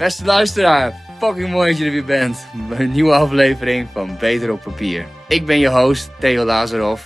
Beste luisteraar, fucking mooi dat je er weer bent. Een nieuwe aflevering van Beter op Papier. Ik ben je host, Theo Lazarov.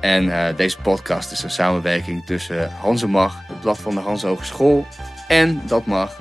En eh, deze podcast is een samenwerking tussen Hanse Mag, het blad van de Hans Hogeschool, en Dat Mag,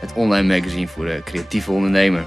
het online magazine voor de creatieve ondernemer.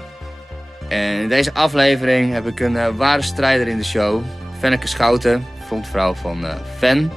En in deze aflevering heb ik een eh, ware strijder in de show, Fenneke Schouten, frontvrouw van uh, Fan.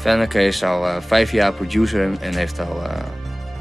Fenneke is al vijf jaar producer en heeft al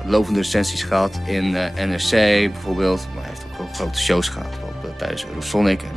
lovende recensies gehad in NRC bijvoorbeeld. Maar hij heeft ook wel grote shows gehad, bijvoorbeeld tijdens Eurosonic. En,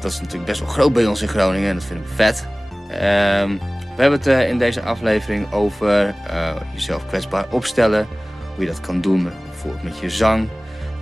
dat is natuurlijk best wel groot bij ons in Groningen en dat vind ik vet. Ehm, we hebben het in deze aflevering over jezelf kwetsbaar opstellen. Hoe je dat kan doen bijvoorbeeld met je zang.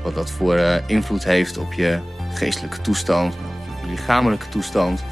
Wat dat voor invloed heeft op je geestelijke toestand, op je lichamelijke toestand.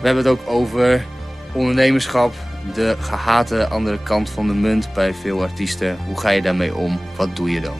We hebben het ook over ondernemerschap, de gehate andere kant van de munt bij veel artiesten. Hoe ga je daarmee om? Wat doe je dan?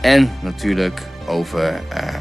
En natuurlijk over uh,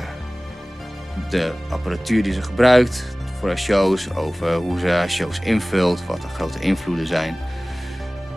de apparatuur die ze gebruikt voor haar shows, over hoe ze haar shows invult, wat de grote invloeden zijn.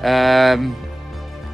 Uh,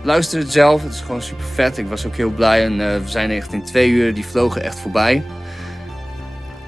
luister het zelf, het is gewoon super vet. Ik was ook heel blij en uh, we zijn echt in twee uur, die vlogen echt voorbij.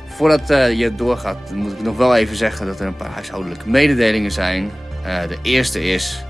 Voordat uh, je doorgaat, moet ik nog wel even zeggen dat er een paar huishoudelijke mededelingen zijn. Uh, de eerste is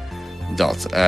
dat uh,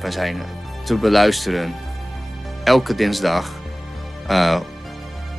wij zijn te beluisteren elke dinsdag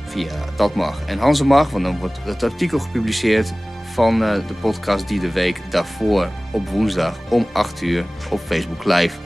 via Dat Mag en Hanse Mag. Want dan wordt het artikel gepubliceerd van de podcast die de week daarvoor op woensdag om 8 uur op Facebook Live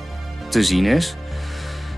te zien is.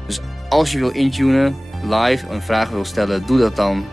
Dus als je wil intunen, live een vraag wil stellen, doe dat dan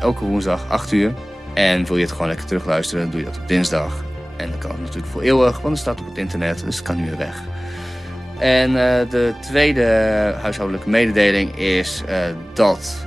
elke woensdag 8 uur. En wil je het gewoon lekker terugluisteren, doe je dat op dinsdag. En dan kan natuurlijk voor eeuwig, want het staat op het internet, dus het kan niet meer weg. En uh, de tweede huishoudelijke mededeling is uh, dat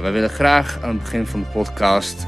wij willen graag aan het begin van de podcast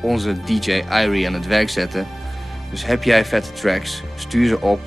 onze DJ Irie aan het werk zetten. Dus heb jij vette tracks, stuur ze op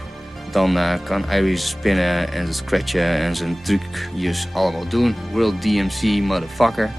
dan uh, kan Iris spinnen en scratchen en zijn trucjes allemaal doen. World DMC, motherfucker.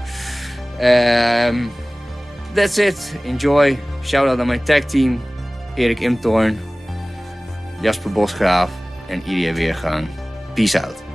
Um, that's it. Enjoy. Shout-out aan mijn tag team. Erik Imtorn, Jasper Bosgraaf en Iria Weergaan. Peace out.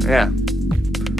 Zijn. Ja.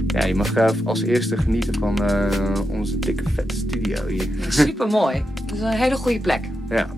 Ja, je mag als eerste genieten van uh, onze dikke vette studio hier. Super mooi. Het is een hele goede plek. Ja.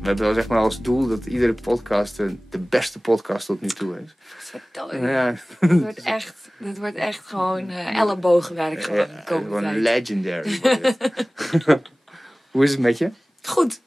We hebben wel zeg maar als doel dat iedere podcast de beste podcast tot nu toe is. Vertel ja. Het wordt echt, het wordt echt gewoon uh, ellebogenwerk gewoon ja, Gewoon legendary. Hoe is het met je? Goed.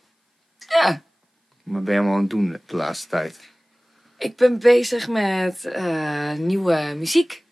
Ja. Wat ben je allemaal aan het doen de laatste tijd? Ik ben bezig met uh, nieuwe muziek.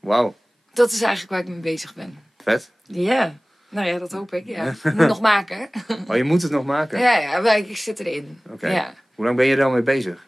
Wauw. Dat is eigenlijk waar ik mee bezig ben. Vet. Ja. Nou ja, dat hoop ik. Ja. Ik moet nog maken. Oh, je moet het nog maken? Ja, ja maar ik, ik zit erin. Oké. Okay. Ja. Hoe lang ben je er al mee bezig?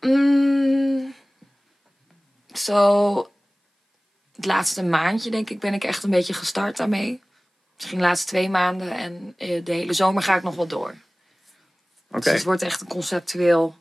Mm, zo... Het laatste maandje, denk ik, ben ik echt een beetje gestart daarmee. Misschien de laatste twee maanden. En de hele zomer ga ik nog wel door. Oké. Dus het wordt echt een conceptueel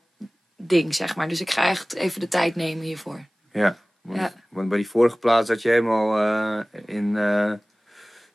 ding, zeg maar. Dus ik ga echt even de tijd nemen hiervoor. Ja, want, ja. want bij die vorige plaats zat je helemaal uh, in, uh,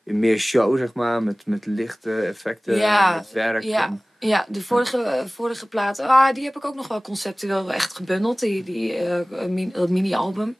in meer show, zeg maar. Met, met lichte effecten, ja, met werk. Ja, en... ja de vorige, vorige plaat, ah, die heb ik ook nog wel conceptueel echt gebundeld. Die, die, uh, mini-album.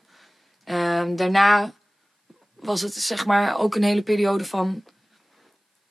Ehm, daarna was het zeg maar ook een hele periode van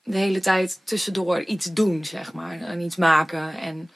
de hele tijd tussendoor iets doen, zeg maar. En iets maken en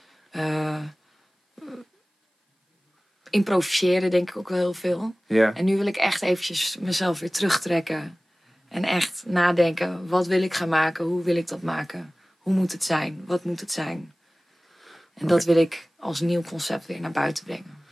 improviseren denk ik ook wel heel veel. Ja. En nu wil ik echt eventjes mezelf weer terugtrekken. En echt nadenken, wat wil ik gaan maken? Hoe wil ik dat maken? Hoe moet het zijn? Wat moet het zijn? En dat wil ik als nieuw concept weer naar buiten brengen.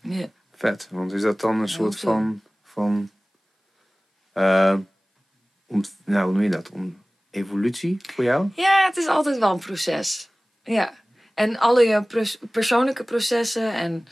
Ja. Vet, want is dat dan een soort van... van uh, om, nou, hoe noem je dat? Om evolutie voor jou? Ja, het is altijd wel een proces. Ja. En alle je pers- persoonlijke processen en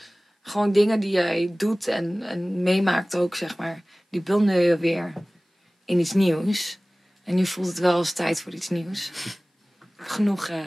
gewoon dingen die jij doet en, en meemaakt ook, zeg maar. Die bundel je weer in iets nieuws. En nu voelt het wel als tijd voor iets nieuws. Genoeg. eh,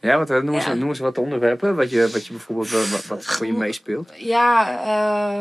Ja, wat, noem, eens, Ja. noem eens wat onderwerpen. Wat je, wat je bijvoorbeeld wat, wat voor je meespeelt. ja,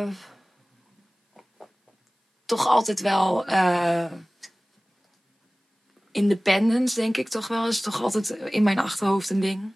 eh, toch altijd wel eh, independence, denk ik toch wel. Is toch altijd in mijn achterhoofd een ding.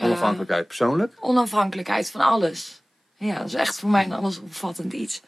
Onafhankelijkheid persoonlijk. onafhankelijkheid van alles. Ja, dat is echt voor mij een allesomvattend iets.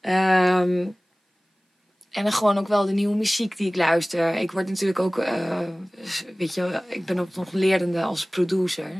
Ehm, en dan gewoon ook wel de nieuwe muziek die ik luister. Ik word natuurlijk ook, eh, weet je, ik ben ook nog lerende als producer.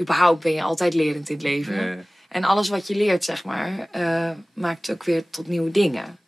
Überhaupt ben je altijd lerend in het leven. En alles wat je leert, zeg maar, eh, maakt ook weer tot nieuwe dingen.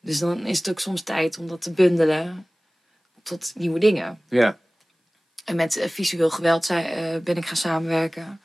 Dus dan is het ook soms tijd om dat te bundelen tot nieuwe dingen. ja. En met eh, visueel geweld ben ik gaan samenwerken.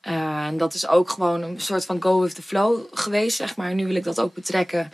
En dat is ook gewoon een soort van go with the flow geweest, zeg maar. Nu wil ik dat ook betrekken.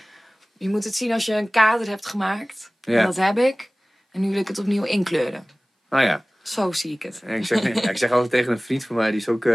Je moet het zien als je een kader hebt gemaakt. Ja. En dat heb ik. En nu wil ik het opnieuw inkleuren. Nou ja. Zo zie ik het. En ik, zeg, ja, ik zeg altijd tegen een vriend van mij, die is ook eh,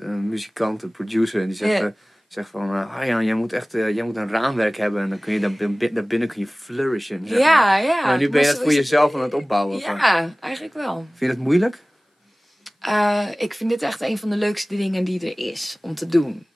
een muzikant, een producer. En die zegt, eh, zegt van, eh Arjan, jij moet echt jij moet een raamwerk hebben. En dan kun je daar, bin- daar binnen kun je flourishen. zeg maar. Ja, ja. Maar nu ben je dat voor jezelf aan het opbouwen. van- Ja, eigenlijk wel. Vind je dat moeilijk? Eh, ik vind dit echt een van de leukste dingen die er is om te doen.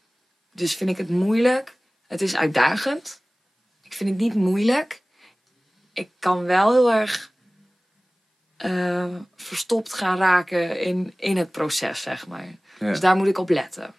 Dus vind ik het moeilijk. Het is uitdagend. Ik vind het niet moeilijk. Ik kan wel heel erg eh, verstopt gaan raken in, in het proces, zeg maar. Ja. Dus daar moet ik op letten.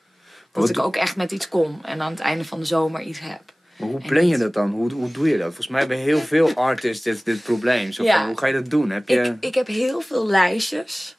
Dat ik ook echt met iets kom en aan het einde van de zomer iets heb. Maar hoe plan je dat dan? Hoe, hoe doe je dat? Volgens mij hebben heel veel artists dit, dit probleem. Zo Ja. van, hoe ga je dat doen? Heb je... Ik, ik heb heel veel lijstjes.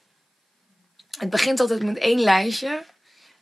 Het begint altijd met één lijstje.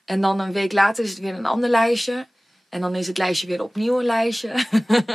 En dan een week later is het weer een ander lijstje. En dan is het lijstje weer opnieuw een lijstje.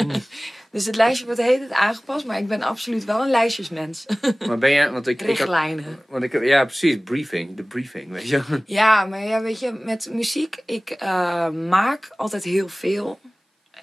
dus het lijstje wordt hele tijd aangepast. Maar ik ben absoluut wel een lijstjesmens. Maar ben je... Want ik, ik, had- Richtlijnen. want ik, ja, precies. Briefing. De briefing, weet je. Ja, maar ja, weet je, met muziek, ik eh, maak altijd heel veel.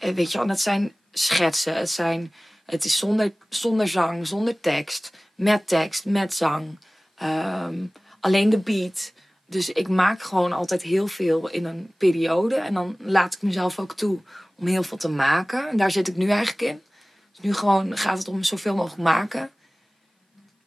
En weet je, wel, dat zijn schetsen. Het, zijn, het is zonder, zonder zang, zonder tekst. Met tekst, met zang. Ehm, alleen de beat. Dus ik maak gewoon altijd heel veel in een periode. En dan laat ik mezelf ook toe om heel veel te maken. En daar zit ik nu eigenlijk in. Dus nu gewoon gaat het om zoveel mogelijk maken.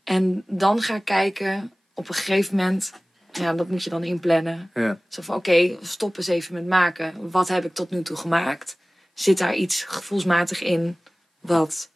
En dan ga ik kijken op een gegeven moment. Ja, dat moet je dan inplannen. Ja. Zo van, oké, stop eens even met maken. Wat heb ik tot nu toe gemaakt? Zit daar iets gevoelsmatig in wat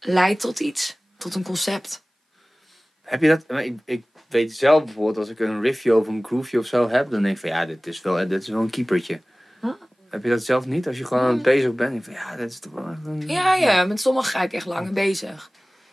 leidt tot iets? Tot een concept? Heb je dat? Ik, ik weet zelf bijvoorbeeld, als ik een riffje of een groove of zo heb, dan denk ik van ja, dit is wel, dit is wel een keepertje. Huh? Heb je dat zelf niet? Als je gewoon het bezig bent, denk je van ja, dit is toch wel echt een... Ja, ja, met sommige ga ik echt langer bezig.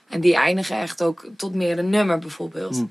En die eindigen echt ook tot meer een nummer bijvoorbeeld. Hm.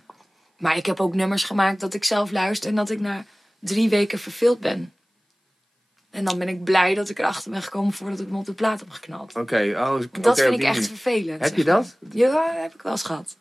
Maar ik heb ook nummers gemaakt dat ik zelf luister en dat ik na drie weken verveeld ben. En dan ben ik blij dat ik erachter ben gekomen voordat ik me op de plaat heb geknald. Oké, oh, Dat vind ik echt vervelend. Heb je maar. dat? Ja, heb ik wel eens gehad.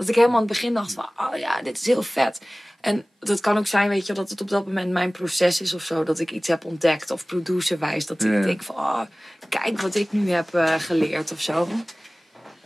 Dat ik helemaal aan het begin dacht van, oh ja, dit is heel vet. En dat kan ook zijn, weet je, dat het op dat moment mijn proces is of zo. Dat ik iets heb ontdekt of producerwijs. Dat Ja. ik denk van, oh, kijk wat ik nu heb eh, geleerd of zo.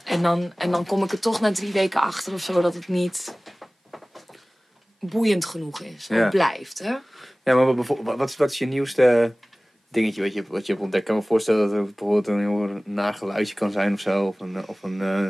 En dan, en dan kom ik er toch na drie weken achter of zo dat het niet boeiend genoeg is. Ja. blijft, hè? Ja, maar wat, is, wat is je nieuwste dingetje wat je, hebt- wat je hebt ontdekt? Ik kan me voorstellen dat er bijvoorbeeld een heel naar geluidje kan zijn of zo. Of, een, of een, eh,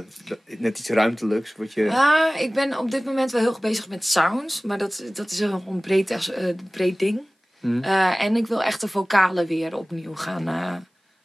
net iets ruimtelijks. Wat je... Ah, ik ben op dit moment wel heel erg bezig met sounds. Maar dat, dat is een een breed, eh, breed ding. Hm. Eh, en ik wil echt de vocalen weer opnieuw gaan. eh,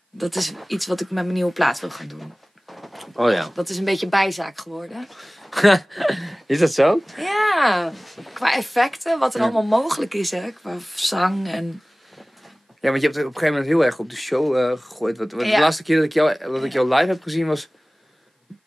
dat is iets wat ik met mijn nieuwe plaat wil gaan doen. Oh ja. Dat is een beetje bijzaak geworden. Is dat zo? Ja, qua effecten, wat er Ja. allemaal mogelijk is, hè. Qua zang en... Ja, want je hebt het op een gegeven moment heel erg op de show eh, gegooid. Wat, wat De Ja. laatste keer dat ik, jou, dat ik jou live heb gezien was...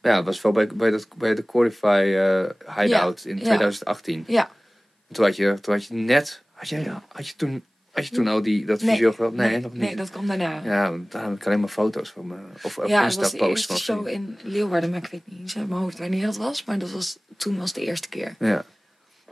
Ja, was wel bij, bij, dat, bij de Qualify eh, Hideout in ja. 2018. Ja, Toen, had je, toen had je net... Had je, had je toen, had je toen al die, dat Nee. visueel geweld? Nee, nog niet. Nee, dat kwam daarna. Ja, Ja, daar heb ik alleen maar foto's van me. Of of het was de Insta-posts eerste show in Leeuwarden, maar ik weet niet eens uit mijn hoofd wanneer dat was. Maar dat was, toen was de eerste keer. Ja.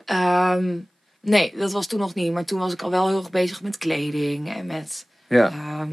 Ehm, nee, dat was toen nog niet. Maar toen was ik al wel heel erg bezig met kleding en met Ja, ehm,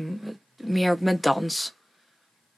meer met dans.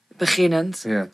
Beginnend. ja.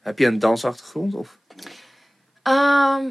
Heb je een dansachtergrond? Of? Ehm,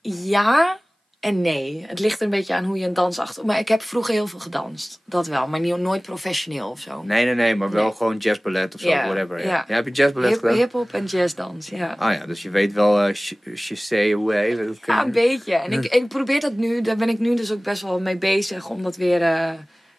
Ja en nee. Het ligt er een beetje aan hoe je een dans achter... Maar ik heb vroeger heel veel gedanst. Dat wel. Maar niet, nooit professioneel of zo. Nee, nee, nee, maar wel Nee. gewoon jazzballet of zo, whatever. Ja. ja. Ja, heb je jazzballet Hip- gedaan? Hip-hop en jazzdans, ja. Ah ja, dus je weet wel eh ch- chassé, hoe heet het? Ja, een beetje. En ik, ik probeer dat nu, daar ben ik nu dus ook best wel mee bezig om dat weer eh,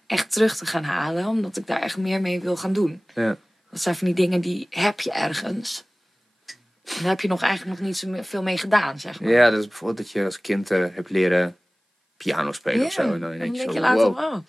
echt terug te gaan halen. Omdat ik daar echt meer mee wil gaan doen. Ja. Dat zijn van die dingen die heb je ergens. Daar heb je nog eigenlijk nog niet zo veel mee gedaan, zeg maar. ja, dat is bijvoorbeeld dat je als kind eh, hebt leren piano spelen of zo. En dan en denk je zo, later, wow. wow.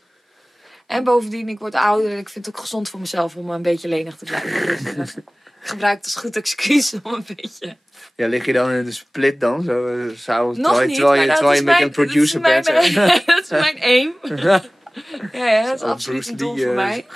En bovendien, ik word ouder en ik vind het ook gezond voor mezelf om een beetje lenig te blijven. Dus, eh, ik gebruik het als goed excuus om een beetje... Ja, lig je dan in de split dan? Zo, eh, s'avonds, Nog terwijl, niet, terwijl je, terwijl je met mijn- een producer bent. dat is mijn aim. Ja, ja, dat is absoluut een doel voor eh, mij.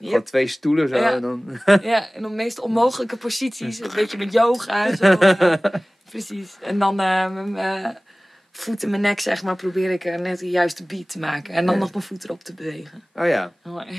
Gewoon twee stoelen zo. Ja. En dan, Ja, en de meest onmogelijke posities. Een beetje met yoga en zo. eh, precies. En dan eh, met mijn eh, voet in mijn nek, zeg maar, probeer ik er net de juiste beat te maken. En dan Ja. nog mijn voet erop te bewegen. oh ja,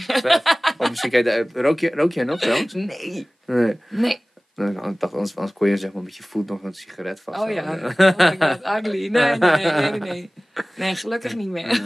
vet. Of misschien kan je, daar- rook, je, rook jij nog trouwens? Nee. Nee. Nee. Nou, Ik dacht, anders, anders kon je zeg maar met je voet nog een sigaret vast. Oh ja. Oh ugly. Nee, nee, nee, nee, nee. Gelukkig niet meer.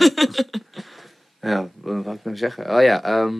Ja, wat wou ik nou zeggen? Oh ja, ehm,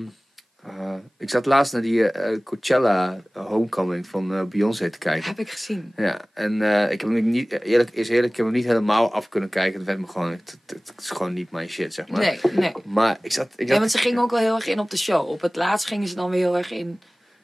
eh, ik zat laatst naar die eh, Coachella Homecoming van eh, Beyoncé te kijken. Heb ik gezien. Ja, en ik heb hem niet, eerlijk is eerlijk, ik heb hem niet helemaal af kunnen kijken. Het werd me gewoon, het, is gewoon niet mijn shit, zeg maar. Nee, nee. Maar ik zat, ik Ja, want ze gingen ook wel heel erg in op de show. Op het laatst gingen ze dan weer heel erg in.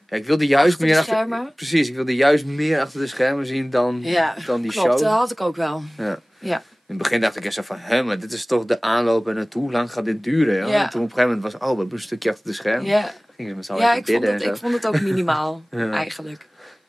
ja, ik wilde juist achter de meer schermen. precies, ik wilde juist meer achter de schermen zien dan, Ja, dan die klopt. show. Dat had ik ook wel. Ja. Ja. In het begin dacht ik echt zo van, hè, maar dit is toch de aanloop en naartoe. Hoe lang gaat dit duren? Ja? En toen op een gegeven moment was, oh, we hebben een stukje achter de schermen. Ja, Gingen ze met z'n ja ik, vond het, ik vond het ook minimaal, Ja. eigenlijk.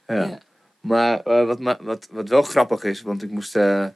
Ja. Maar eh, wat, wat, wat wel grappig is, want ik moest, eh, nou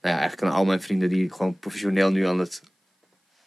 ja, eigenlijk aan al mijn vrienden die gewoon professioneel nu aan het,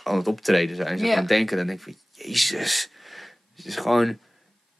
aan het optreden zijn, ze denken, dan denk ik van, jezus, het is gewoon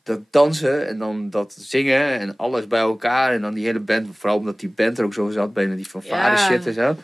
dat dansen en dan dat zingen en alles bij elkaar en dan die hele band, vooral omdat die band er ook zo zat, bijna die van vader shit en zo.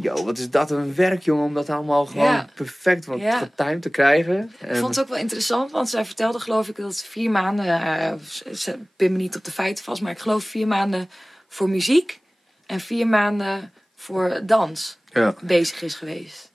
Yo, wat is dat een werk, jongen, om dat allemaal gewoon Ja. perfect wat Ja. getimed te krijgen. Ik vond het ook wel interessant, want zij vertelde geloof ik dat vier maanden, eh, ze- pin me niet op de feiten vast, maar ik geloof vier maanden voor muziek en vier maanden voor dans ja. bezig is geweest.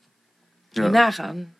Moet je Ja. nagaan.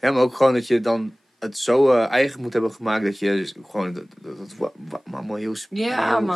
Ja, maar ook gewoon dat je dan het zo eh, eigen moet hebben gemaakt dat je dus gewoon dat, dat, allemaal heel,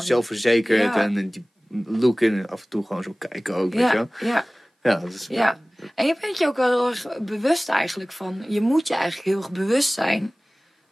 zelfverzekerd en die look in en af en toe gewoon zo kijken ook, weet je Ja, wel. ja, Ja, dat is, ja. En je bent je ook wel heel erg bewust eigenlijk van, je moet je eigenlijk heel erg bewust zijn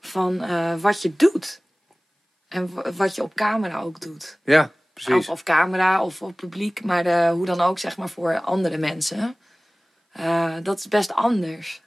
van eh, wat je doet. En wat je op camera ook doet. ja, precies. Of, of camera of op publiek, maar de, hoe dan ook, zeg maar, voor andere mensen. Eh, dat is best anders.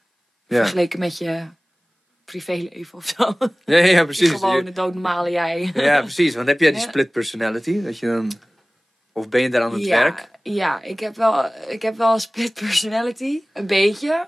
Ja. Vergeleken met je privéleven of zo. Ja, ja, precies. Die gewone doodnormale jij. Ja, precies. Want heb jij die Ja. split personality? Dat je dan... Of ben je daar aan het ja, werk? Ja, ik heb, wel, ik heb wel een split personality. Een beetje.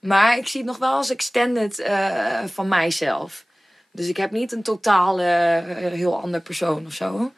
Maar ik zie het nog wel als extended eh, van mijzelf. Dus ik heb niet een totaal eh, heel ander persoon of zo.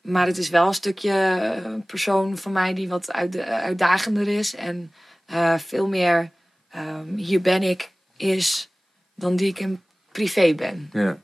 Maar het is wel een stukje eh, persoon van mij die wat uit, uitdagender is. En eh, veel meer ehm, hier ben ik is dan die ik in privé ben. Ja.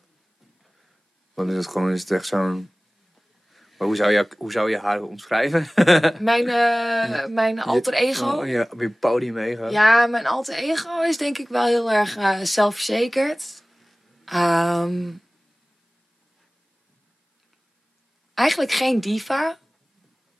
Want is het gewoon is het echt zo'n... Maar hoe zou, je, hoe zou je haar omschrijven? Mijn, eh, mijn alter ego. Oh, ja, je podium meegaan. Ja, mijn alter ego is denk ik wel heel erg eh, zelfverzekerd. Ehm, eigenlijk geen diva.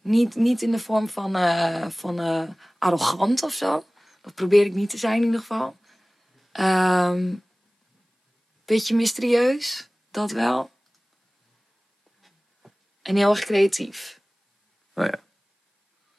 Niet, niet in de vorm van, eh, van arrogant of zo. Dat probeer ik niet te zijn in ieder geval. Ehm beetje mysterieus, dat wel. En heel erg creatief. Oh ja.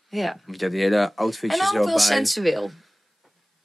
Ja. Want je had die hele En outfitjes ook er wel bij. sensueel.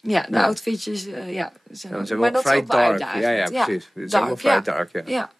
Ja, de Ja. outfitjes, eh, ja. Zijn, Ja, ze maar dat wel is vrij ook wel dark. Ja, ja, precies. Het is ook wel vrij ja. dark, ja. Ja.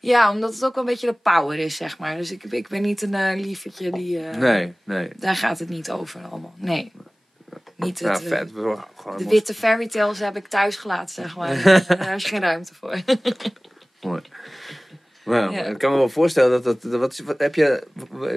ja, omdat het ook wel een beetje de power is, zeg maar. Dus ik, ik ben niet een eh lievertje die... eh, Nee, nee. Daar gaat het niet over allemaal. Nee. Niet Ja, het, vet. De mooi. witte fairy tales heb ik thuis gelaten, zeg maar. Daar is geen ruimte voor. Mooi. Nou, Ja. Ik kan me wel voorstellen dat dat. dat- Wat, wat heb je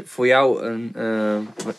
voor jou een. eh, wat-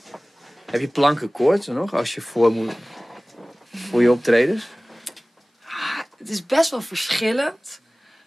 heb je plankenkoorts nog als je voor moet. voor je optredens? het is best wel verschillend.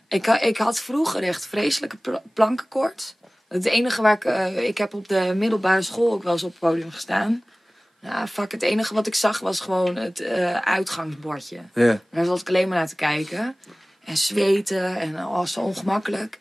Ik, ik had vroeger echt vreselijke pl- plankenkoorts. Het enige waar ik... eh, ik heb op de middelbare school ook wel eens op het podium gestaan. Ja, fuck, het enige wat ik zag was gewoon het eh, uitgangsbordje. Ja. Daar zat ik alleen maar naar te kijken. En zweten en oh, zo ongemakkelijk.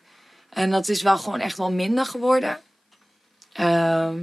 En dat is wel gewoon echt wel minder geworden. Ehm,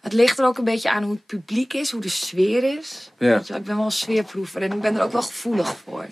het ligt er ook een beetje aan hoe het publiek is, hoe de sfeer is. Ja. Weet je, wel, ik ben wel een sfeerproever en ik ben er ook wel gevoelig voor.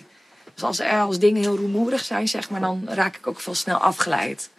Dus als er als dingen heel rumoerig zijn, zeg maar, dan raak ik ook veel snel afgeleid.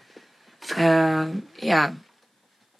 Ehm, ja.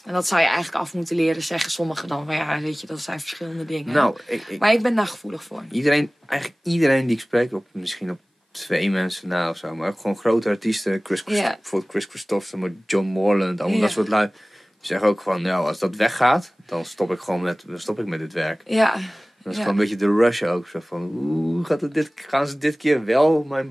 En dat zou je eigenlijk af moeten leren, zeggen sommigen dan. Maar ja, weet je, dat zijn verschillende dingen. Nou, ik, ik, Maar ik ben daar gevoelig voor. iedereen, eigenlijk iedereen die ik spreek, op, misschien op twee mensen na of zo, maar ook gewoon grote artiesten, Chris, Christ- bijvoorbeeld Chris Christopherson, maar John Morland, allemaal dat soort lui, die zeggen ook van, nou, als dat weggaat, dan stop ik gewoon met, dan stop ik met dit werk. Ja, Dat is gewoon een beetje de rush ook, zo van, oeh, gaat het dit, gaan ze dit keer wel mijn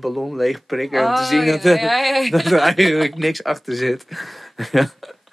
ballon leeg prikken om te Oh, zien dat, er- dat er eigenlijk niks achter zit. ja.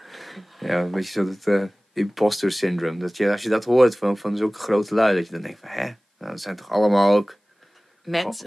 ja, een beetje zo dat eh, imposter syndrome. Dat je, als je dat hoort van, van zulke grote lui, dat je dan denkt van, hè, nou, dat zijn toch allemaal ook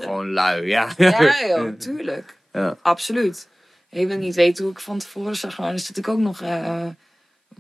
gewoon, lui, ja. Ja, joh, tuurlijk. Ja. Absoluut. Je wil niet weten hoe ik van tevoren zag. Maar dan zit ik ook nog uh,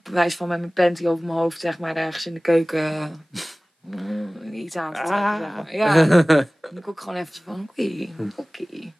bewijs van met mijn panty over mijn hoofd, zeg maar, ergens in de keuken. eh, iets aan te trekken. Ah. Ja, dan ben ik ook gewoon even van, oké, oké.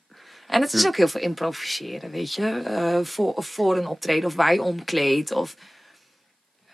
En het is ook heel veel improviseren, weet je. Eh, voor, voor een optreden of waar je omkleedt. Of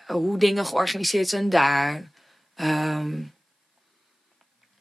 hoe dingen georganiseerd zijn daar. Ehm,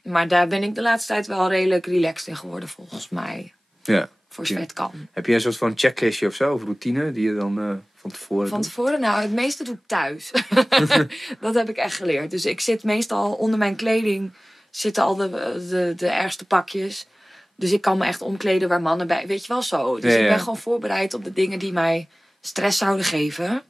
maar daar ben ik de laatste tijd wel redelijk relaxed in geworden, volgens mij. ja. Voor zover het kan. Heb je een soort van checklistje of zo, of routine, die je dan eh, van tevoren Van doet? tevoren, nou, het meeste doe ik thuis. dat heb ik echt geleerd. Dus ik zit meestal onder mijn kleding, zitten al de, de, de ergste pakjes. Dus ik kan me echt omkleden waar mannen bij. Weet je wel zo. Dus Ja, ik ben gewoon voorbereid op de dingen die mij stress zouden geven.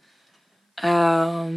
Ehm,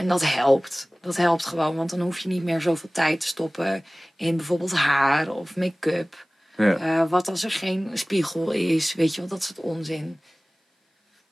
en dat helpt. Dat helpt gewoon, want dan hoef je niet meer zoveel tijd te stoppen in bijvoorbeeld haar of make-up. Ja. Eh, wat als er geen spiegel is, weet je wel, dat soort onzin.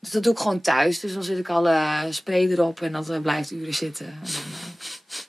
Dus dat doe ik gewoon thuis. Dus dan zit ik alle spray erop en dat eh, blijft uren zitten. En dan, eh,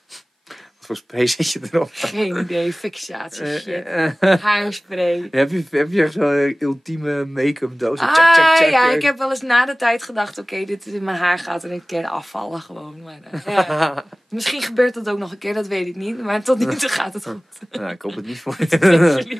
voor spray zit je erop? geen idee, fixatie, Eh, shit. eh, Haarspray. heb, je, heb je echt zo'n ultieme make-up doos? Ah, check, check, check. ja, ik heb wel eens na de tijd gedacht, oké, dit in mijn haar gaat er een keer afvallen gewoon. Maar, eh, ja. Misschien gebeurt dat ook nog een keer, dat weet ik niet. Maar tot nu toe gaat het goed. Nou, ik hoop het niet voor je.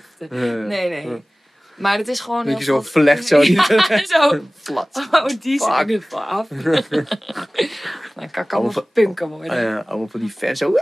Nee, nee. Maar het is gewoon... Dat je zo verlegt zo. Ja, zo. Plat. Oh, die er van af. Dan kan ik allemaal punken worden. Ah, ja, allemaal van die fans zo.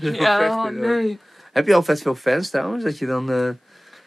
ja, oh, nee. Heb je al vet veel fans trouwens? Dat je dan... eh,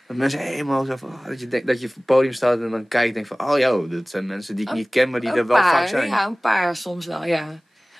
dat mensen helemaal zo van... oh, dat, je denkt, dat je op het podium staat en dan kijkt en denkt van... Oh joh, dat zijn mensen die ik niet ken, maar die er wel paar, vaak zijn. Ja, een paar soms wel, ja.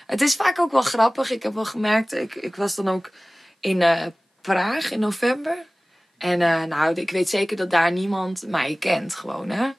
Het is vaak ook wel grappig. Ik heb wel gemerkt, ik, ik was dan ook in eh, Praag in november. En eh, nou, ik weet zeker dat daar niemand mij kent gewoon, hè.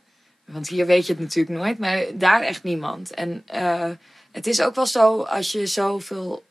Want hier weet je het natuurlijk nooit, maar daar echt niemand. En eh, het is ook wel zo, als je zoveel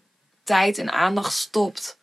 tijd en aandacht stopt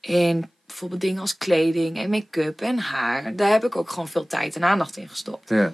in bijvoorbeeld dingen als kleding en make-up en haar. Daar heb ik ook gewoon veel tijd en aandacht in gestopt. Ja.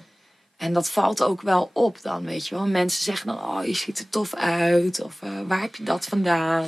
En dat valt ook wel op dan, weet je wel. Mensen zeggen dan, oh, je ziet er tof uit. Of eh, waar heb je dat vandaan?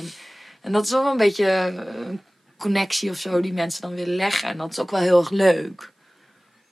En dat is wel een beetje een connectie of zo die mensen dan willen leggen. En dat is ook wel heel erg leuk.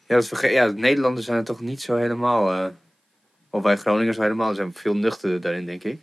Ja, dat verge- ja, Nederlanders zijn er toch niet zo helemaal... eh, of wij Groningers helemaal zijn veel nuchterder daarin, denk ik.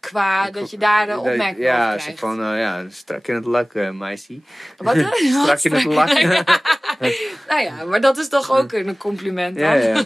Qua dat je daar de opmerking Ja, krijgt. van, eh, ja, strak in het lak, eh meisje. Wat? Strak in het lak. nou ja, maar dat is toch ook een compliment dan? ja, ja.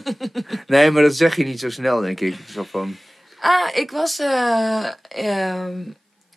Nee, maar dat zeg je niet zo snel, denk ik. Zo van, Ah, ik was eh, ehm,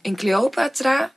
in Cleopatra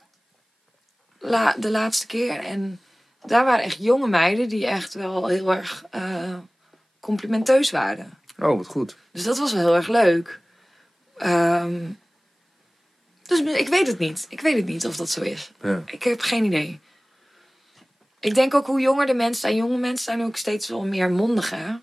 la, de laatste keer. En daar waren echt jonge meiden die echt wel heel erg eh, complimenteus waren. oh, wat goed. Dus dat was wel heel erg leuk. Ehm, dus ik weet het niet. Ik weet het niet of dat zo is. Ja. Ik heb geen idee. Ik denk ook hoe jonger de mensen zijn. Jonge mensen zijn ook steeds wel meer mondig, hè?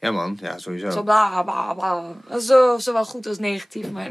Ja, man. Ja, sowieso. Zo bla bla bla. Zo, zowel goed als negatief, maar...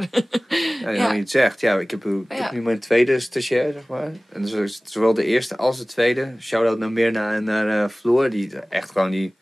Ja, Ja. je het zegt. Ja, ik heb, ik heb Ja. nu mijn tweede stagiair, zeg maar. En dus zowel de eerste als de tweede. Shout-out naar Mirna en naar eh, Floor. Die echt gewoon, die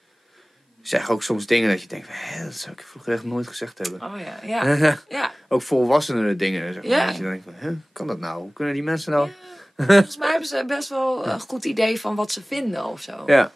zeggen ook soms dingen dat je denkt... Hé, dat zou ik vroeger echt nooit gezegd hebben. Oh ja, ja. Ja, ook volwassenere dingen, zeg maar. Ja. Dat je dan denkt van, hè, kan dat nou? Hoe kunnen die mensen nou... volgens mij hebben ze best wel een goed idee van wat ze vinden of zo. Ja.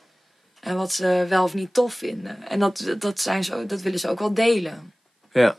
En wat ze wel of niet tof vinden. En dat, dat, zijn ze, dat willen ze ook wel delen. Ja.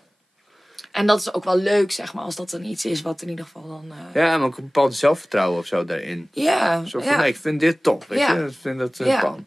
En dat is ook wel leuk, zeg maar, als dat dan iets is wat in ieder geval dan. eh, Ja, maar ook een bepaald zelfvertrouwen of zo daarin. ja, Zo van, ja, nee, ik vind dit top, weet Ja. je. Ik vind dat eh, Ja. kan.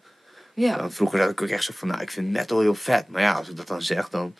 ja, Dan vroeger had ik ook echt zo van, nou, ik vind metal heel vet. Maar ja, als ik dat dan zeg, dan...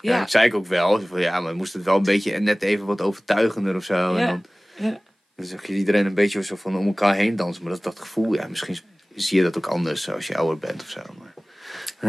Ja, dat zei ik ook wel. Zo Van, ja, maar moest het wel een beetje net even wat overtuigender of zo. En Ja. dan, ja. dan zag je iedereen een beetje zo van om elkaar heen dansen. Maar dat, dat gevoel, ja, misschien zie je dat ook anders als je ouder bent of zo. Maar,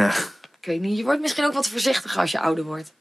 ja, Ik weet niet, je wordt misschien ook wat voorzichtiger als je ouder wordt.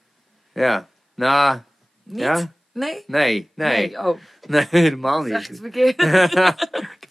ja. nou, Niet? Ja? Nee? nee, nee, Oh, nee, helemaal zeg ik niet. het verkeerd?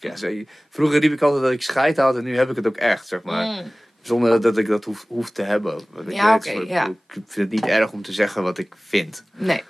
ja, zo, vroeger riep ik altijd dat ik scheid had en nu heb ik het ook echt, zeg maar. Mm. Zonder dat ik dat hoef, hoef te hebben. Want ik Ja, weet, oké, ja. Ik vind het niet erg om te zeggen wat ik vind. Nee.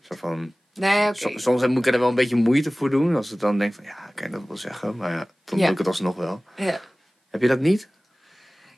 Zo van, Nee, oké. soms moet ik er wel een beetje moeite voor doen. Als ik dan denk van, ja, kan je dat wel zeggen? Maar ja, dan Ja. doe ik het alsnog wel. Ja. Heb je dat niet?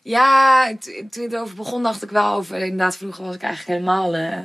Ja, toen het over begon dacht ik wel over... Inderdaad, vroeger was ik eigenlijk helemaal eh,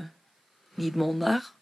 niet mondig.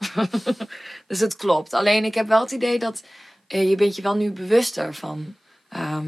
dus het klopt. Alleen ik heb wel het idee dat... eh, je bent je wel nu bewuster van... ehm,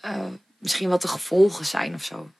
eh, misschien wat de gevolgen zijn of zo.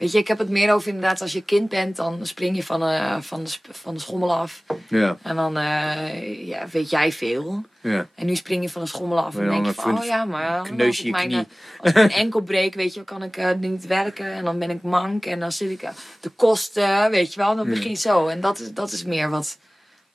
Weet je, ik heb het meer over inderdaad... Als je kind bent, dan spring je van, eh, van, de, van de schommel af. Ja. En dan eh, ja, weet jij veel. ja. En nu spring je van de schommel af en dan denk je van, oh ja, maar kneus als ik mijn, knie. eh, als mijn enkel breek, weet je, kan ik eh, niet werken en dan ben ik mank en dan zit ik eh, de kosten, weet je wel, dan begin je zo. En dat is, dat is meer wat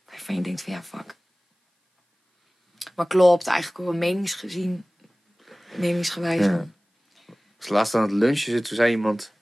waarvan je denkt van ja, fuck. Maar klopt, eigenlijk wel meningsgezien, meningsgewijs. Ja. Als laatst aan het lunchen zit, toen zei iemand...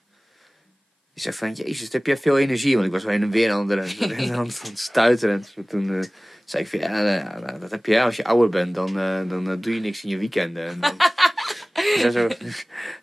Die zei van, jezus, heb jij veel energie? Want ik was wel heen en weer aan het, stuiteren. En toen eh, zei ik van, ja, nou nou, dat heb je als je ouder bent. Dan, eh, dan eh, doe je niks in je weekenden. En, dan- zo.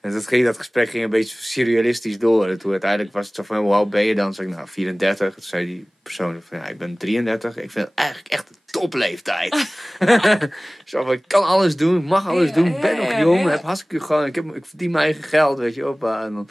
En dat, ging, dat gesprek ging een beetje surrealistisch door. En toen uiteindelijk was het zo van, hoe oud ben je dan? Zei ik, nou, 34. Toen zei die persoon van, ja, ik ben 33. Ik vind het eigenlijk echt een topleeftijd. zo van, ik kan alles doen, ik mag alles Ja, doen. Ik ben nog ja, jong, heb hartstikke gewoon, ik, heb, ik verdien mijn eigen geld, weet je, oppa. En dan,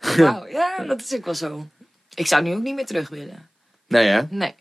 Wauw, ja, dat is ook wel zo. Ik zou nu ook niet meer terug willen. nee hè? Nee.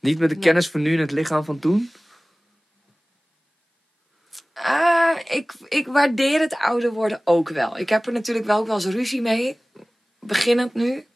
Niet met de Nee. kennis van nu en het lichaam van toen? Ah, ik, ik waardeer het ouder worden ook wel. Ik heb er natuurlijk wel ook wel eens ruzie mee. Beginnend nu.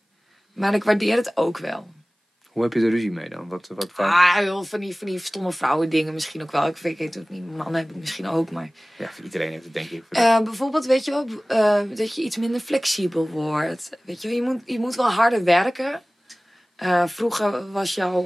Maar ik waardeer het ook wel. Hoe heb je er ruzie mee dan? Wat, wat, waar- Ah, van die, van die stomme vrouwen dingen misschien ook wel. Ik weet het ook niet. Mannen heb ik misschien ook. Maar Ja, iedereen heeft het denk ik. eh, bijvoorbeeld, weet je wel, eh, dat je iets minder flexibel wordt. Weet je wel, je moet, je moet wel harder werken. Eh, vroeger was jouw,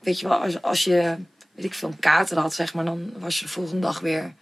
weet je wel, als, als je, weet ik veel, een kater had, zeg maar, dan was je de volgende dag weer.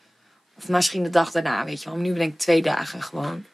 Of misschien de dag daarna, weet je wel. Maar nu ben ik twee dagen gewoon.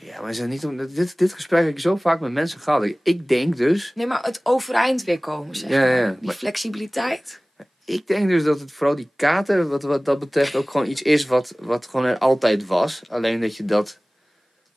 Ja, maar is het niet om, dit, dit gesprek heb ik zo vaak met mensen gehad. Ik denk dus, Nee, maar het overeind weer komen, zeg Ja, ja, Die maar- flexibiliteit. ik denk dus dat het vooral die kater, wat, wat dat betreft, ook gewoon iets is wat, wat gewoon er altijd was. Alleen dat je dat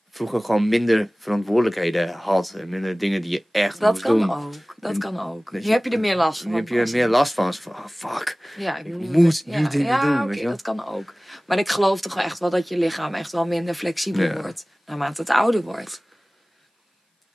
vroeger gewoon minder verantwoordelijkheden had. En minder dingen die je echt Dat moest kan doen. ook. Dat En kan ook. dat Nu je- heb je er meer last van. Nu heb je er meer last van. Van, oh, fuck. Ja, ik, Ik moet, moet ja, nu dingen ja, doen, wel. dat kan ook. Maar ik geloof toch wel echt wel dat je lichaam echt wel minder flexibel Ja. wordt. Naarmate het ouder wordt.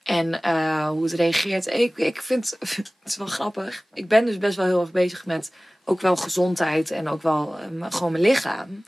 En eh, hoe het reageert. Ik, ik vind het is wel grappig. Ik ben dus best wel heel erg bezig met ook wel gezondheid en ook wel eh, gewoon mijn lichaam.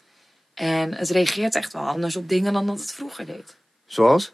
En het reageert echt wel anders op dingen dan dat het vroeger deed. Zoals?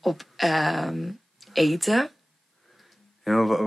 Op ehm, eten. Ja, maar,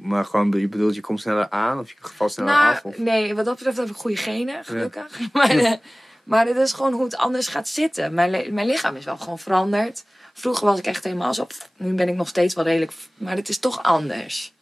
maar gewoon, je bedoelt, je komt sneller aan of je valt sneller Nou, af? Of? nee, wat dat betreft heb ik goede genen, gelukkig. Maar, eh, maar het is gewoon hoe het anders gaat zitten. Mijn, mijn lichaam is wel gewoon veranderd. Vroeger was ik echt helemaal zo. Nu ben ik nog steeds wel redelijk. Maar het is toch anders.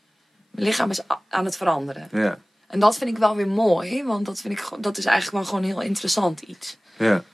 Mijn lichaam is aan het veranderen. Ja, En dat vind ik wel weer mooi. Want dat, vind ik, dat is eigenlijk wel gewoon heel interessant iets. ja.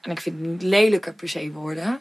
En ik vind het niet lelijker per se worden.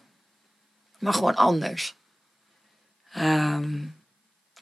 Maar gewoon anders. Ehm,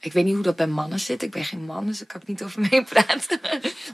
ik weet niet hoe dat bij mannen zit. Ik ben geen man, dus daar kan ik niet over meepraten.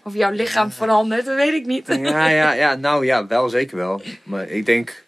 of jouw lichaam verandert, dat weet ik niet. Ja, ja, ja, nou ja, wel zeker wel. Maar ik denk.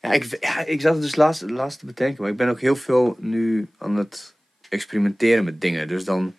Ja, ik, ja, ik zat het dus laatst, laatst te bedenken. Maar ik ben ook heel veel nu aan het experimenteren met dingen. Dus dan,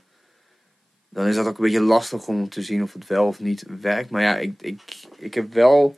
dan is dat ook een beetje lastig om te zien of het wel of niet werkt. Maar ja, ik, ik, ik heb wel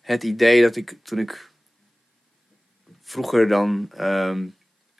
het idee dat ik toen ik vroeger dan ehm,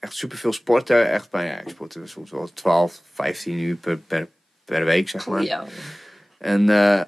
echt superveel sportte. Echt, maar ja, ik sportte soms wel 12, 15 uur per, per, per week, zeg maar. Goeie. En, eh,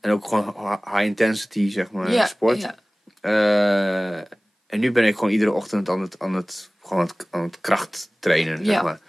En ook gewoon hi- high intensity, zeg maar, ja, sport. Ja. Eh, en nu ben ik gewoon iedere ochtend aan het, aan het, gewoon aan het, aan het kracht trainen, zeg Ja. maar.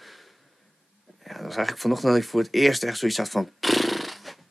Ja, dat was eigenlijk vanochtend dat ik voor het eerst echt zoiets had van...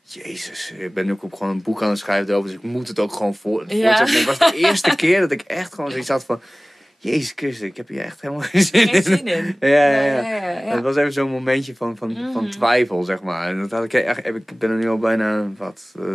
Jezus, ik ben nu ook gewoon een boek aan het schrijven erover, dus ik moet het ook gewoon voor, Ja. voortzetten. Het was de eerste keer dat ik echt gewoon zoiets had van... Jezus Christus, ik heb hier echt helemaal geen zin Geen in. zin in. Ja, ja, ja. ja, ja, ja. Het was even zo'n momentje van, van, van Mhm. twijfel, zeg maar. En dat had ik echt, ik ben er nu al bijna, wat, eh,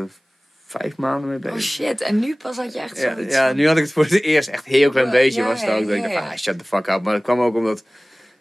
vijf maanden mee bezig. Oh shit, en nu pas had je echt Ja, zoiets ja, van- nu had ik het voor het eerst echt heel klein Ja, beetje. ja, was het ja, ook dat ik ja, dacht, ja. ah, shut the fuck up. Maar dat kwam ook omdat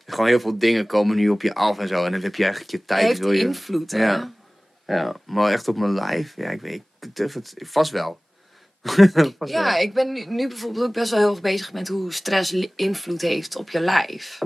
gewoon heel veel dingen komen nu op je af en zo. En dan heb je eigenlijk je tijd. heeft wil je, invloed. hè? Ja. ja, maar echt op mijn lijf. Ja, ik weet, ik durf het vast wel. Ja, ik ben nu, nu bijvoorbeeld ook best wel heel erg bezig met hoe stress invloed heeft op je lijf.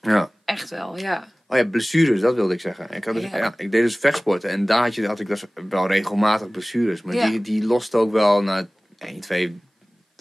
ja. Echt wel, ja. Oh ja, blessures, dat wilde ik zeggen. Ik, had dus, Ja. ja. ik deed dus vechtsporten en daar had, je, had ik dus wel regelmatig blessures. Maar Ja. die, die lost ook wel na 1, 2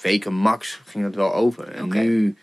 weken max ging dat wel over. En nu,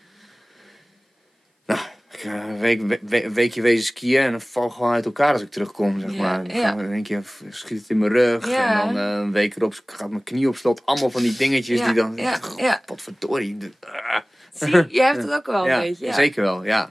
ik ga een, week, we- weekje wezen skiën en dan val ik gewoon uit elkaar als ik terugkom, zeg maar. Dan ja. één keer schiet het in mijn rug en dan eh, een week erop gaat mijn knie op slot. Allemaal van die dingetjes die dan, ja, wat verdorie. ah. Zie, jij hebt het ook wel een beetje. Ja. zeker wel, ja.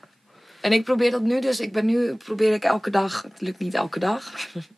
En ik probeer dat nu dus. Ik ben nu, probeer ik elke dag. Het lukt niet elke dag.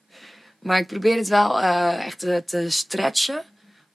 maar ik probeer het wel eh, echt te, te stretchen.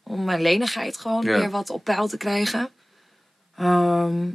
Om mijn lenigheid gewoon Ja. weer wat op peil te krijgen. Ehm,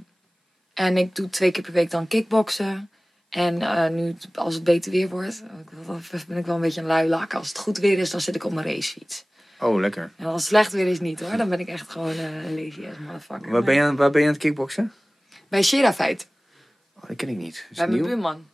en ik doe twee keer per week dan kickboksen. En eh, nu, als het beter weer wordt, ik- ben ik wel een beetje een lui lak. Als het goed weer is, dan zit ik op mijn racefiets. Oh, lekker. En als het slecht weer is, niet hoor. Dan ben ik echt gewoon eh, een lazy ass motherfucker. Waar ben, je, aan- waar ben je aan het kickboksen? Bij Shirafeit. Oh, dat ken ik niet. Is Bij mijn nieuw? buurman.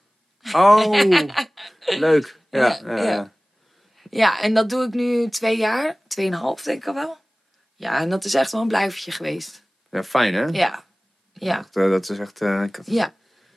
Oh, leuk. Ja, Ja, ja, ja. ja. Ja, en dat doe ik nu twee jaar. Tweeënhalf denk ik al wel. Ja, en dat is echt wel een blijvertje geweest. Ja, fijn hè? Ja. Ja. Echt, eh, dat is echt... eh, ik Ja.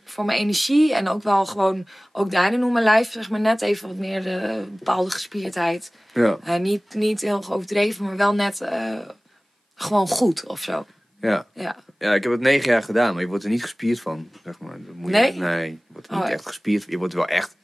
Voor mijn energie en ook wel gewoon... Ook daarin hoe mijn lijf zeg maar net even wat meer de bepaalde gespierdheid. ja, Eh, niet, niet heel overdreven, maar wel net gewoon goed of zo. ja. Ja. ja, ik heb het negen jaar gedaan, maar je wordt er niet gespierd van. Zeg maar. Moet je- Nee? nee, je wordt er Oh, niet ja. echt gespierd. Je wordt wel echt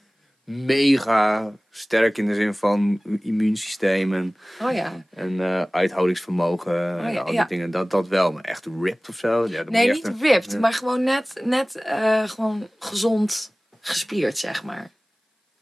mega sterk in de zin van immuunsysteem en, Oh ja. en eh, uithoudingsvermogen. en Oh, ja, al die ja. dingen. Dat, dat wel, maar echt ripped of zo. Nee, niet echt ripped, maar gewoon net, net eh, gewoon gezond gespierd, zeg maar.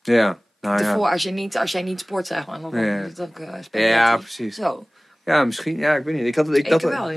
Ja, nou. Tevoren, als, je niet, als jij niet sport, zeg maar, dan is het ook spaghetti. Ja, precies. Zo, Ja, misschien. Ja, ik weet niet. Ik had het, ik, Ik dat, wel,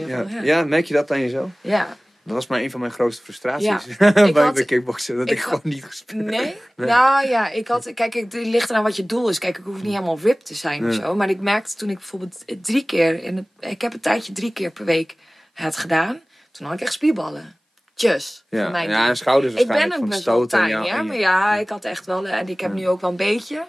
ja, merk je dat aan jezelf? ja. Dat was maar een van mijn grootste frustraties Ja. bij had- de kickboksen. Dat ik, gewoon niet gespeeld Nee? Nou ja, ik had, kijk, het ligt eraan wat je doel is. Kijk, ik hoef niet helemaal ripped te zijn of Ja. zo. Maar ik merkte toen ik bijvoorbeeld drie keer, in ik heb een tijdje drie keer per week het gedaan. Toen had ik echt spierballen. Just, Ja, mijn ja doen. en schouders Ik ben waarschijnlijk ook van best wel tiny, en Maar ja, ik had echt wel, en ik heb nu ook wel een beetje.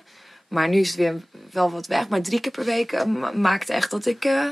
Maar nu is het weer wel wat weg. Maar drie keer per week eh, ma- maakt echt dat ik, eh,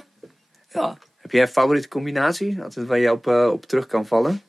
ja. Heb jij een favoriete combinatie? Altijd waar je op, eh, op terug kan vallen?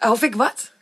Of ik wat?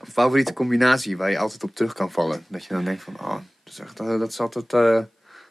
Een favoriete combinatie waar je altijd op terug kan vallen? Dat je dan denkt van, oh, dat is, echt, eh, dat is altijd... eh,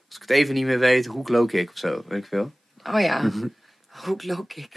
als ik het even niet meer weet, hoek low kick of zo, weet ik veel. Oh ja, hoek low kick.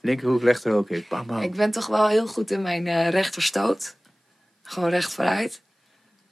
Linkerhoek, rechter low kick. Bam, bam. Ik ben toch wel heel goed in mijn rechterstoot. Gewoon recht vooruit.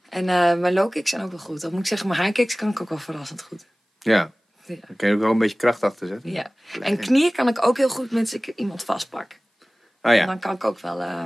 En mijn low kicks zijn ook wel goed. Dat moet ik zeggen, mijn high kicks kan ik ook wel verrassend goed. Ja, Ja. dan kun je ook wel een beetje kracht achter zetten. Ja. En knieën kan ik ook heel goed met ik iemand vastpak. Oh En ja, dan kan ik ook wel... eh,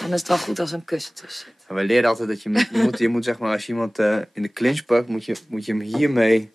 dan is het wel goed als een kussen tussen zit. En wij leren altijd dat je, moet- je moet, je moet zeg maar, als je iemand eh, in de clinch pakt, moet je, moet je hem hiermee,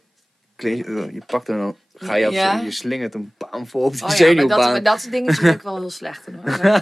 clinch, eh, je pakt hem dan ga je, op, Ja. je slingert hem bam voor op die Oh ja, maar dat, zenuwbaan. maar dat soort dingen vind ik wel heel slecht. hoor.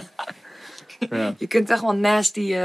Ja. Je kunt echt wel nasty...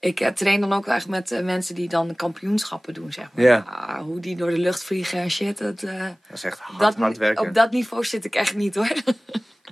ik eh, train dan ook echt met eh, mensen die dan kampioenschappen doen, zeg maar. Ja. Ah, hoe die door de lucht vliegen en shit. Dat, eh, Dat is echt hard, dat, hard werken. op dat niveau zit ik echt niet hoor.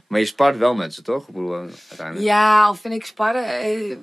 Maar je spart wel met ze, toch? Ik bedoel, uiteindelijk. Ja, of vind ik sparren. eh,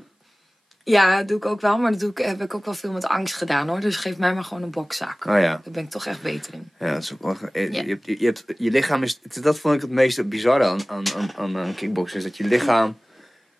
ja, dat doe ik ook wel. Maar dat doe ik, heb ik ook wel veel met angst gedaan hoor. Dus geef mij maar gewoon een bokzak. Oh ja. Daar ben ik toch echt beter in. Ja, dat is ook Ja. je, je, hebt, je lichaam is... Dat vond ik het meest bizarre aan, aan, aan, aan, aan kickboksen. Is dat je lichaam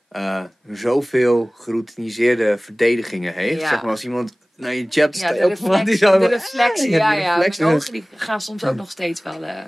eh, zoveel geroutiniseerde verdedigingen heeft. Ja. Zeg maar als iemand naar je jabt, Ja, de, die zo... de. Ja, Ja, ja. reflexen. Mijn ogen die gaan soms ook nog steeds wel. eh.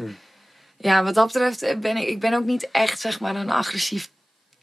Ja, wat dat betreft eh, ben ik, ik ben ook niet echt zeg maar een agressief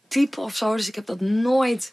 type of zo. Dus ik heb dat nooit,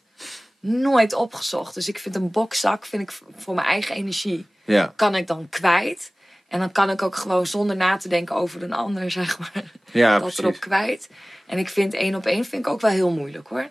nooit opgezocht. Dus ik vind een bokzak vind ik voor mijn eigen energie Ja, kan ik dan kwijt. En dan kan ik ook gewoon zonder na te denken over een ander, zeg maar, ja dat precies. erop kwijt. En ik vind één op één vind ik ook wel heel moeilijk hoor.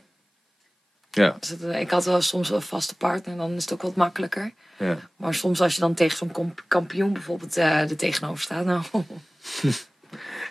Ja, Dus het- ik had wel soms een vaste partner, dan is het ook wat makkelijker. ja. Maar soms als je dan tegen zo'n kampioen bijvoorbeeld eh er tegenover staat, nou,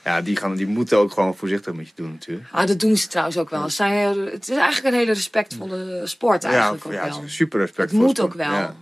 ja die, gaan, die moeten ook gewoon voorzichtig met je doen natuurlijk. ah, dat doen ze trouwens ook wel. Heel- het is eigenlijk een hele respectvolle sport eigenlijk ja, ook ja, wel. super respect Het moet ook wel.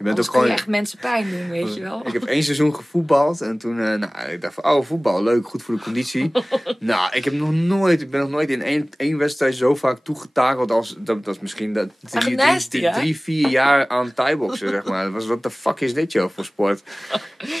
Je bent Anders ook kun je gewoon... echt mensen pijn doen, weet je wel. Ik heb één seizoen gevoetbald en toen uh, nou, ik dacht van, oh voetbal, leuk, goed voor de conditie. nou, ik heb nog nooit, ik ben nog nooit in één, één wedstrijd zo vaak toegetakeld als, dat, dat is misschien dat, drie, nasty, drie, drie, vier jaar aan thaiboxen, zeg maar. Dat was, wat de fuck is dit joh, voor sport?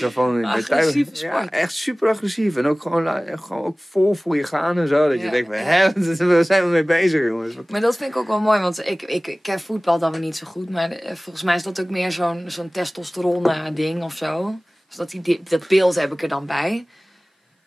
Zo van, Agressieve Thai- Ja, sport. echt super agressief en ook gewoon, gewoon ook vol voor je gaan en zo. Dat je denkt, van, hè, waar zijn we mee bezig jongens? Maar dat vind ik ook wel mooi, want ik, ik, ik ken voetbal dan weer niet zo goed. Maar eh, volgens mij is dat ook meer zo'n zo'n testosteron eh, ding of zo. Dus dat, die, dat beeld heb ik er dan bij.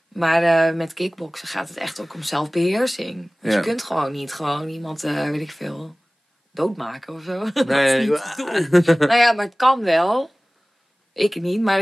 Maar eh, met kickboksen gaat het echt ook om zelfbeheersing. Dus Ja. je kunt gewoon niet gewoon iemand, eh, weet ik veel, doodmaken of zo. Nee, dat is niet nou ja, maar het kan wel. Ik niet, maar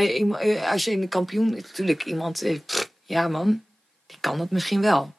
als je in de kampioen... Natuurlijk, iemand... eh, pff, ja man, die kan dat misschien wel.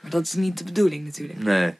Maar dat is niet de bedoeling natuurlijk. Nee,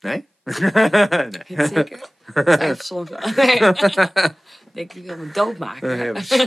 nee. Nee? Zeker? Twijfel soms wel. Nee. Denk ik wil me doodmaken. Precies.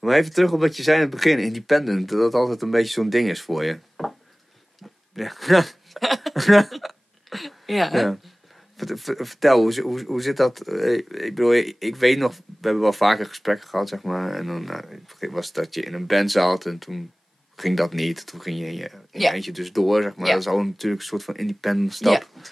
maar even terug op wat je zei in het begin, independent, dat dat altijd een beetje zo'n ding is voor je. Ja. Ja. ja. Vert- ver- Vertel, hoe, hoe, hoe zit dat? eh, Ik bedoel, ik weet nog, we hebben wel vaker gesprekken gehad, zeg maar. En dan nou, was het dat je in een band zat en toen ging dat niet. Toen ging je in je, in je Ja. eentje dus door, zeg maar. Ja. Dat is al natuurlijk een soort van independent stap. Ja.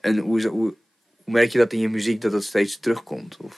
En hoe, is- hoe, hoe merk je dat in je muziek dat het steeds terugkomt? Of,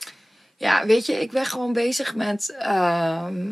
Ja, weet je, ik ben gewoon bezig met ehm,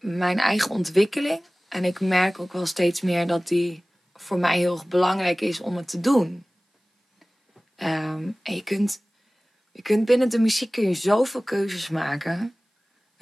mijn eigen ontwikkeling. En ik merk ook wel steeds meer dat die voor mij heel erg belangrijk is om het te doen. Ehm, en je kunt, je kunt binnen de muziek kun je zoveel keuzes maken.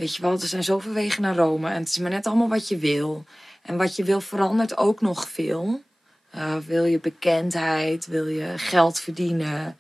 Weet je wel, er zijn zoveel wegen naar Rome. En het is maar net allemaal wat je wil. En wat je wil verandert ook nog veel. Eh, wil je bekendheid? Wil je geld verdienen?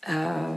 Eh,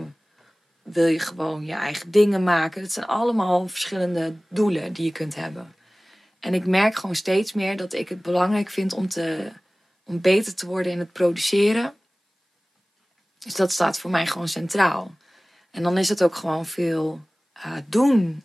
wil je gewoon je eigen dingen maken? Het zijn allemaal verschillende doelen die je kunt hebben. En ik merk gewoon steeds meer dat ik het belangrijk vind om, te, om beter te worden in het produceren. Dus dat staat voor mij gewoon centraal. En dan is het ook gewoon veel eh, doen.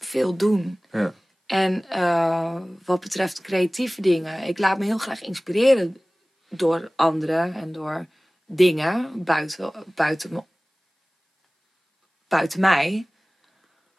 Veel doen. ja. En eh, wat betreft creatieve dingen, ik laat me heel graag inspireren door anderen en door dingen buiten, buiten, me- buiten mij.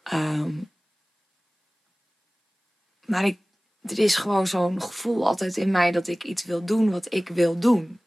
Ehm, maar ik, er is gewoon zo'n gevoel altijd in mij dat ik iets wil doen wat ik wil doen.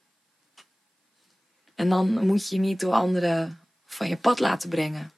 En dan moet je je niet door anderen van je pad laten brengen.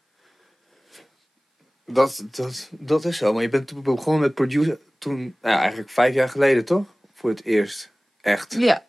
Dat, dat, dat is zo, maar je bent begonnen met producer toen, nou ja, eigenlijk vijf jaar geleden toch? Voor het eerst. Echt. Ja,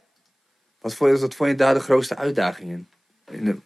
Wat vond je, wat vond je daar de grootste uitdaging in? in de,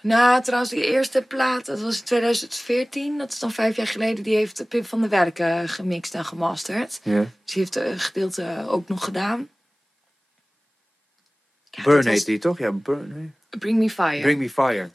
Nou, trouwens, die eerste plaat, dat was in 2014. Dat is dan vijf jaar geleden. Die heeft Pim van der Werken gemixt en gemasterd. ja. Dus die heeft een gedeelte ook nog gedaan. Ja, Burn was- heet die toch? Ja, Burn. nee. Bring Me Fire. Bring Me Fire.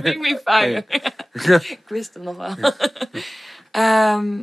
Bring Me Fire. Ik wist hem nog wel. Ehm.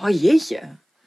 oh jeetje,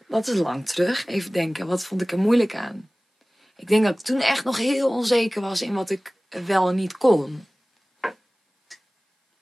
dat is lang terug. Even denken, wat vond ik er moeilijk aan? Ik denk dat ik toen echt nog heel onzeker was in wat ik wel en niet kon.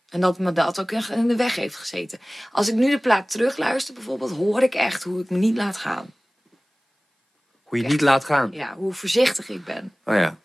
En dat me dat ook echt in de weg heeft gezeten. Als ik nu de plaat terugluister bijvoorbeeld, hoor ik echt hoe ik me niet laat gaan. Hoe je niet laat gaan. Ja, hoe voorzichtig ik ben. Oh ja.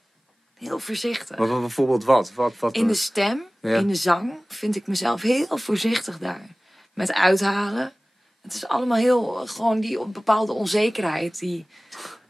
Heel voorzichtig. Maar bijvoorbeeld wat? wat, wat In de stem, Ja. in de zang, vind ik mezelf heel voorzichtig daar. Met uithalen. Het is allemaal heel, gewoon die bepaalde onzekerheid, die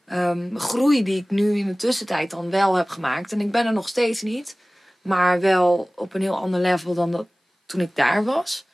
ehm, groei die ik nu in de tussentijd dan wel heb gemaakt. En ik ben er nog steeds niet, maar wel op een heel ander level dan dat toen ik daar was.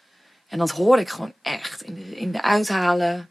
En dat hoor ik gewoon echt in de, in de uithalen,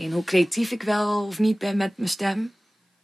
in hoe creatief ik wel of niet ben met mijn stem.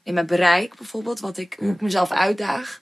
In mijn bereik bijvoorbeeld, wat ik, hoe ik mezelf uitdaag.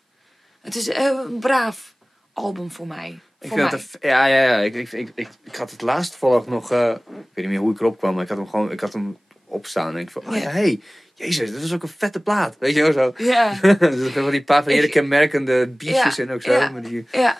Het is eh, een braaf album voor mij. Ik vind het ja, ja, ja. Ik, ik, ik, ik, ik had het laatst toevallig nog. eh, ik weet niet meer hoe ik erop kwam, maar ik had hem gewoon. Ik had hem opstaan. En ik van, oh ja, Ja. hey, jezus, dat is ook een vette plaat. Weet je wel zo. Ja, dus van die paar van hele kenmerkende Ja, en ook zo. ja. Maar die, ja.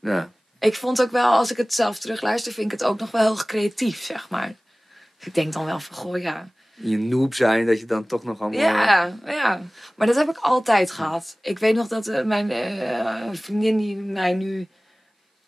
ja. Ik vond ook wel, als ik het zelf terugluister, vind ik het ook nog wel heel creatief, zeg maar. Ik denk dan wel van, goh, ja. Je noob zijn, dat je dan toch nog allemaal... Ja, ja. Maar dat heb ik altijd gehad. Ik weet nog dat eh, mijn eh, vriendin die mij nu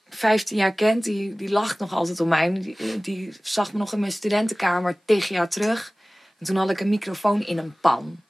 15 jaar kent, die, die lacht nog altijd om mij. Die, eh, die zag me nog in mijn studentenkamer tegen jaar terug. En toen had ik een microfoon in een pan.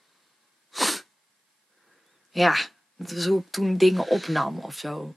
Ja, dat was hoe ik toen dingen opnam of zo.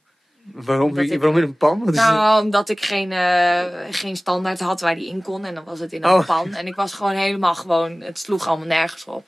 Waarom, Dat ik- waarom in een pan? Nou, omdat ik geen, eh, geen standaard had waar die in kon. En dan was het in een Oh. pan. En ik was gewoon helemaal gewoon... Het sloeg allemaal nergens op.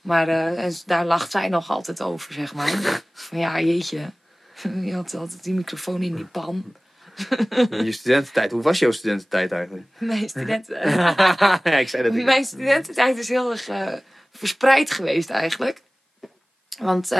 Maar eh, en daar lacht zij nog altijd over, zeg maar. Van ja, jeetje. Je had altijd die microfoon in die pan. Je studententijd. Hoe was jouw studententijd eigenlijk? Mijn, studenten, ja, ik zei dat niet. mijn studententijd is heel erg eh, verspreid geweest eigenlijk. Want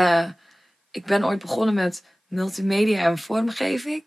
ik ben ooit begonnen met multimedia en vormgeving.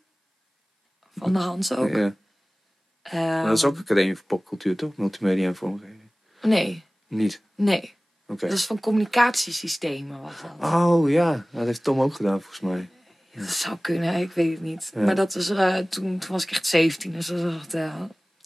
Van de Hans ook. Ja. Dat is ook Academie voor Popcultuur, toch? Multimedia en vormgeving. Nee, Niet? nee. Oké. Dat is van communicatiesystemen was dat. Oh ja, dat heeft Tom ook gedaan volgens mij. Dat zou kunnen, ik weet het niet. Ja. Maar dat was, eh, toen, toen was ik echt 17, dus dat was echt eh,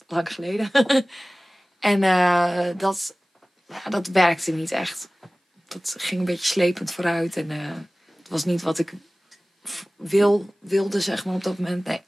lang geleden. en eh, dat, ja, dat werkte niet echt. Dat ging een beetje slepend vooruit. En het was niet wat ik wil, wilde, zeg maar, op dat moment. Nee.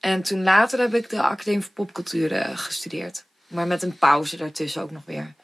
En toen later heb ik de Academie voor Popcultuur eh, gestudeerd. Maar met een pauze daartussen ook nog weer.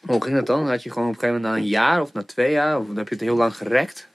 Hoe ging dat dan? Had je gewoon op een gegeven moment na een jaar of na twee jaar? Of heb je het heel lang gerekt?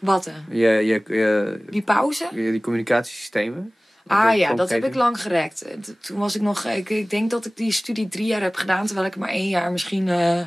Wat? eh? Je, je, je, Die pauze? die communicatiesystemen? Ah ja, dat heb ik lang gerekt. Toen was ik nog, ik, ik denk dat ik die studie drie jaar heb gedaan, terwijl ik maar één jaar misschien eh,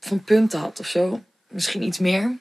van punten had of zo. Misschien iets meer.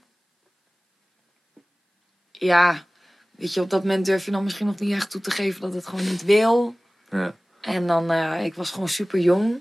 Ja, weet je, op dat moment durf je dan misschien nog niet echt toe te geven dat het gewoon niet wil. Ja. En dan, eh, ik was gewoon super jong.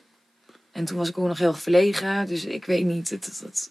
En toen was ik ook nog heel verlegen, dus ik weet niet. Het, het, het-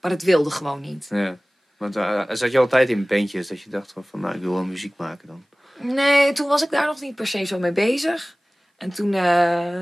maar het wilde gewoon niet. ja. Want eh, zat je altijd in bandjes dat je dacht van, van nou, ik wil wel muziek maken dan? Nee, toen was ik daar nog niet per se zo mee bezig. En toen, eh,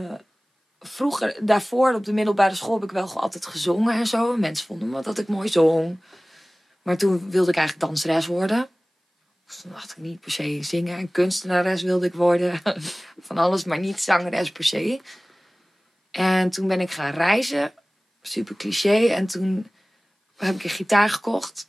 vroeger, daarvoor op de middelbare school heb ik wel altijd gezongen en zo. Mensen vonden me dat ik mooi zong. Maar toen wilde ik eigenlijk danseres worden. Dus toen dacht ik niet per se zingen. En kunstenares wilde ik worden. Van alles, maar niet zangeres per se. En toen ben ik gaan reizen. Super cliché. En toen heb ik een gitaar gekocht.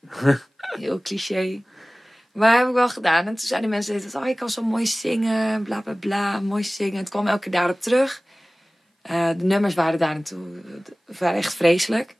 Heel cliché. Maar heb ik wel gedaan. En toen zeiden mensen, oh, je kan zo mooi zingen, bla bla bla, mooi zingen. Het kwam elke keer daarop terug. Eh, de nummers waren daar naartoe, waren echt vreselijk.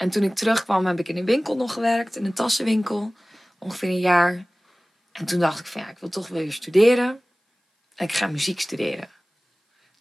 En toen ik terugkwam, heb ik in een winkel nog gewerkt, in een tassenwinkel, ongeveer een jaar. En toen dacht ik van ja, ik wil toch weer studeren. En ik ga muziek studeren.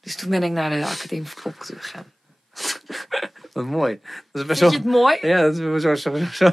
Dus toen ben ik naar de Academie voor Popcultuur gegaan. Wat mooi. Dat is best Vind je wel... het mooi? Ja, dat is wel zo... zo, zo.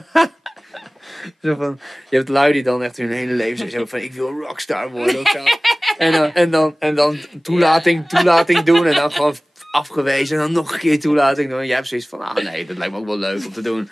Zo van, je hebt lui die dan echt hun hele leven zeggen van ik wil rockstar worden zo. En dan, en dan, en dan toelating, toelating doen en dan gewoon afgewezen en dan nog een keer toelating doen. En jij hebt zoiets van, ah nee, dat lijkt me ook wel leuk om te doen.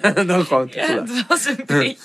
en dan gewoon Ja, dat was een beetje...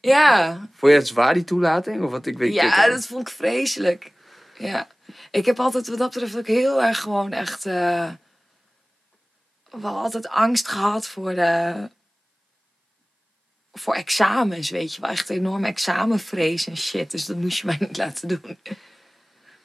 Ja, Vond je het zwaar die toelating? Of wat ik weet Ja, dat vond ik vreselijk. Ja. Ik heb altijd, wat dat betreft, ook heel erg gewoon echt. eh, wel altijd angst gehad voor de. voor examens, weet je wel. Echt enorme examenvrees en shit. Dus dat moest je mij niet laten doen.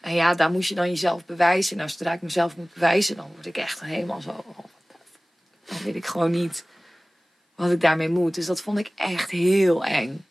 En ja, daar moest je dan jezelf bewijzen. Nou, zodra ik mezelf moet bewijzen, dan word ik echt helemaal zo. oh, Dan weet ik gewoon niet wat ik daarmee moet. Dus dat vond ik echt heel eng.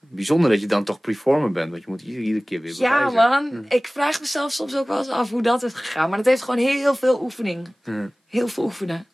Bijzonder dat je dan toch performer bent, want je moet iedere, keer weer Ja, bewijzen. man. Ik vraag mezelf soms ook wel eens af hoe dat is gegaan. Maar dat heeft gewoon heel veel oefening. Ja. Heel veel oefenen.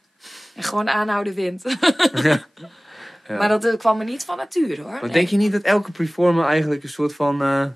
En gewoon aanhouden wint. Ja. Maar dat eh, kwam me niet van nature hoor. Maar Nee. denk je niet dat elke performer eigenlijk een soort van eh,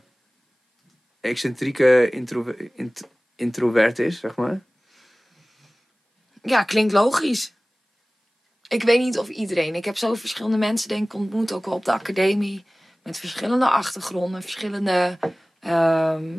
excentrieke intro, int- introvert is, zeg maar? Ja, klinkt logisch. Ik weet niet of iedereen. Ik heb zo verschillende mensen denk ik ontmoet. Ook wel op de academie. Met verschillende achtergronden. Verschillende ehm,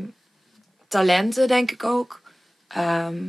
talenten denk ik ook. Ehm,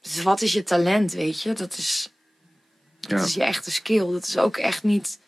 dus wat is je talent, weet je? Dat is... Dat Ja. is je echte skill. Dat is ook echt niet.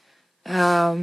ehm,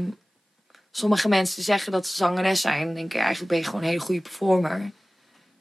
sommige mensen zeggen dat ze zangeres zijn. Dan denk ik, eigenlijk ben je gewoon een hele goede performer.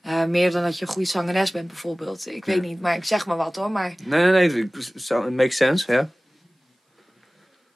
Eh, meer dan dat je een goede zangeres bent, bijvoorbeeld. Ik weet niet, maar ik zeg maar wat hoor. Maar Nee, nee, nee. Het makes sense, ja.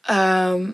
Ehm,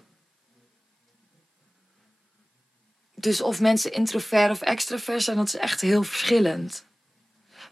dus of mensen introvert of extravert zijn, dat is echt heel verschillend.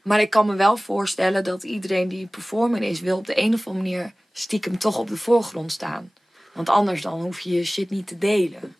Maar ik kan me wel voorstellen dat iedereen die performer is, wil op de een of andere manier stiekem toch op de voorgrond staan. Want anders dan hoef je je shit niet te delen.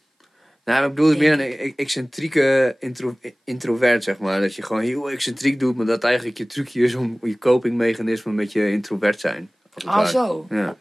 Nou, ik bedoel het meer een e- excentrieke intro, introvert, zeg maar. Dat je gewoon heel excentriek doet, maar dat eigenlijk je trucje is om je copingmechanisme met je introvert zijn. Ah, ware. zo. Ja,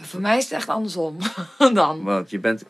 Voor mij is het echt andersom dan. want je bent...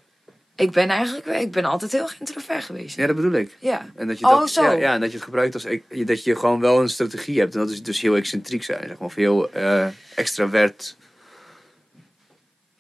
Ik ben eigenlijk, ik ben altijd heel introvert geweest. Ja, dat bedoel ik. Ja. En dat je Oh, dat, zo. Ja, ja, en dat je het gebruikt als... e- Dat je gewoon wel een strategie hebt. En dat is dus heel excentriek zijn, zeg maar. Of heel eh extravert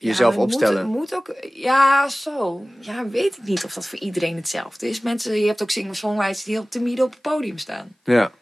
jezelf Ja, opstellen. Moet, moet ook, ja, zo. Ja, weet ik niet of dat voor iedereen hetzelfde is. Mensen, je hebt ook singer-songwriters die heel timide op het podium staan. Ja.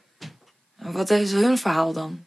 Wat is hun verhaal dan?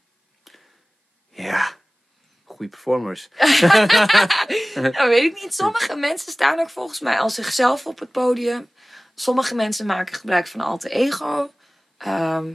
Ja. Goede performers. Nou, weet ik niet. Sommige mensen staan ook volgens mij als zichzelf op het podium. Sommige mensen maken gebruik van alter ego. Ehm,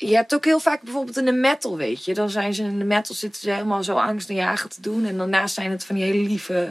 je hebt ook heel vaak bijvoorbeeld in de metal, weet je. Dan zijn ze in de metal zitten ze helemaal zo angstaanjagend te doen. En daarnaast zijn het van die hele lieve,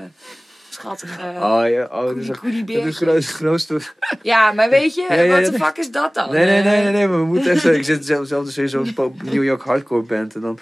schattige... Oh ja, oh, dat is, dat het grootste, Ja, maar weet je, Ja, ja, wat de fuck is dat dan? Nee, nee, nee, Eh, nee, nee, maar we moeten echt. Ik zit zelf, zelf dus in zo'n New York hardcore band. En dan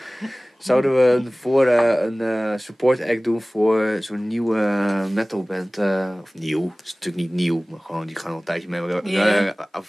zouden we voor eh, een eh, support act doen voor zo'n nieuwe metal band. of nieuw, is natuurlijk niet nieuw, maar gewoon die gaan al een tijdje mee.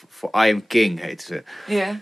Voor I Am King heet ze. Ja.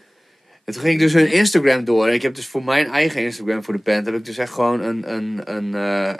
En toen ging ik dus hun Instagram door. En ik heb dus voor mijn eigen Instagram voor de band... heb ik dus echt gewoon een, een, een, eh,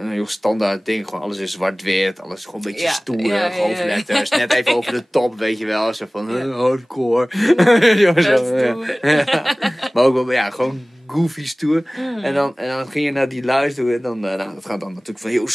een heel standaard ding. Gewoon alles is zwart-wit. Alles gewoon een beetje Ja, stoer. ja, ja, ja. hoofdletters. Net even over de top, weet je wel. Zo van, eh, hardcore. ja, Dat zo. Ja. Maar ook wel, ja, gewoon goofy stoer. Mm. En, dan, en dan ging je naar die luisteren. En dan, eh, nou, dat gaat dan natuurlijk van heel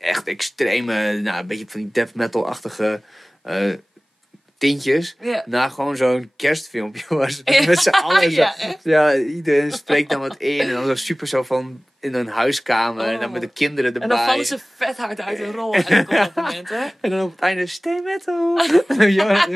echt extreme... Nou, een beetje van die death metal-achtige... tintjes Ja. naar gewoon zo'n kerstfilmpje ze Ja, met z'n allen zo, ja, iedereen spreekt dan wat in en dan zo super zo van in een huiskamer en dan Oh. met de kinderen erbij En dan vallen ze vet hard uit hun rol op moment, hè? en dan op het einde stay metal ja,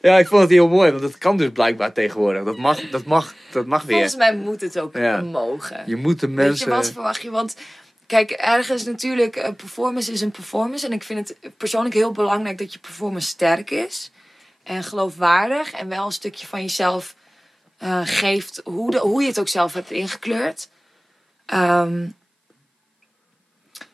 en ik vond het heel mooi want dat kan dus blijkbaar tegenwoordig dat mag dat mag dat mag Volgens weer mij moet het ook mogen. je moet de Weet je, mensen wat verwacht je? Want kijk, ergens natuurlijk, een performance is een performance. En ik vind het persoonlijk heel belangrijk dat je performance sterk is. En geloofwaardig. En wel een stukje van jezelf eh, geeft hoe, de, hoe je het ook zelf hebt ingekleurd. Ehm,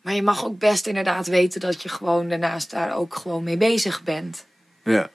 maar je mag ook best inderdaad weten dat je gewoon daarnaast daar ook gewoon mee bezig bent. ja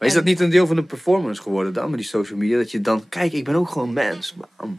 maar is dat niet een deel van de performance geworden dan met die social media dat je dan kijk ik ben ook gewoon mens bam.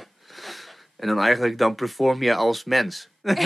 En dan eigenlijk dan perform je als mens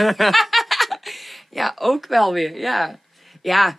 Ja, ook wel weer. Ja, ja.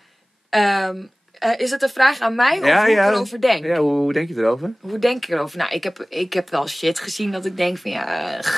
ehm, eh, is het een vraag aan mij of Ja, hoe ja. ik erover denk? ja hoe, hoe denk je erover Hoe denk ik erover? Nou, ik heb, ik heb wel shit gezien dat ik denk van ja, eh,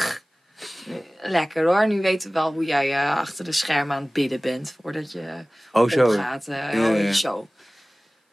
lekker hoor. Nu weten we wel hoe jij eh, achter de schermen aan het bidden bent voordat je oh zo opgaat. eh Ja, oh,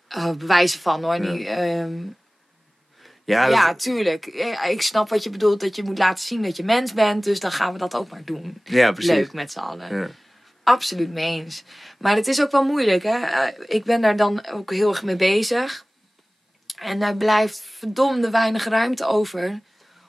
ja. bewijzen van hoor. Ja. Ehm, ja, ja, dat- tuurlijk. Eh, Ik snap wat je bedoelt. Dat je moet laten zien dat je mens bent. Dus dan gaan we dat ook maar doen. ja precies Leuk met z'n allen. Ja. Absoluut mee eens. Maar het is ook wel moeilijk, hè? Eh, ik ben daar dan ook heel erg mee bezig. En daar blijft verdomde weinig ruimte over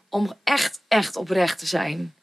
om echt, echt oprecht te zijn.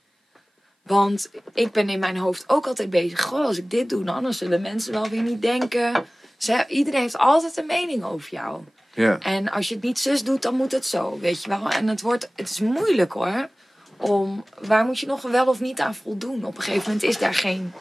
Want ik ben in mijn hoofd ook altijd bezig. Goh, als ik dit doe, dan zullen mensen wel weer niet denken. Ze, iedereen heeft altijd een mening over jou. Ja. En als je het niet zus doet, dan moet het zo, weet je wel. En het, wordt, het is moeilijk hoor. Om, waar moet je nog wel of niet aan voldoen? Op een gegeven moment is daar geen...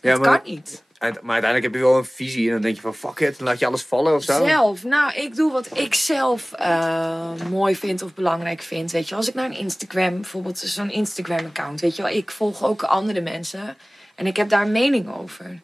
ja, het maar, kan niet. maar uiteindelijk heb je wel een visie en dan denk je van fuck it, dan laat je alles vallen of zo. Zelf, nou, ik doe wat ik zelf eh, mooi vind of belangrijk vind. Weet je, als ik naar een Instagram, bijvoorbeeld zo'n Instagram-account, weet je wel, ik volg ook andere mensen en ik heb daar een mening over.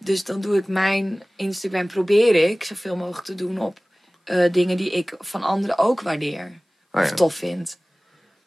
Dus dan doe ik mijn Instagram, probeer ik zoveel mogelijk te doen op eh, dingen die ik van anderen ook waardeer of ja. tof vind.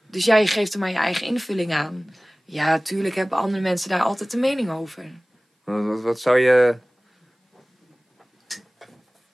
Dus jij geeft er maar je eigen invulling aan. Ja, natuurlijk hebben andere mensen daar altijd een mening over. Wat, wat, wat zou je...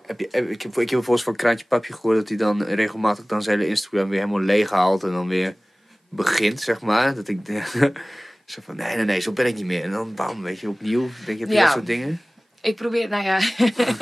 Heb je, heb- ik, heb, ik heb bijvoorbeeld van Kraantje Papje gehoord dat hij dan regelmatig dan zijn hele Instagram weer helemaal leeg haalt en dan weer begint, zeg maar. Dat ik, Zo van, nee, nee, nee, zo ben ik niet meer. En dan bam, weet je, opnieuw. Denk je, heb je Ja. dat soort dingen? Ik probeer, nou ja.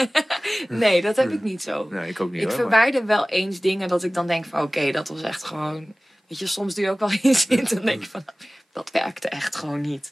nee, dat heb ik niet zo. Nee, ik ook niet Ik hoor. maar- verwijder wel eens dingen dat ik dan denk van oké, dat was echt gewoon. Weet je, soms doe je ook wel iets in. Dan denk je van dat werkte echt gewoon niet.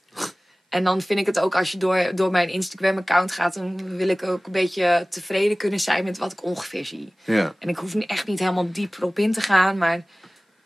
En dan vind ik het ook als je door, door mijn Instagram account gaat, dan wil ik ook een beetje tevreden kunnen zijn met wat ik ongeveer zie. Ja, En ik hoef niet- echt niet helemaal diep erop in te gaan, maar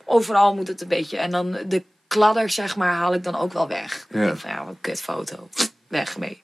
overal moet het een beetje. En dan de kladder, zeg maar, haal ik dan ook wel weg. Ja. Ik denk van ja, wat een kutfoto. Weg mee.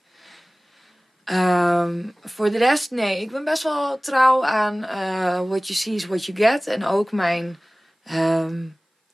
Ehm, voor de rest, nee. Ik ben best wel trouw aan eh, what you see is what you get. En ook mijn ehm,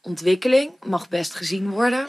ontwikkeling mag best gezien worden.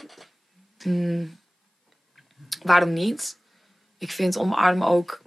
Hmm, waarom niet? Ik vind omarmen ook...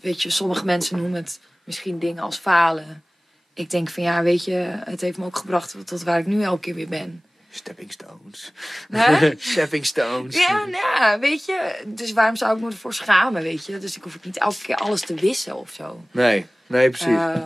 Weet je, sommige mensen noemen het misschien dingen als falen. Ik denk van ja, weet je, het heeft me ook gebracht tot waar ik nu elke keer weer ben. Stepping stones. Stepping stones. Ja, nou ja, weet je. Dus waarom zou ik me ervoor schamen, weet je? Dus ik hoef ook niet elke keer alles te wissen of zo. Nee, nee, precies. Eh,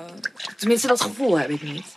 tenminste, dat gevoel heb ik niet.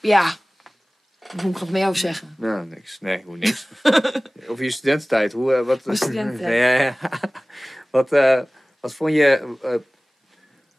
Ja. Wat moet ik nog meer over zeggen? Nou, niks. Nee, hoe niks. Over je studententijd. Hoe, eh, wat, Mijn studententijd. Ja, ja, ja. wat, eh, wat vond je...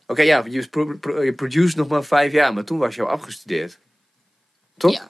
Oké, ja, je, pro, pro- je produce nog maar vijf jaar, maar toen was je al afgestudeerd. Toch? Ja.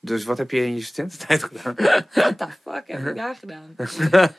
Dus wat heb je in je studententijd gedaan? What the fuck heb ik daar gedaan?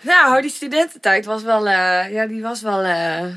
nou, die studententijd was wel... eh, ja, die was wel... eh,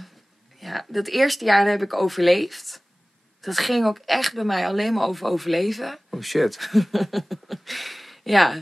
ja, dat eerste jaar heb ik overleefd. Dat ging ook echt bij mij alleen maar over overleven. Oh shit. Ja.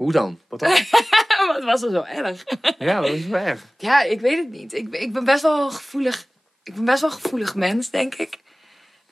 Hoe dan? Wat dan? Wat was er zo erg? ja, dat is wel erg. Ja, ik weet het niet. Ik, ben- ik ben best wel een gevoelig. Ik ben best wel een gevoelig mens, denk ik.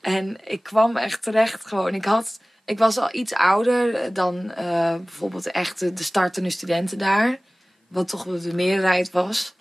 En ik kwam echt terecht gewoon. Ik had. Ik was al iets ouder dan eh, bijvoorbeeld echt de, de startende studenten daar. Wat toch wel de meerderheid was.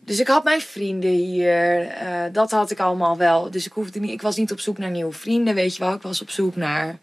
Dus ik had mijn vrienden hier. eh, dat had ik allemaal wel. Dus ik, hoefde niet, ik was niet op zoek naar nieuwe vrienden, weet je wel. Ik was op zoek naar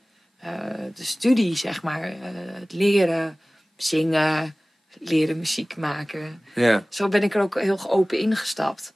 de studie, zeg maar. Eh, het leren, zingen, leren muziek maken. Ja. Zo ben ik er ook heel open ingestapt.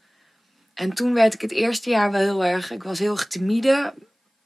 En toen werd ik het eerste jaar wel heel erg... Ik was heel erg timide.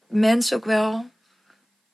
Mens ook wel.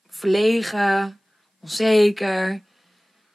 Verlegen. Onzeker.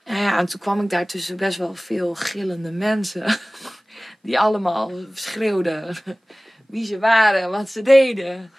En, ja, en toen kwam ik daar tussen best wel veel gillende mensen. Die allemaal schreeuwden wie ze waren, wat ze deden.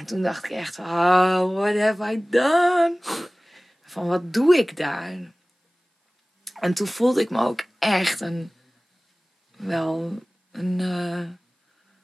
En toen dacht ik echt, oh, what have I done? Van, wat doe ik daar? En toen voelde ik me ook echt een, wel een eh,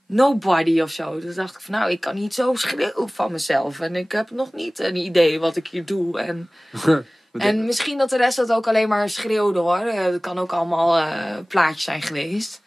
nobody of zo. Dus dacht ik van, nou, ik kan niet zo schreeuwen van mezelf. En ik heb nog niet een idee wat ik hier doe. En, en misschien dat de rest dat ook alleen maar schreeuwde hoor. Eh, Het kan ook allemaal eh, plaatjes zijn geweest.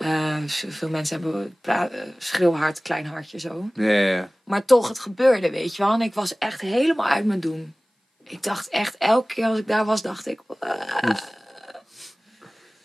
Eh, veel mensen hebben eh, schreeuwhart, klein hartje zo. Ja, ja, ja. Maar toch, het gebeurde, weet je wel. En ik was echt helemaal uit mijn doen. Ik dacht echt, elke keer als ik daar was, dacht ik... "Ah."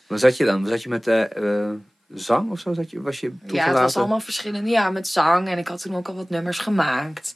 Waar zat je dan? Zat je met eh, zang of zo? Zat je, was je toegelaten? Ja, het was allemaal verschillende. Ja, met zang. En ik had toen ook al wat nummers gemaakt.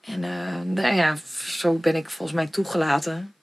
En nou ja, zo ben ik volgens mij toegelaten.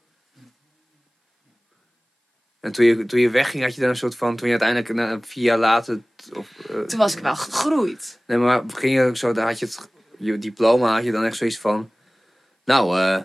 En toen je, toen je wegging, had je dan een soort van... Toen je uiteindelijk na, vier jaar later... Of, eh, Toen was ik wel gegroeid. Nee, maar ging je ook zo... Dan had je het... Je diploma had je dan echt zoiets van... Nou, eh...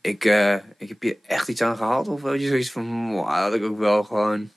ik, eh, ik heb hier echt iets aan gehad. Of had je zoiets van... Wow, dat had ik ook wel gewoon...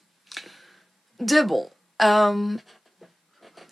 Dubbel. Ehm,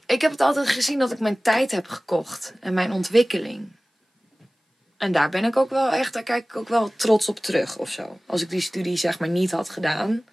ik heb het altijd gezien dat ik mijn tijd heb gekocht. En mijn ontwikkeling. En daar ben ik ook wel echt, daar kijk ik ook wel trots op terug of zo. Als ik die studie zeg maar niet had gedaan,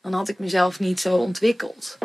dan had ik mezelf niet zo ontwikkeld.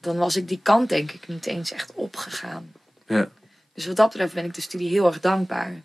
Dan was ik die kant denk ik niet eens echt opgegaan. Ja. Dus wat dat betreft ben ik de studie heel erg dankbaar.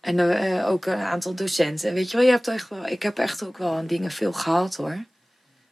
En eh, ook een aantal docenten. Weet je wel, je hebt echt wel, ik heb echt ook wel aan dingen veel gehad hoor.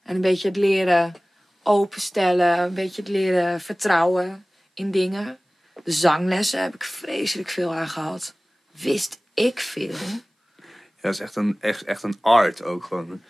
En een beetje het leren openstellen, een beetje het leren vertrouwen in dingen. De zanglessen heb ik vreselijk veel aan gehad. Wist ik veel. Ja, dat is echt een, echt, echt een art ook gewoon.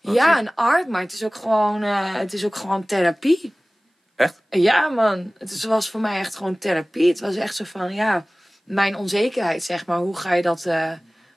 Ja, een art, maar het is ook gewoon, eh, het is ook gewoon therapie. Echt? Ja, man. Het was voor mij echt gewoon therapie. Het was echt zo van, ja, mijn onzekerheid, zeg maar. Hoe ga je dat, eh,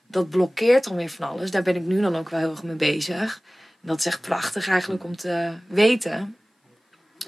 dat blokkeert dan weer van alles. Daar ben ik nu dan ook wel heel erg mee bezig. En dat is echt prachtig eigenlijk om te weten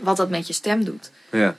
wat dat met je stem doet. Ja.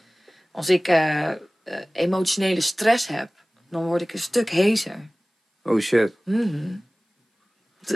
Als ik, eh, emotionele stress heb, dan word ik een stuk hezer. Oh shit.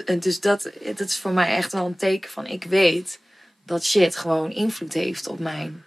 En Dus dat, dat is voor mij echt wel een teken van ik weet dat shit gewoon invloed heeft op mijn.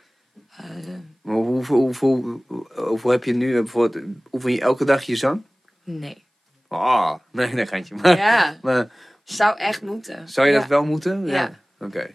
eh, Maar hoeveel, hoeveel, hoeveel heb je nu? Bijvoorbeeld, oefen je elke dag je zang? nee. Ah, nee, nee, geintje. Maar, Ja, maar zou echt moeten. zou je Ja. dat wel moeten? Ja. Oké.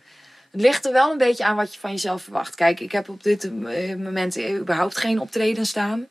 Het ligt er wel een beetje aan wat je van jezelf verwacht. Kijk, ik heb op dit eh, moment überhaupt geen optreden staan.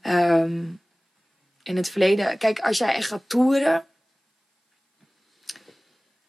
Ehm, in het verleden, kijk, als jij echt gaat toeren.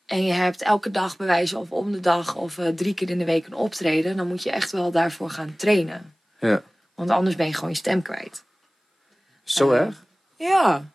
En je hebt elke dag bewijzen of om de dag of eh, drie keer in de week een optreden. Dan moet je echt wel daarvoor gaan trainen. Ja. Want anders ben je gewoon je stem kwijt. Zo Eh, erg? Ja.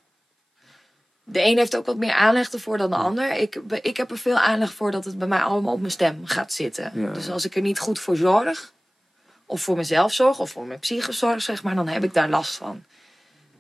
De een heeft ook wat meer aanleg ervoor dan de ander. Ik, ik heb er veel aanleg voor dat het bij mij allemaal op mijn stem gaat zitten. Ja. Dus als ik er niet goed voor zorg, of voor mezelf zorg, of voor mijn psyche zorg, zeg maar, dan heb ik daar last van.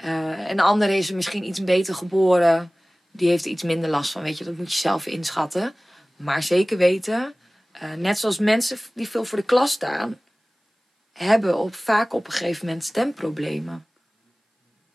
Eh, en de andere is er misschien iets beter geboren. Die heeft er iets minder last van. Weet je, dat moet je zelf inschatten. Maar zeker weten, eh, net zoals mensen die veel voor de klas staan, hebben op, vaak op een gegeven moment stemproblemen.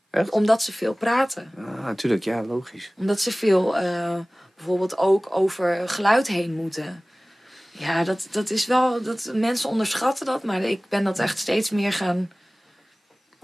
Echt? Omdat ze veel praten. Ah, natuurlijk. Ja, logisch. Omdat ze veel eh, bijvoorbeeld ook over geluid heen moeten. Ja, dat, dat is wel. Dat, mensen onderschatten dat, maar ik ben dat echt steeds meer gaan.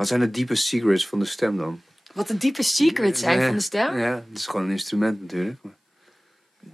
Wat zijn de diepe secrets van de stem dan? Wat de diepe secrets zijn Ja, van de stem. Ja, het is gewoon een instrument natuurlijk.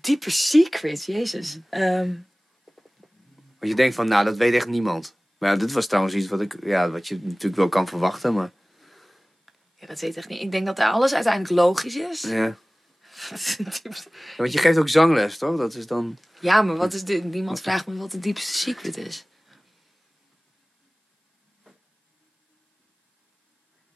Diepe secrets, Jezus. Ehm, Want je denkt van, nou, dat weet echt niemand. Maar ja, dit was trouwens iets wat, ik, ja, wat je natuurlijk wel kan verwachten. Maar ja, dat weet ik echt niet. Ik denk dat daar alles uiteindelijk logisch is. ja. Ja, Want je geeft ook zangles, toch? Dat is dan... ja, maar wat is de, niemand vraagt me wat de diepste secret is.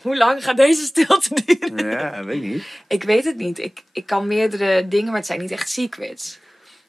Hoe lang gaat deze stilte duren? Ja, weet ik niet. Ik weet het niet. Ik, ik kan meerdere dingen, maar het zijn niet echt secrets.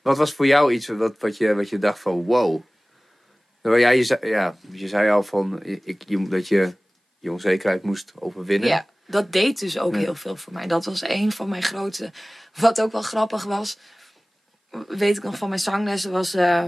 Wat was voor jou iets wat, wat, je, wat je dacht van, wow. Nou, ja, je, zei, ja, je zei al van, ik, je, dat je je onzekerheid moest overwinnen. Ja, dat deed dus ook Ja. heel veel voor mij. Dat was een van mijn grote... Wat ook wel grappig was, weet ik nog van mijn zanglessen, was eh,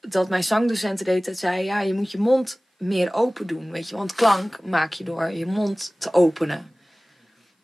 dat mijn zangdocent deed dat zei, ja, je moet je mond meer open doen, weet je. Want klank maak je door je mond te openen.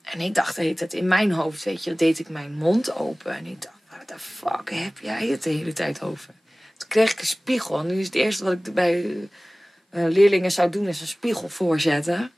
En ik dacht, heet het in mijn hoofd, weet je, deed ik mijn mond open. En ik dacht, what the fuck heb jij het de hele tijd over? Toen kreeg ik een spiegel. Nu is het eerste wat ik bij eh, leerlingen zou doen, is een spiegel voorzetten.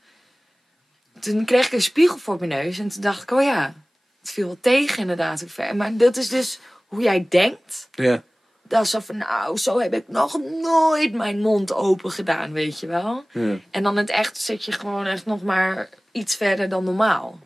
Toen kreeg ik een spiegel voor mijn neus. En toen dacht ik, oh ja, het viel wel tegen inderdaad. Maar dat is dus hoe jij denkt. Ja. Dat zo van, nou, zo heb ik nog nooit mijn mond open gedaan, weet je wel. ja. En dan in het echt zit je gewoon echt nog maar iets verder dan normaal.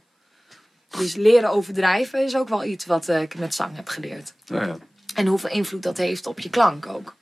Dus leren overdrijven is ook wel iets wat eh, ik met zang heb geleerd. Ja. En hoeveel invloed dat heeft op je klank ook.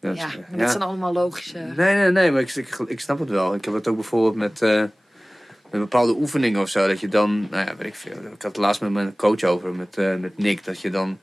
Dat Ja, dat zijn allemaal logische... Nee, nee, nee, maar ik, ik, ik snap het wel. Ik heb het ook bijvoorbeeld met, eh, met bepaalde oefeningen of zo. Dat je dan, nou ja, weet ik veel. Ik had het laatst met mijn coach over, met, eh, met Nick. Dat je dan,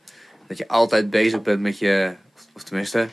dat je altijd bezig bent met je, of, tenminste,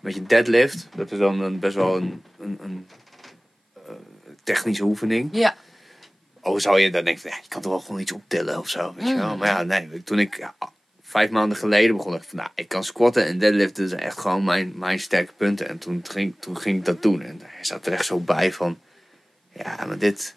met je deadlift. Dat is dan een, best wel een, een, een eh, technische oefening. Ja, Oh, zou je dan denken, ja, je kan toch wel gewoon iets optillen of zo, weet je wel. Mm. Maar ja, nee, toen ik ja, vijf maanden geleden begon, dacht ik van, nou, ik kan squatten en deadliften zijn echt gewoon mijn, mijn sterke punten. En toen ging, toen ging ik dat doen en hij zat er echt zo bij van, ja, maar dit,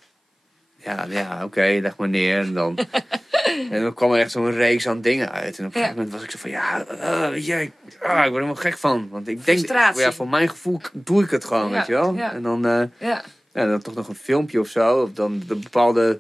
ja, ja oké, leg maar neer. En dan, en dan kwam er echt zo'n reeks aan dingen uit. En op een gegeven moment was ik zo van, ja, eh, weet je, ik, ah, ik word er helemaal gek van. Want ik denk, ja, voor mijn gevoel doe ik het gewoon, weet je wel. En dan... eh, ja. ja, dan toch nog een filmpje of zo. Of dan de bepaalde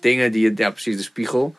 dingen die je... Ja, precies, de spiegel.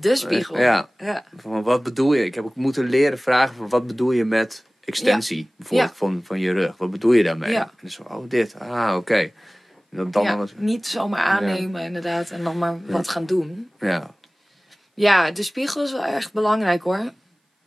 De spiegel. Eh, ja. ja. Van wat bedoel je? Ik heb ook moeten leren vragen van wat bedoel je met extensie? Bijvoorbeeld Ja. van, van je rug. Wat bedoel je daarmee? En dan zo, oh dit. Ah, oké. Dan, dan Ja, alles... Niet zomaar aannemen inderdaad en dan maar wat gaan doen. Ja. Ja, de spiegel is wel echt belangrijk hoor.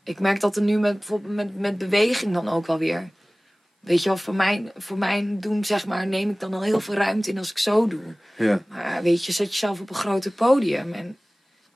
Ik merk dat er nu met, bijvoorbeeld met, met beweging dan ook wel weer. Weet je wel, voor mijn, voor mijn doen zeg maar neem ik dan al heel veel ruimte in als ik zo doe. Ja. Maar weet je, zet jezelf op een groter podium. En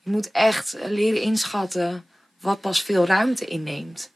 je moet echt leren inschatten wat pas veel ruimte inneemt.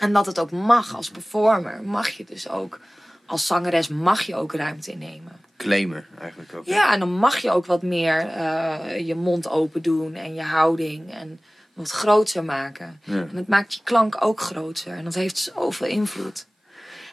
En dat het ook mag als performer. Mag je dus ook als zangeres mag je ook ruimte innemen. Claimen eigenlijk ook. Ja, en dan mag je ook wat meer eh, je mond open doen en je houding. En wil het grootser maken. Ja. En het maakt je klank ook groter. En dat heeft zoveel invloed.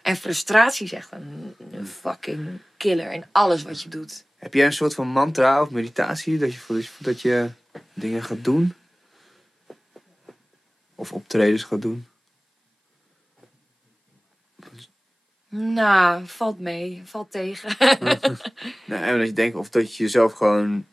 En frustratie is echt een, een fucking killer in alles wat je doet. Heb jij een soort van mantra of meditatie dat je voelt dat je dingen gaat doen? Of optredens gaat doen? Nou, valt mee, valt tegen. Nee, maar dat je denkt, of dat je jezelf gewoon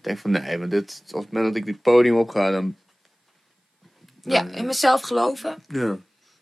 denkt van nee, maar dit, als het moment dat ik dit podium op ga, dan. ja, in mezelf geloven. Ja.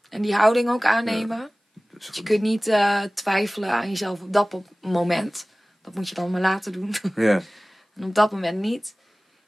En die houding ook aannemen. Dus, Dus je kunt niet eh, twijfelen aan jezelf op dat moment. Dat moet je dan maar later doen. ja. En op dat moment niet.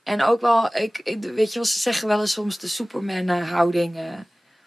En ook wel, ik, ik- weet je wel, ze zeggen wel eens soms de Superman-houding. eh,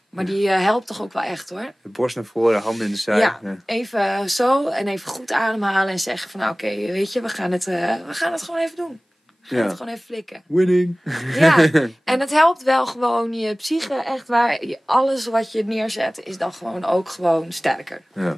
maar die eh, helpt toch ook wel echt hoor. De borst naar voren, handen in de zij. Ja, Ja. even zo en even goed ademhalen en zeggen van nou, oké, weet je, we gaan, het, eh, we gaan het gewoon even doen. We gaan Ja. het gewoon even flikken. Winning. Ja, en het helpt wel gewoon je psyche echt waar. Alles wat je neerzet is dan gewoon ook gewoon sterker. Ja.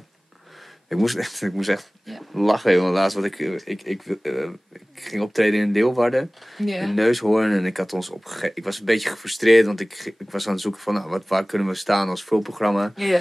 Ik moest echt, ik moest echt Ja. lachen, jongen. Laatst, wat ik, ik, ik, eh, ik ging optreden in Leeuwarden. Ja. in Neushoorn. En ik had ons opgegeven. Ik was een beetje gefrustreerd, want ik, ik was aan het zoeken van nou, wat, waar kunnen we staan als vulprogramma. Ja.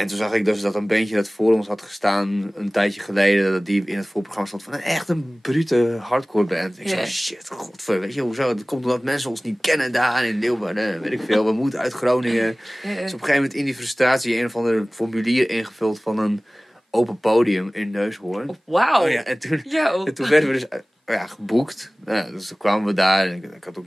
En toen zag ik dus dat een bandje dat voor ons had gestaan een tijdje geleden, dat die in het voorprogramma stond van een echt een brute hardcore band. Ik zei, shit, godver, weet je hoezo? Het komt omdat mensen ons niet kennen daar in Leeuwarden, weet ik veel. We moeten uit Groningen. Ja. Dus op een gegeven moment in die frustratie een of ander formulier ingevuld van een open podium in Neushoorn. Wauw. Oh ja, en toen, Yo. en toen werden we dus eh, ja, geboekt. Nou, dus toen kwamen we daar. En ik, ik had ook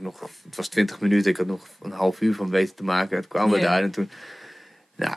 nog, het was 20 minuten, ik had nog een half uur van weten te maken. Toen kwamen we daar en toen, nou,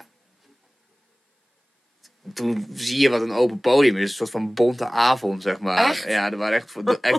toen zie je wat een open podium is. Een soort van bonte avond, zeg maar. Echt? Ja, er waren echt,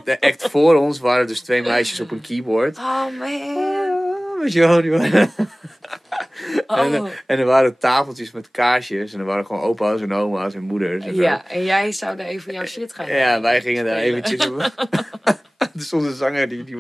de, act voor ons waren dus twee meisjes op een keyboard. Oh man. Ah, Weet je wel, die waren- En, Oh. en er waren tafeltjes met kaarsjes. En er waren gewoon opa's en oma's en moeders. En zo. Ja, en jij zou daar even jouw shit gaan Ja, wij gingen daar eventjes op. stond een zanger die, die...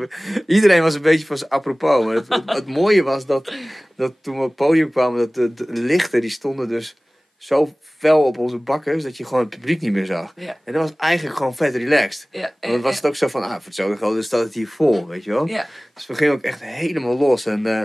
Iedereen was een beetje van zijn apropos. Maar het, het, het mooie was dat, dat toen we op het podium kwamen... dat de, de lichten die stonden dus zo fel op onze bakken... dat je gewoon het publiek niet meer zag. Ja, En dat was eigenlijk gewoon vet relaxed. ja. Want dan was het ook zo van... Ah, voor hetzelfde geld dus staat het hier vol, weet je wel. Ja, Dus we gingen ook echt helemaal los. En eh,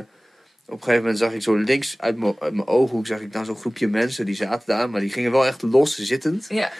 op een gegeven moment zag ik zo links uit mijn, uit mijn ooghoek... zag ik dan zo'n groepje mensen die zaten daar... maar die gingen wel echt los zittend. ja.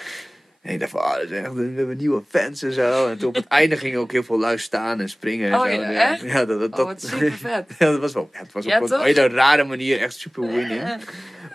En ik dacht van, ah, dat is echt, we hebben nieuwe fans en zo. En toen op het einde gingen ook heel veel lui staan en springen en Oh zo. ja, echt? Ja, dat, dat, Oh, dat, super vet. ja, dat was wel, ja, het was Ja, op een hele rare manier echt super winning.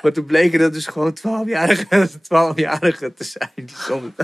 Maar toen bleken dat dus gewoon 12-jarigen 12 te zijn. Die stonden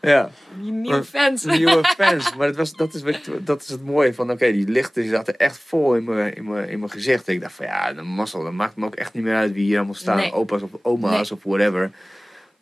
ja, nieuwe fans. nieuwe fans. Maar het was, dat, is, dat is het mooie van, oké, die lichten die zaten echt vol in mijn, in mijn, in mijn gezicht. En ik dacht van, ja, de mazzel, dat maakt me ook echt niet meer uit wie hier allemaal staan. Nee. Opa's of oma's of whatever.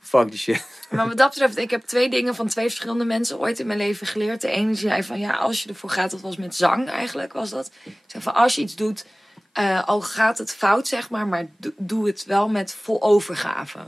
Fuck die shit. Maar wat dat betreft, ik heb twee dingen van twee verschillende mensen ooit in mijn leven geleerd. De ene zei van ja, als je ervoor gaat, dat was met zang eigenlijk, was dat. Ik zei van als je iets doet, eh, al gaat het fout, zeg maar, maar do- doe het wel met vol overgave.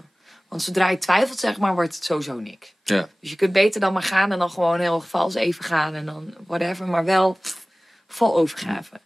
Want zodra je twijfelt, zeg maar, wordt het sowieso niks. Ja. Dus je kunt beter dan maar gaan en dan gewoon heel vals even gaan en dan whatever, maar wel pff, vol overgave.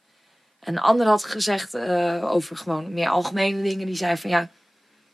En een ander had gezegd eh, over gewoon meer algemene dingen. Die zei van ja,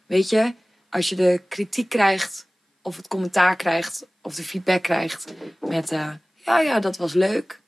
weet je, als je de kritiek krijgt of het commentaar krijgt of de feedback krijgt met eh, ja, ja, dat was leuk.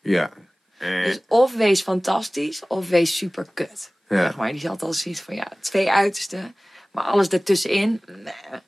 Ja. Eh, Dus of wees fantastisch of wees super kut. ja. Zeg maar. Die had al zoiets van ja, twee uitersten. Maar alles ertussenin, nee.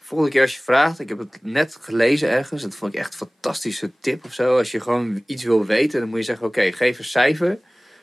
Volgende keer als je vraagt, ik heb het net gelezen ergens, dat vond ik echt een fantastische tip of zo. Als je gewoon iets wil weten, dan moet je zeggen: oké, geef een cijfer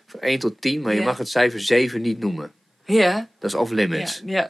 van 1 tot 10, maar je mag het cijfer 7 niet noemen. Ja, Dat is off ja, limits. ja.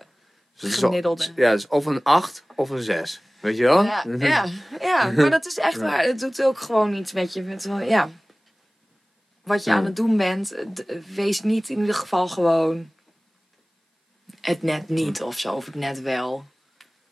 Dus het is gemiddelde. ja, dus of een 8 of een 6. Weet je wel? Ja, ja, ja, maar dat is echt waar. Het doet ook gewoon iets met je. Met, wel- ja. Wat je aan het doen bent, d- wees niet in ieder geval gewoon het net niet of zo, of het net wel.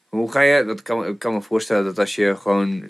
Hoe ga je, dat kan, ik kan me voorstellen dat als je gewoon.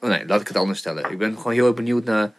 Oh nee, laat ik het anders stellen. Ik ben gewoon heel erg benieuwd naar.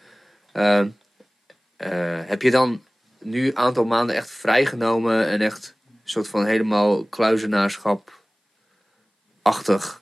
eh, eh, heb je dan nu een aantal maanden echt vrijgenomen en echt een soort van helemaal kluizenaarschap-achtig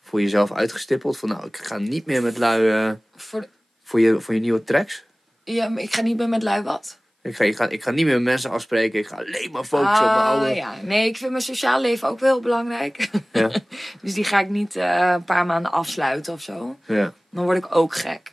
voor jezelf uitgestippeld? Van nou, ik ga niet meer met lui eh, Voor, voor, je, voor je nieuwe tracks. ja, maar ik ga niet meer met lui wat. Ik ga, ik, ga, ik ga niet meer met mensen afspreken. Ik ga alleen maar focussen op mijn Ah, oude. ja. Nee, ik vind mijn sociaal leven ook wel heel belangrijk. Ja. dus die ga ik niet eh, een paar maanden afsluiten of zo. Ja. Dan word ik ook gek.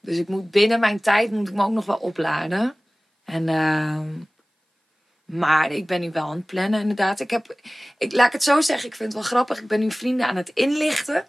Dus ik moet binnen mijn tijd moet ik me ook nog wel opladen. En, ehm, maar ik ben nu wel aan het plannen, inderdaad. Ik heb, ik, laat ik het zo zeggen, ik vind het wel grappig. Ik ben nu vrienden aan het inlichten.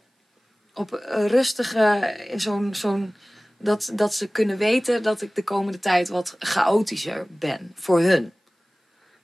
Op een rustige, in zo'n, zo'n, dat, dat ze kunnen weten dat ik de komende tijd wat chaotischer ben voor hun.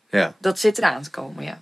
Ja. Dat zit eraan te komen, ja.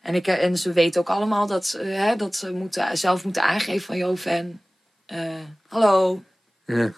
En, ik, en ze weten ook allemaal dat, ze, hè, dat ze moeten, zelf moeten aangeven van... Yo, fan, eh, hallo, Ja.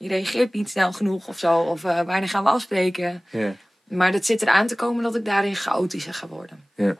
Je reageert niet snel genoeg of zo. Of eh, wanneer gaan we afspreken? Ja. Maar dat zit eraan te komen dat ik daarin chaotischer ga worden. ja.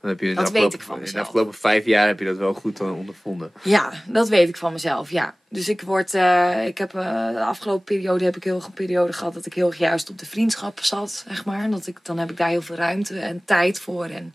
Dan heb je Dat weet ik van In de mezelf. afgelopen vijf jaar heb je dat wel goed eh, ondervonden. Ja, dat weet ik van mezelf, ja. Dus ik word, eh, ik heb de afgelopen periode heb ik heel een periode gehad dat ik heel juist op de vriendschap zat, zeg maar. Dat ik, dan heb ik daar heel veel ruimte en tijd voor en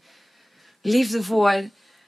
liefde voor.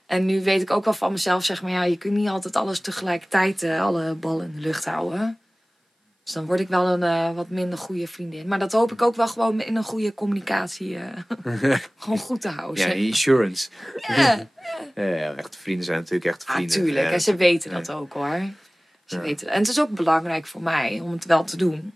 En nu weet ik ook wel van mezelf, zeg maar, ja, je kunt niet altijd alles tegelijkertijd, eh, alle ballen in de lucht houden. Dus dan word ik wel een eh, wat minder goede vriendin. Maar dat hoop ik ook wel gewoon in een goede communicatie eh, gewoon goed te houden. Ja, insurance. Ja. Echte vrienden zijn natuurlijk echte Ah, vrienden. tuurlijk. Ja, en ze weten dat ook hoor. Ze Ja. weten. En het is ook belangrijk voor mij om het wel te doen.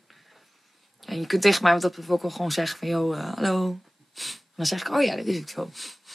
En je kunt tegen mij dat ook wel gewoon zeggen van... Yo, eh, hallo. En dan zeg ik, oh ja, dat is het zo.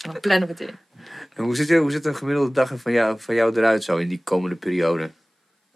En dan plannen we het in. En hoe, ziet, je- hoe ziet een gemiddelde dag van jou, van jou eruit zo in die komende periode?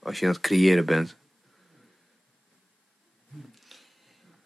Als je aan het creëren bent.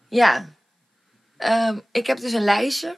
Ja. Ehm, ik heb dus een lijstje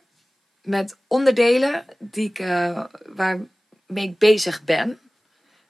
met onderdelen die ik, eh, waarmee ik bezig ben.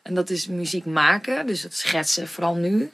En dat is muziek maken, dus het schetsen vooral nu.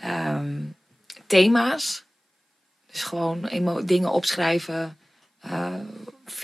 Ehm, thema's. Dus gewoon emo- dingen opschrijven. Eh,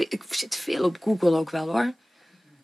ik zit veel op Google ook wel hoor.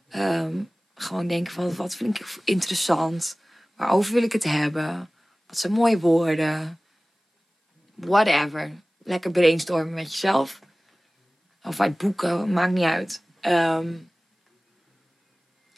Ehm, gewoon denken van wat vind ik interessant? Waarover wil ik het hebben? Wat zijn mooie woorden? Whatever. Lekker brainstormen met jezelf. Of uit boeken, maakt niet uit. Ehm,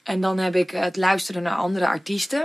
en dan heb ik het luisteren naar andere artiesten.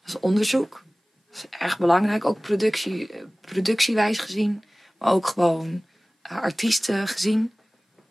Dat is onderzoek. Dat is erg belangrijk. Ook productie, productiewijs gezien. Maar ook gewoon eh, artiesten gezien.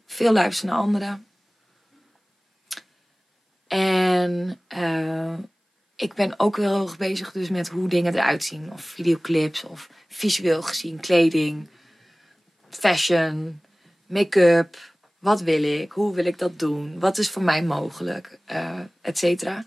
Veel luisteren naar anderen. En eh, ik ben ook heel erg bezig dus met hoe dingen eruit zien. Of videoclips, of visueel gezien, kleding, fashion, make-up. Wat wil ik? Hoe wil ik dat doen? Wat is voor mij mogelijk? eh et cetera.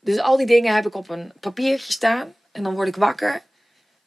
Dus al die dingen heb ik op een papiertje staan. En dan word ik wakker.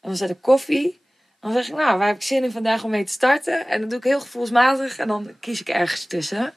En dan zet ik koffie. Dan zeg ik, nou, waar heb ik zin in vandaag om mee te starten? En dat doe ik heel gevoelsmatig. En dan kies ik ergens tussen.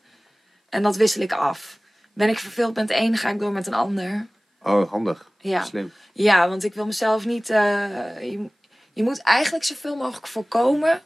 En dat wissel ik af. Ben ik verveeld met een, ga ik door met een ander. Oh, handig. Ja. Slim. Ja, want ik wil mezelf niet. eh, je, je moet eigenlijk zoveel mogelijk voorkomen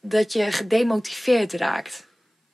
dat je gedemotiveerd raakt.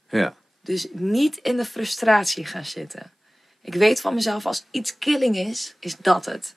Ja. Dus niet in de frustratie gaan zitten. Ik weet van mezelf, als iets killing is, is dat het.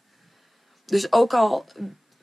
Dus ook al,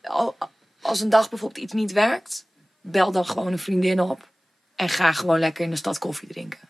al als een dag bijvoorbeeld iets niet werkt, bel dan gewoon een vriendin op en ga gewoon lekker in de stad koffie drinken.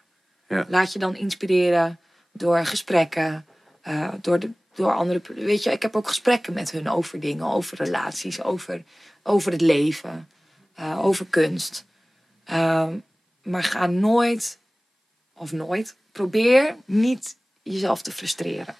Ja. Laat je dan inspireren door gesprekken, eh, door, de, door andere. Weet je, ik heb ook gesprekken met hun over dingen, over relaties, over, over het leven, eh, over kunst. Ehm, maar ga nooit, of nooit, probeer niet jezelf te frustreren.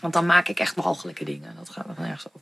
Want dan maak ik echt walgelijke dingen. Dat gaat nog nergens over.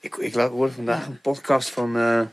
Ik, ik hoorde vandaag een podcast van... eh,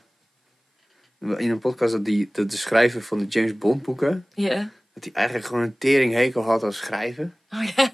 in een podcast dat, die, dat de schrijver van de James Bond boeken... Ja. Dat hij eigenlijk gewoon een teringhekel had als schrijven. Oh, ja.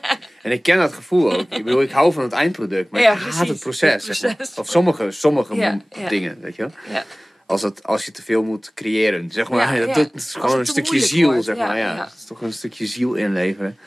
En ik ken dat gevoel ook. Ik bedoel, ik hou van het eindproduct, maar Ja, ik haat precies. het proces. Het zeg maar. proces. Of sommige, sommige Ja, dingen, weet je wel. ja. Als, het, als je te veel moet creëren, zeg maar. Dat, dat is gewoon een stukje ziel, wordt, zeg maar. Ja. Het is toch een stukje ziel inleveren.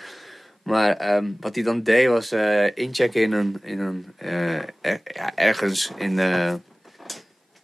Maar ehm, wat hij dan deed was eh, inchecken in een, in een eh, er- ja, ergens in, eh,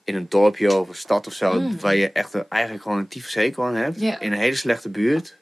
in een dorpje of een stad of zo, Mm. waar je echt een- eigenlijk gewoon een tyfushekel aan hebt. In een hele slechte buurt.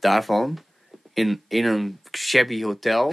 Daarvan. In, in een shabby hotel.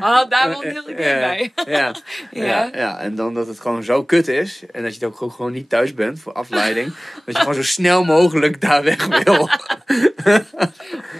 Ah, daar wil ik niet Ja, bij. Ja, ja. Ja. Ja, en dan dat het gewoon zo kut is. En dat je het ook gewoon- gewoon niet thuis bent voor afleiding. dat je gewoon zo snel mogelijk daar weg wil.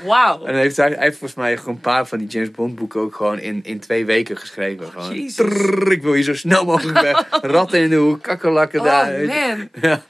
Wauw. En heeft hij, hij heeft volgens mij gewoon een paar van die James Bond boeken ook gewoon in, in twee weken geschreven. Gewoon, Jezus. trrrr, ik wil hier zo snel mogelijk weg. Ratten in de hoek, kakkerlakken Oh daar. man. Ja.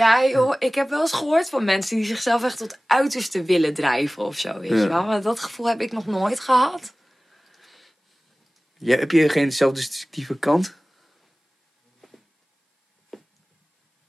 Ja, joh, ik heb wel eens gehoord van mensen die zichzelf echt tot uiterste willen drijven of zo. Weet Ja. je wel? Maar dat gevoel heb ik nog nooit gehad. Ja, heb je geen zelfdestructieve kant?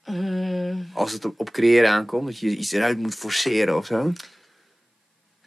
Mm, Als het op, op creëren aankomt, dat je iets eruit moet forceren of zo?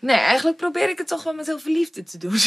nee, eigenlijk probeer ik het toch wel met heel veel liefde te doen.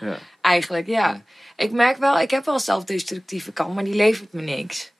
Ja. eigenlijk, ja. Ik merk wel, ik heb wel een zelfdestructieve kant, maar die levert me niks.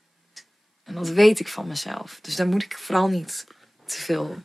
En dat weet ik van mezelf. Dus daar moet ik vooral niet te veel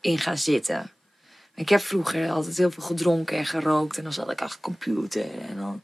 in gaan zitten. Ik heb vroeger altijd heel veel gedronken en gerookt. En dan zat ik achter de computer. En dan,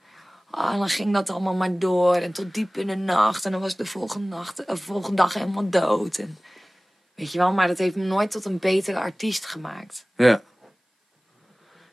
ah, dan ging dat allemaal maar door. En tot diep in de nacht. En dan was ik de volgende, nacht, de volgende dag helemaal dood. En, weet je wel, maar dat heeft me nooit tot een betere artiest gemaakt. Ja.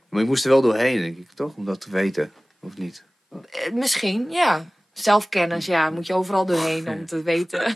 Maar je moest er wel doorheen, denk ik, toch? Om dat te weten, of niet? Eh, Misschien, ja. Zelfkennis, ja, moet je overal doorheen om te weten.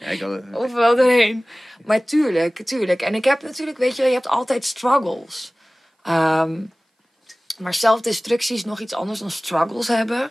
Ja, ik had, overal doorheen. Maar tuurlijk, tuurlijk. En ik heb natuurlijk, weet je, je hebt altijd struggles. Ehm, maar zelfdestructie is nog iets anders dan struggles hebben.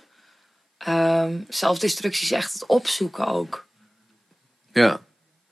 Ehm, zelfdestructie is echt het opzoeken ook. ja.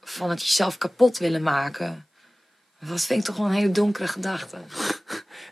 Van het jezelf kapot willen maken. Dat vind ik toch wel een hele donkere gedachte.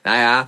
Nou ja,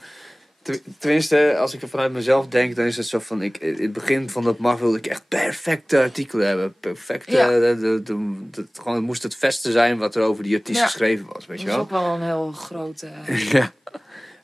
tenminste, als ik er vanuit mezelf denk, dan is het zo van... Ik, in het begin van dat mag wilde ik echt perfecte artikelen hebben. Perfecte, Ja. de, de, de- de- gewoon, het moest het beste zijn wat er over die artiest Ja. geschreven was, weet Dat je is wel? ook wel een heel grote ja.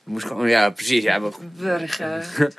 Het moest gewoon, ja, precies. Ja, maar burger.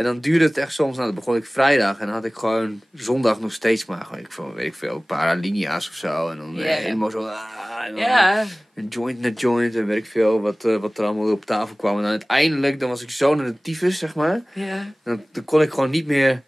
En dan duurde het echt soms, nou, dan begon ik vrijdag en dan had ik gewoon zondag nog steeds maar gewoon, ik, van, weet ik veel, een paar alinea's of zo. En dan eh, helemaal zo, ah, en dan een joint naar joint en weet ik veel, wat, eh, wat er allemaal op tafel kwam. En dan uiteindelijk, dan was ik zo naar de tyfus, zeg maar. ja. Dan, dan kon ik gewoon niet meer,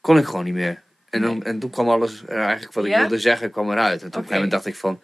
kon ik gewoon niet meer. En, dan, en toen kwam alles, er eigenlijk wat ik wilde zeggen, kwam eruit. En toen op een gegeven moment dacht ik van,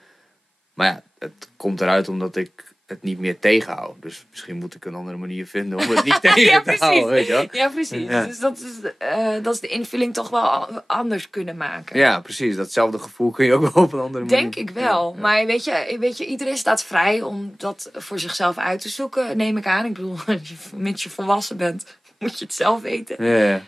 maar ja, het komt eruit omdat ik het niet meer tegenhoud. Dus misschien moet ik een andere manier vinden om het niet tegen te houden, weet je wel. Ja, precies. Ja. Dus dat is, eh, dat is de invulling toch wel anders kunnen maken. Ja, precies. Datzelfde gevoel kun je ook wel op een andere manier. Denk ik wel. Ja. Maar weet je, weet je, iedereen staat vrij om dat voor zichzelf uit te zoeken, neem ik aan. Ik bedoel, als je, mits je volwassen bent, moet je het zelf weten. Ja.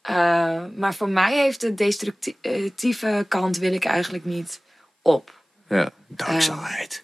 Eh, maar voor mij heeft de destructieve kant wil ik eigenlijk niet op. ja. Dark side.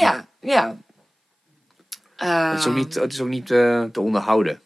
Ja, ja. Het is ook niet, het is ook niet eh, te onderhouden.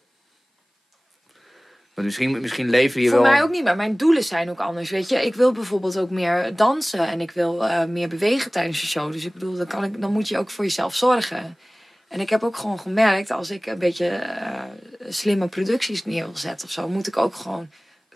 Maar misschien, misschien lever je Voor wel... mij ook niet, maar mijn doelen zijn ook anders. Weet je, ik wil bijvoorbeeld ook meer dansen en ik wil eh, meer bewegen tijdens de show. Dus ik bedoel, dan, kan ik, dan moet je ook voor jezelf zorgen. En ik heb ook gewoon gemerkt, als ik een beetje eh, slimme producties neer wil zetten of zo, moet ik ook gewoon.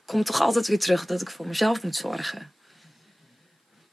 Komt toch altijd weer terug dat ik voor mezelf moet zorgen.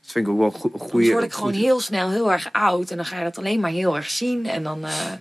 Dat vind ik ook wel een goe- Dan goede... word ik gewoon heel snel heel erg oud en dan ga je dat alleen maar heel erg zien. En dan, eh,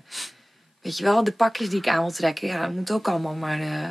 weet je wel, de pakjes die ik aan wil trekken, ja, dat moet ook allemaal maar. eh,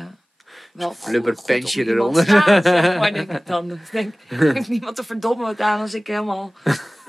wel goed- Flubber goed op pensje iemand eronder. staan, zeg maar, denk ik dan. Ik denk, heeft niemand te verdommen wat aan als ik helemaal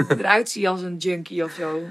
eruit zie als een junkie of zo.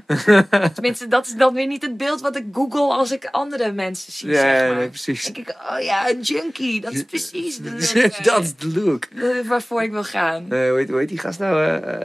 Tenminste, dat is dan weer niet het beeld wat ik google als ik andere mensen zie, Ja, zeg maar. precies. Dan denk ik, oh ja, een junkie, dat is precies de look, dat is de look. eh, waarvoor ik wil gaan. Eh, hoe, heet, hoe heet die gast nou? eh,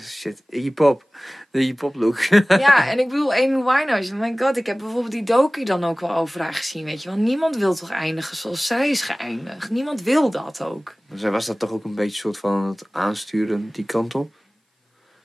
shit, Iggy Pop. De Iggy Pop look. Ja, en ik bedoel, Amy Winehouse. Oh my god, ik heb bijvoorbeeld die docu dan ook wel over haar gezien, weet je wel. Niemand wil toch eindigen zoals zij is geëindigd. Niemand wil dat ook. Zij was dat toch ook een beetje soort van het aansturen die kant op?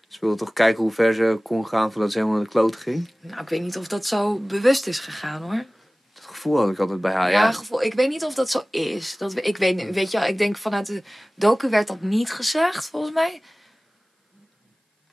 Ze wilde toch kijken hoe ver ze kon gaan voordat ze helemaal naar de kloot ging? Nou, ik weet niet of dat zo bewust is gegaan, hoor. Dat gevoel had ik altijd bij haar. ja, Ja, gevoel, ik weet niet of dat zo is. Dat, ik weet, weet je ik denk vanuit de docu werd dat niet gezegd, volgens mij.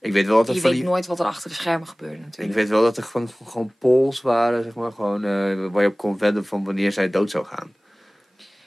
Ik weet wel dat er Je weet die... nooit wat er achter de schermen gebeurde Ik natuurlijk. weet wel dat er gewoon, gewoon polls waren, zeg maar. Gewoon, eh, waar je op kon wedden van wanneer zij dood zou gaan.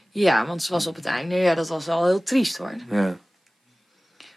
Ja, want ze was op het einde, ja, dat was wel heel triest hoor. Ja.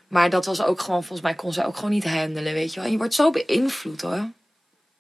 Maar dat was ook gewoon, volgens mij kon ze ook gewoon niet handelen, weet je wel. En je wordt zo beïnvloed hoor.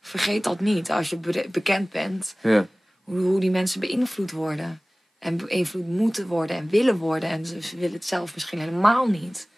Vergeet dat niet als je be- bekend bent. Ja. Hoe, hoe die mensen beïnvloed worden. En beïnvloed moeten worden en willen worden. En ze willen het zelf misschien helemaal niet.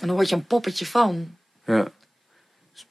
En dan word je een poppetje van. ja.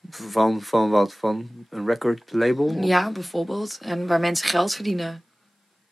Van, van wat? Van een record label? Ja, bijvoorbeeld. En waar mensen geld verdienen.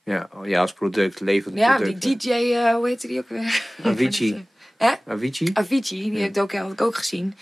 Ja, oh, ja als product, levend Ja, product. die DJ, eh, hoe heette die ook weer? Avicii. Hè? Avicii? Avicii, die Ja. heb ik ook, ik ook gezien.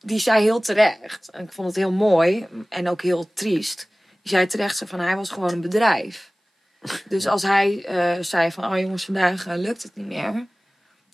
Die zei heel terecht. En ik vond het heel mooi. En ook heel triest. Die zei terecht van hij was gewoon een bedrijf. Dus als hij eh, zei van oh jongens vandaag eh, lukt het niet meer.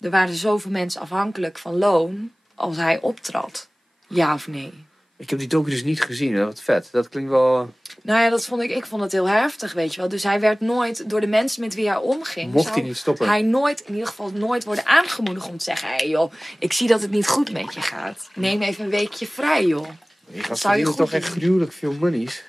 Er waren zoveel mensen afhankelijk van loon. Als hij optrad. Ja of nee? Ik heb die docu dus niet gezien. Wat vet. Dat klinkt wel... Nou ja, dat vond ik, ik vond het heel heftig, weet je wel. Dus hij werd nooit, door de mensen met wie hij omging... Mocht hij niet stoppen. Hij nooit, in ieder geval nooit worden aangemoedigd om te zeggen... Hé hey joh, ik zie dat het niet goed met je gaat. Neem even een weekje vrij, joh. Je gaat zou je verdienen goed toch echt gruwelijk veel monies.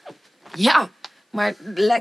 Ja, maar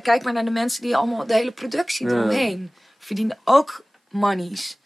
kijk maar naar de mensen die allemaal de hele productie Ja. eromheen verdienen ook monies.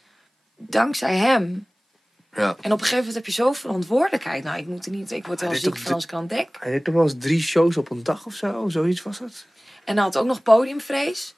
Dankzij hem. Ja. En op een gegeven moment heb je zo verantwoordelijkheid. Nou, ik moet er niet, ik word wel ziek van als ik aan denk. Hij deed toch wel eens drie shows op een dag of zo? Zoiets was het? En hij had ook nog podiumvrees.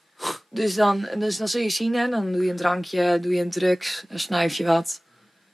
Dus dan, dus dan zul je zien, hè, dan doe je een drankje, doe je een drugs, dan snuif je wat.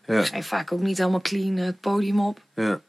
Ja. Dan ga je vaak ook niet helemaal clean het podium op. ja.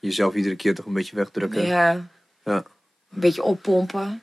Jezelf iedere keer toch een beetje wegdrukken. Ja. Ja. Een beetje oppompen.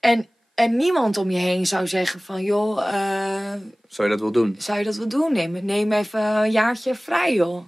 En, en niemand om je heen zou zeggen van, joh, eh, Zou je dat wel doen? zou je dat wel doen? Neem, neem even een jaartje vrij, joh.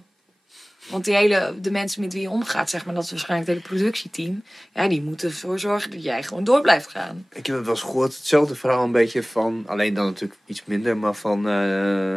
Want die hele, de mensen met wie je omgaat, zeg maar, dat is waarschijnlijk het hele productieteam. Ja, die moeten ervoor zorgen dat jij gewoon door blijft gaan. Ik heb het wel eens gehoord. Hetzelfde verhaal een beetje van... Alleen dan natuurlijk iets minder. Maar van... eh,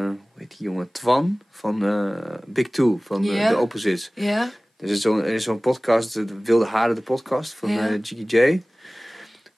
hoe heet die jongen? Twan. Van eh, Big Two. Van Ja. The Opposites. Ja? Er is zo'n er is zo'n podcast. De Wilde Haren, de podcast. Van Jiggy J.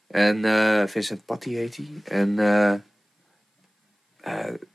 En eh, Vincent Patty heet hij. En... eh,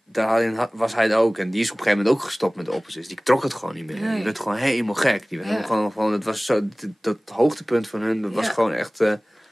daarin had- was hij er ook. En die is op een gegeven moment ook gestopt met de Opposites. Die trok het gewoon niet meer. Nee. Die werd gewoon helemaal gek. Die werd Ja. gewoon, gewoon... Het was zo... Dat, dat hoogtepunt van hun... Dat was gewoon echt...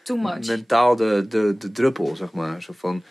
Too much. mentaal de, de, de druppel, zeg maar. Zo van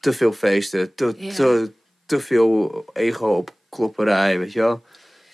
te veel feesten, te, Ja. te, te veel ego op klopperij, weet je wel.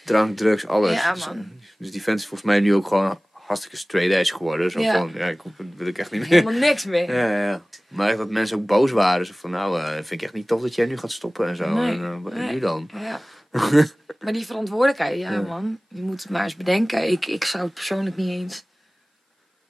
Drank, drugs, alles. Ja, Dus- man. Dus die vent is volgens mij nu ook gewoon hartstikke straight edge geworden. Zo Ja. van, ja, ik, wil ik echt niet meer. Helemaal niks meer. Ja, ja. Maar echt dat mensen ook boos waren. Zo van, nou, eh, vind ik echt niet tof dat jij nu gaat stoppen en zo. Nee, En, wat nee. nu dan? Ja. maar die verantwoordelijkheid, ja, Ja. man. Je moet het maar eens bedenken. Ik, ik zou het persoonlijk niet eens...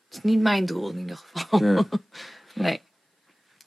Het is niet mijn doel in ieder geval. Ja. Nee.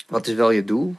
Wat is wel je doel?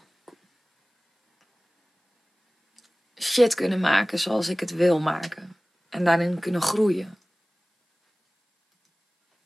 Shit kunnen maken zoals ik het wil maken. En daarin kunnen groeien.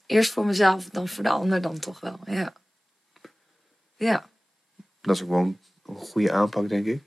Eerst voor mezelf, dan voor de ander dan toch wel. Ja. Ja. Dat is ook wel een, goede aanpak, denk ik.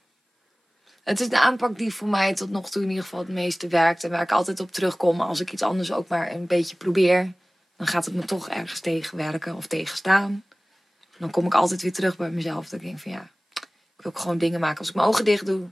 Het is de aanpak die voor mij tot nog toe in ieder geval het meeste werkt. En waar ik altijd op terugkom als ik iets anders ook maar een beetje probeer. Dan gaat het me toch ergens tegenwerken of tegenstaan. Dan kom ik altijd weer terug bij mezelf. Dat ik denk van ja, ik wil ook gewoon dingen maken. Als ik mijn ogen dicht doe,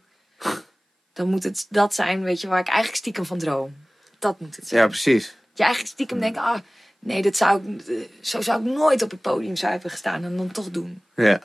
dan moet het dat zijn, weet je, waar ik eigenlijk stiekem van droom. Dat moet het zijn. Ja, precies. Dat je eigenlijk stiekem denkt, ah, nee, dit zou ik, zo zou ik nooit op het podium zou hebben gestaan. En dan toch doen. Ja.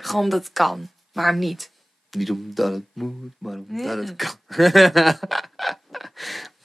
Gewoon omdat het kan. Waarom niet? Niet omdat het moet, maar omdat Ja. het kan.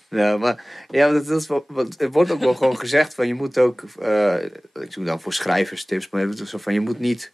ja, maar ja, dat, dat is wel, want er wordt ook wel gewoon gezegd van je moet ook, eh, ik zoek dan voor schrijverstips, maar het zo van je moet niet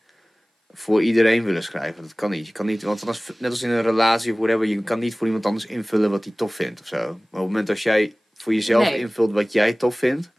voor iedereen willen schrijven. Dat kan niet. Je kan niet, want anders, net als in een relatie of whatever, je kan niet voor iemand anders invullen wat hij tof vindt of zo. Maar op het moment als jij voor jezelf Nee. invult wat jij tof vindt,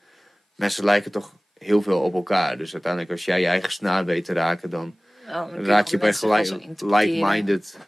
mensen lijken toch heel veel op elkaar. Dus uiteindelijk als jij je eigen snaar weet te raken, dan Nou, dan kun raak je bij gelijk, like-minded.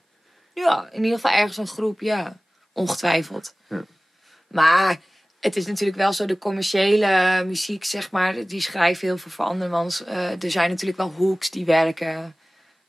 Ja, in ieder geval ergens een groep, ja. Ongetwijfeld. Ja. Maar het is natuurlijk wel zo, de commerciële muziek, zeg maar, die schrijven heel veel voor andermans. Eh er zijn natuurlijk wel hooks die werken.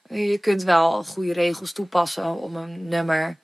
Je kunt wel goede regels toepassen om een nummer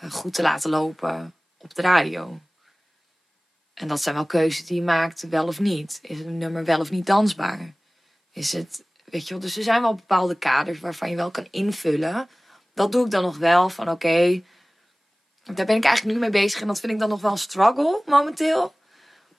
eh, goed te laten lopen op de radio. En dat zijn wel keuzes die je maakt, wel of niet. Is een nummer wel of niet dansbaar? Is het, weet je wel, dus er zijn wel bepaalde kaders waarvan je wel kan invullen. Dat doe ik dan nog wel van oké, daar ben ik eigenlijk nu mee bezig en dat vind ik dan nog wel een struggle momenteel.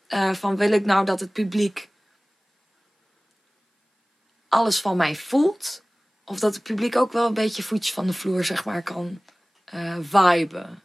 Eh, van wil ik nou dat het publiek alles van mij voelt? Of dat het publiek ook wel een beetje voetjes van de vloer, zeg maar, kan eh viben?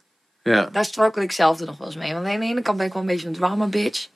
Ja. Daar struggle ik zelf er nog wel eens mee. Want aan de ene kant ben ik wel een beetje een drama bitch.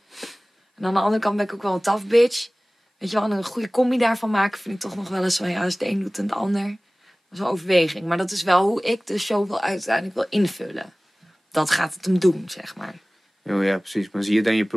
En aan de andere kant ben ik ook wel een tough bitch. Weet je wel, en een goede combi daarvan maken vind ik toch nog wel eens van... Ja, als het een doet en het ander. Dat is een overweging. Maar dat is wel hoe ik de show wil uiteindelijk wil invullen. Dat gaat het hem doen, zeg maar. Ja, ja, precies. Maar zie je dan je,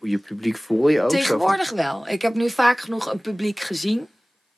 je, publiek voor je ook? Zo Tegenwoordig wel. Ik heb nu vaak genoeg een publiek gezien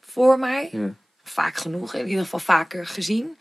voor mij. Ja. Vaak genoeg, in ieder geval vaker gezien.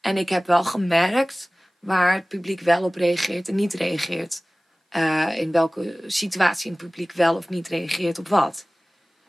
En ik heb wel gemerkt waar het publiek wel op reageert en niet reageert. Eh, in welke situatie het publiek wel of niet reageert op wat.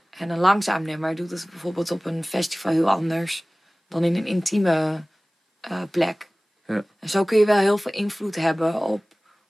En een langzaam nummer doet het bijvoorbeeld op een festival heel anders dan in een intieme eh, plek. Ja. En zo kun je wel heel veel invloed hebben op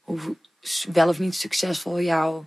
hoe, wel of niet succesvol jouw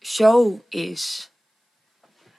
show is.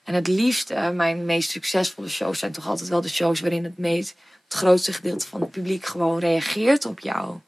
En het liefste, mijn meest succesvolle shows zijn toch altijd wel de shows waarin het meest, het grootste gedeelte van het publiek gewoon reageert op jou.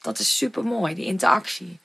Dat is super mooi, die interactie.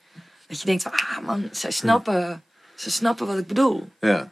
Dat je denkt van, ah man, zij snappen, ze snappen wat ik bedoel. Ja.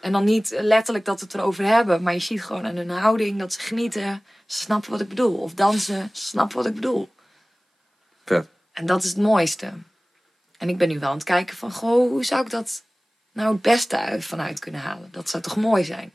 En dan niet letterlijk dat we het erover hebben, maar je ziet gewoon aan hun houding dat ze genieten. Ze snappen wat ik bedoel. Of dansen, ze snappen wat ik bedoel. Vet. En dat is het mooiste. En ik ben nu wel aan het kijken van, goh, hoe zou ik dat nou het beste uit, vanuit kunnen halen? Dat zou toch mooi zijn?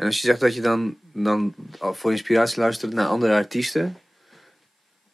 En als je zegt dat je dan, dan voor inspiratie luistert naar andere artiesten.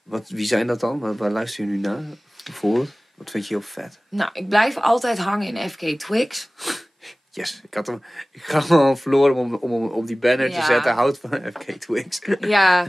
Wat, wie zijn dat dan? Waar, waar luister je nu naar? Bijvoorbeeld? Wat vind je heel vet? Nou, ik blijf altijd hangen in FK Twix. Yes, ik had hem. Ik ga hem al verloren om, om, om op die banner te zetten. Houd van FK Twix. Ja,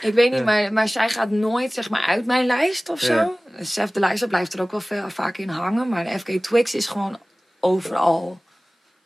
ik weet niet, maar, maar zij gaat nooit zeg maar uit mijn lijst of zo. Ja. Sef de lijst blijft er ook wel veel, vaak in hangen. Maar FK Twix is gewoon overal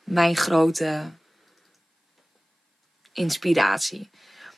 mijn grote inspiratie.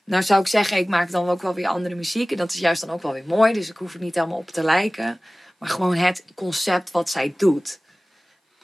Nou zou ik zeggen, ik maak dan ook wel weer andere muziek. En dat is juist dan ook wel weer mooi. Dus ik hoef er niet helemaal op te lijken. Maar gewoon het concept wat zij doet,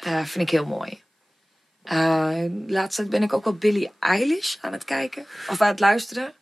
eh, vind ik heel mooi. Eh laatst ben ik ook wel Billie Eilish aan het kijken. Of aan het luisteren.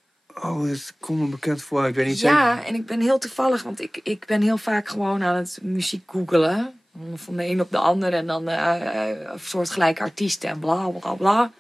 Oh, dat komt me bekend voor. Ik weet niet Ja, en ik ben heel toevallig, want ik, ik ben heel vaak gewoon aan het muziek googelen. Van de een op de ander en dan eh, eh, een soort gelijke artiesten en bla bla bla.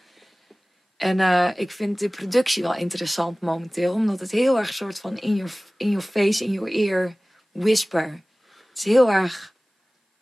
En eh, ik vind de productie wel interessant momenteel, omdat het heel erg een soort van in your, in your face, in your ear whisper. Het is heel erg.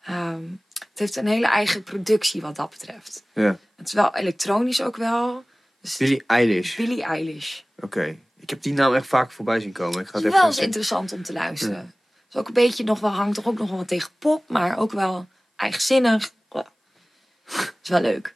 ehm, het heeft een hele eigen productie wat dat betreft. Ja. Het is wel elektronisch ook wel. Dus Billie Eilish. Billie Eilish. Oké. Ik heb die naam echt vaak voorbij zien komen. Ik ga Het is wel eens interessant om te luisteren. Het is ook een beetje nog wel, hangt toch ook nog wel wat tegen pop, maar ook wel eigenzinnig. Het is wel leuk.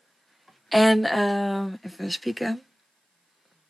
En eh, even spieken.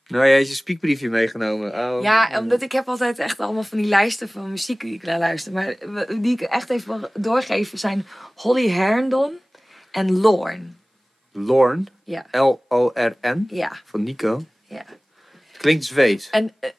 Nou, jij hebt je speakbriefje meegenomen. Oh. Ja, omdat ik heb altijd echt allemaal van die lijsten van muziek die ik naar luister. Maar die ik echt even wil doorgeven zijn Holly Herndon en Lorne. Lorn. Ja, L-O-R-N. ja, Van Nico. ja. Klinkt Zweeds. En eh,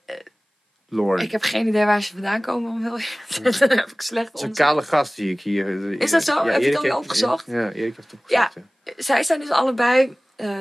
Lorn. ik heb geen idee waar ze vandaan komen. Om heel eerlijk te zijn. Daar heb ik slecht Dat is een kale gast zie ik hier. Is dat zo? Heb je het heeft- opgezocht? Ja, Erik heeft het Ja. opgezocht. Ja. Zij zijn dus allebei eh,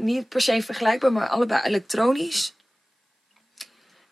niet per se vergelijkbaar, maar allebei elektronisch.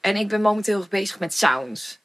En ik ben momenteel bezig met sounds.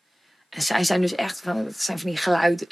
En zij zijn dus echt van, het zijn van die geluid.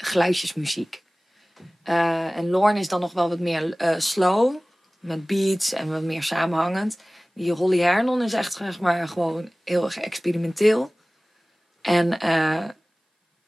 Eh, en Lorne is dan nog wel wat meer eh, slow, met beats en wat meer samenhangend. Die Holly Hernon is echt zeg maar, gewoon heel erg experimenteel. En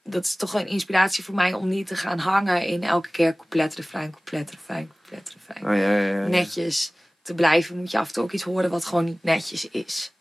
dat is toch een inspiratie voor mij om niet te gaan hangen in elke keer couplet, refrein, couplet, refrein, couplet, refrein. Oh, ja, ja, ja. Netjes te blijven moet je af en toe ook iets horen wat gewoon niet netjes is.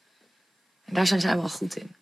En daar zijn zij wel goed in.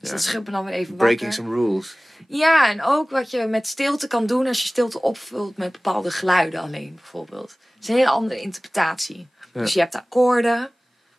Dus dat schudt me dan weer even Breaking wakker. some rules. Ja, en ook wat je met stilte kan doen als je stilte opvult met bepaalde geluiden alleen bijvoorbeeld. Het is een hele andere interpretatie. Dus je hebt akkoorden.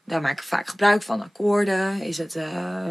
Daar maak ik vaak gebruik van. Akkoorden. Is het eh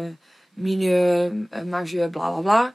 mineur, eh, majeur, bla bla bla.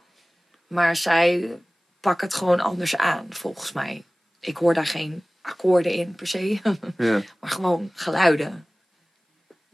Maar zij pakken het gewoon anders aan, volgens mij. Ik hoor daar geen akkoorden in per se. Ja. maar gewoon geluiden.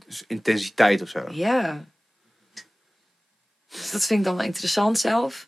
Dus intensiteit of zo. Ja. Dus dat vind ik dan wel interessant zelf.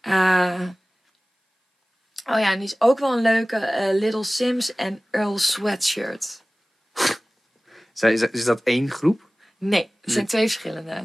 Eh, oh ja, en die is ook wel een leuke eh, Little Sims en Earl Sweatshirt. Is dat één groep? Nee, het zijn twee verschillende.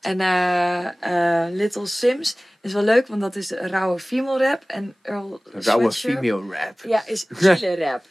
En eh, eh, Little Sims is wel leuk, want dat is rauwe female rap. En Earl Rauwe female rap. ja, is chille rap.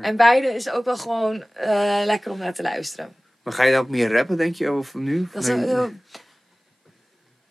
En beide is ook wel gewoon eh, lekker om naar te luisteren. Maar ga je dan ook meer rappen, denk je, over nu? Dat Nee.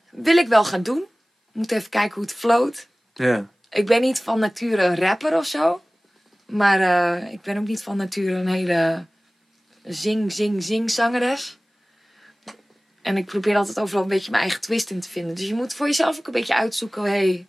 wil ik wel gaan doen. Moet even kijken hoe het floot. Ja. Ik ben niet van nature een rapper of zo. Maar ik ben ook niet van nature een hele zing, zing, zing zangeres. En ik probeer altijd overal een beetje mijn eigen twist in te vinden. Dus je moet voor jezelf ook een beetje uitzoeken. Hé, hey,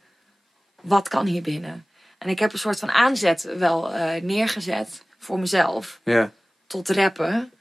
wat kan hier binnen? En ik heb een soort van aanzet wel eh, neergezet voor mezelf. Ja. Tot rappen.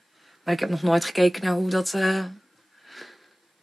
Maar ik heb nog nooit gekeken naar hoe dat eh,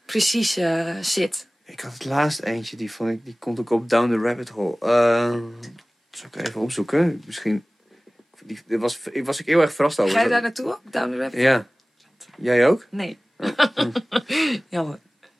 precies eh, zit. Ik had het laatst eentje, die, vond ik, die komt ook op Down the Rabbit Hole. Zal ik even opzoeken? Misschien... Die, was, was ik heel erg verrast over. Ga je daar naartoe ook? Down the rabbit? Ja. Jij ook? Nee. Jammer.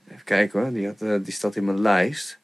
Even kijken hoor, die, had, eh, die staat in mijn lijst.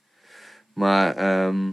Maar, ehm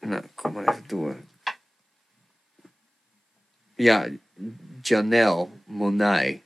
nou, kom maar even door. Ja, Janelle Monáe.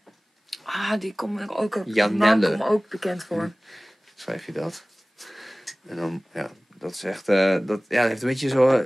Ah, die komt ook, ook, Janelle. naam komt me ook bekend voor. schrijf je dat. En dan, ja, dat is echt, eh, dat, ja, heeft een beetje zo,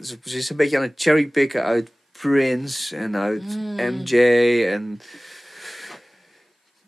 ze ze is een beetje aan het cherrypicken uit Prince en uit Mm. MJ en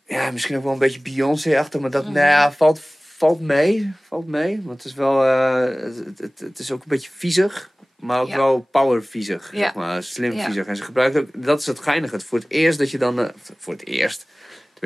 ja, misschien ook wel een beetje Beyoncé achter, maar dat, Mhm. nou ja, valt, valt mee, valt mee, want het is wel, eh, het, het, het is ook een beetje viezig. Maar ook Ja. wel power viezig, Ja. zeg maar, slim viezig. En ze gebruikt ook, dat is het geinige. Voor het eerst dat je dan, eh, voor het eerst,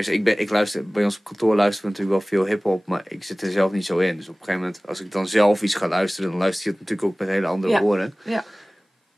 ik, ben, ik luister, bij ons op kantoor luisteren we natuurlijk wel veel hip-hop, maar ik zit er zelf niet zo in. Dus op een gegeven moment, als ik dan zelf iets ga luisteren, dan luister je het natuurlijk ook met hele andere Ja. oren. Ja.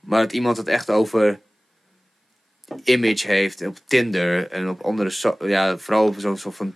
Maar dat iemand het echt over image heeft op Tinder en op andere, so- ja, vooral op zo'n soort van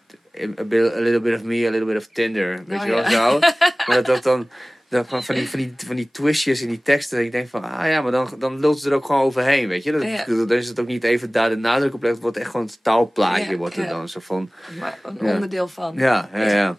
a, bit- a little bit of me, a little bit of Tinder, weet Oh, je wel ja. zo. maar dat, dat dan, dat van, van, die, van, die, van die twistjes in die teksten, dat ik denk van, ah ja, maar dan, dan lult ze er ook gewoon overheen, weet je. Dat, Ja. Dan is het ook niet even daar de nadruk op legt, het wordt echt gewoon een totaalplaatje, Ja, wordt het dan zo van... Maar een onderdeel van. Ja, ja, ja.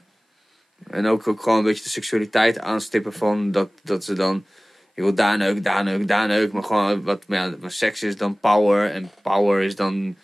En ook, ook gewoon een beetje de seksualiteit aanstippen van dat, dat ze dan... Je wil daar neuk, daar neuk, daar neuk. Maar gewoon wat maar ja, maar seks is dan power. En power is dan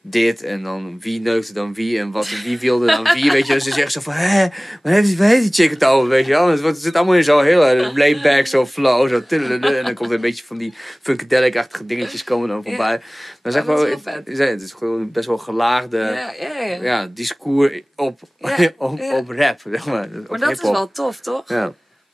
dit. En dan wie neukte dan wie. En wat, wie wilde dan wie. Weet je, dus ze zeggen zo van... Hé, waar heeft, die- waar heeft die chick het over? Weet je wel. Het, het zit allemaal in zo'n hele laid-back, zo flow. Zo en dan komt er een beetje van die funkadelic-achtige dingetjes komen dan voorbij. Maar zeg maar, het, is gewoon best wel gelaagde Ja, ja, ja. ja, discours op, op, op rap, zeg maar. Dat is wel tof, toch? Ja,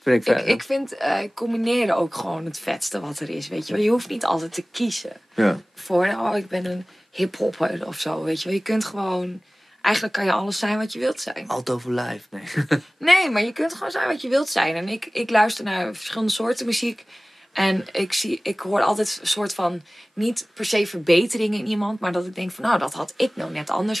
vind ik vet. Ik, ik vind eh, combineren ook gewoon het vetste wat er is, weet je. Je hoeft niet altijd te kiezen ja. voor, oh, ik ben een hiphopper of zo, weet je wel. Je kunt gewoon, eigenlijk kan je alles zijn wat je wilt zijn. Alt over live, nee. Nee, maar je kunt gewoon zijn wat je wilt zijn. En ik, ik luister naar verschillende soorten muziek. En ik, zie, ik hoor altijd een soort van, niet per se verbeteringen in iemand, maar dat ik denk van, nou, dat had ik nou net anders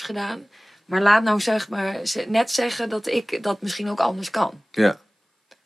gedaan. Maar laat nou zeg maar net zeggen dat ik dat misschien ook anders kan. Ja.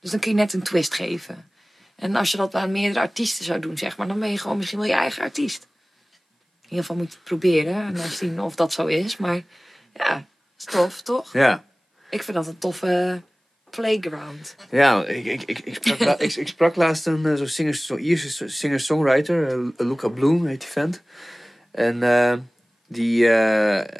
Dus dan kun je net een twist geven. En als je dat aan meerdere artiesten zou doen, zeg maar, dan ben je gewoon misschien wel je eigen artiest. In ieder geval moet je het proberen en dan zien of dat zo is. Maar ja, is tof, toch? Ja. Ik vind dat een toffe playground. Ja, ik, ik, ik, ik, sprak, la- ik, ik sprak laatst een eh, zo'n singer, zo'n Ierse singer-songwriter, eh, Luca Bloom heet die vent. En eh, die,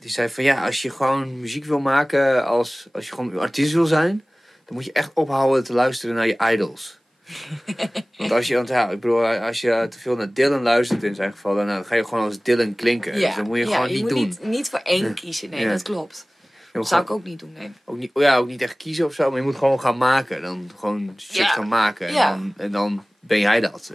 die zei van ja, als je gewoon muziek wil maken, als, als je gewoon artiest wil zijn, dan moet je echt ophouden te luisteren naar je idols. want als je, want ja, ik bedoel, als je te veel naar Dylan luistert in zijn geval, dan, dan ga je gewoon als Dylan klinken. dus dat moet je gewoon je niet moet doen. Niet, niet voor één kiezen, nee, Ja. dat klopt. Dat zou ik ook niet doen, nee. ook niet, ja, ook niet echt kiezen of zo, maar je moet gewoon gaan maken. Dan gewoon shit Ja. gaan maken. En, Ja. dan, en dan ben jij dat.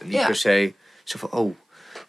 En niet Ja. per se zo van, oh,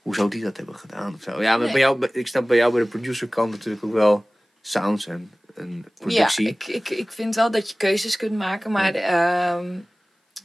hoe zou die dat hebben gedaan of zo. Ja, maar Nee. bij jou, ik snap bij jou bij de producer kant natuurlijk ook wel sounds en, en productie. Ja, ik, ik, ik vind wel dat je keuzes kunt maken, maar ehm,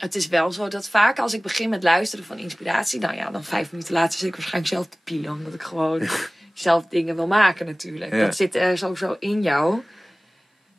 het is wel zo dat vaak als ik begin met luisteren van inspiratie, nou ja, dan vijf minuten later zit ik waarschijnlijk zelf te pielen, omdat ik gewoon zelf dingen wil maken natuurlijk. Ja. Dat zit er sowieso in jou.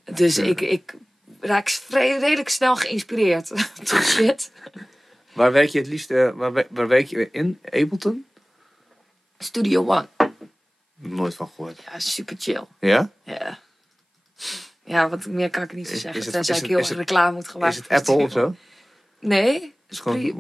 Dus Ja. ik, ik raak redelijk snel geïnspireerd tot shit. Waar werk je het liefst, eh, waar, waar werk je in? Ableton? Studio One. Nooit van gehoord. Ja, super chill. Ja? Ja. Ja, wat meer kan ik niet zo zeggen. is het- tenzij is ik heel erg reclame moet gaan maken. Is het Apple of zo? Nee, Pre-.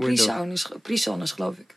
Pre-Sound is, geloof ik.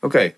Oké.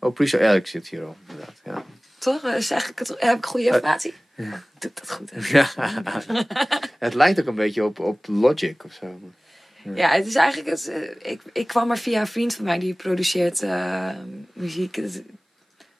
Oh, Prisa, ja, ik zit hier al, inderdaad. Ja. Toch? Eh, Zeg ik het, heb ik goede informatie? ja. Doe ik dat goed? Hè? ja. het lijkt ook een beetje op, op Logic of zo. Ja, het is eigenlijk... Het, eh, ik, ik kwam er via een vriend van mij die produceert eh, muziek.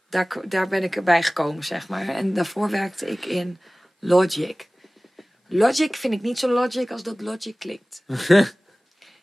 Daar, daar ben ik erbij gekomen, zeg maar. En daarvoor werkte ik in Logic. Logic vind ik niet zo logic als dat Logic klinkt.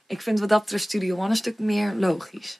ik vind wat dat betreft Studio One een stuk meer logisch.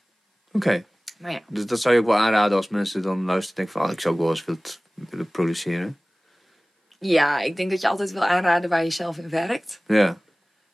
Oké. Maar ja, Dus dat zou je ook wel aanraden als mensen dan luisteren en denken van... Oh, ik zou ook wel eens willen, willen produceren. ja, ik denk dat je altijd wil aanraden waar je zelf in werkt. Ja.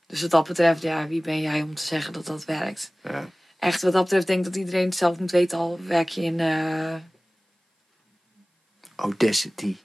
Dus wat dat betreft, ja, wie ben jij om te zeggen dat dat werkt? ja. Echt, wat dat betreft denk ik dat iedereen het zelf moet weten. Al werk je in... eh, Audacity.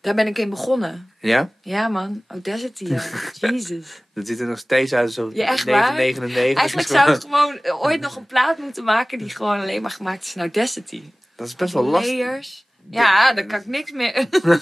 Daar ben ik in begonnen. Ja? Ja man, Audacity, ja. Jesus. Dat ziet er nog steeds uit alsof Ja, echt waar? 999 Eigenlijk zou ik gewoon eh, ooit nog een plaat moeten maken die gewoon alleen maar gemaakt is in Audacity. Dat is best wel lastig. Layers. Ja, dan kan ik niks meer.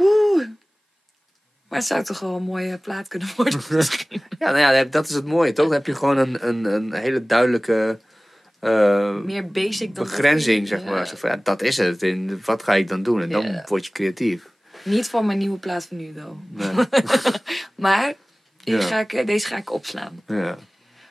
Oeh. Maar het zou toch wel een mooie plaat kunnen worden misschien. Ja, nou ja, dat is het mooie, toch? Dan heb je gewoon een, een, een hele duidelijke eh, Meer basic dan... begrenzing, zeg maar. Zo van, ja, dat is het. En wat ga ik dan doen? En dan word je creatief. Niet voor mijn nieuwe plaat van nu, though. Nee. Maar die ga ik, deze ga ik opslaan. ja.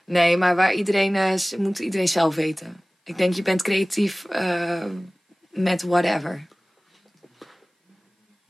Nee, maar waar iedereen, eh, s- moet iedereen zelf weten. Ik denk, je bent creatief eh, met whatever.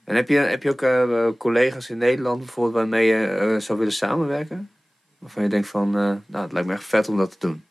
En heb je, heb je ook eh, collega's in Nederland bijvoorbeeld waarmee je eh, zou willen samenwerken? Waarvan je denkt van, eh, nou, het lijkt me echt vet om dat te doen.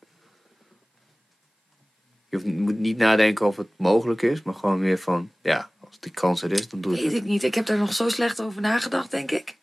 Je hoeft, moet niet nadenken of het mogelijk is, maar gewoon meer van, ja, als die kans er is, dan doe ik Weet het. ik niet. Ik heb daar nog zo slecht over nagedacht, denk ik.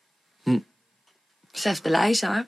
Hm. De Leijza.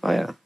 Oh ja. Zou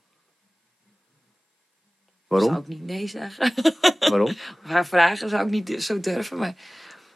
Waarom? ik niet nee zeggen. Waarom? Of haar vragen zou ik niet zo durven. Maar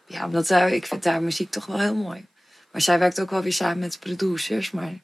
ja, omdat zij, ik vind haar muziek toch wel heel mooi. Maar zij werkt ook wel weer samen met producers. Maar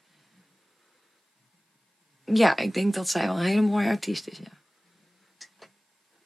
ja, ik denk dat zij wel een hele mooie artiest is. Ja.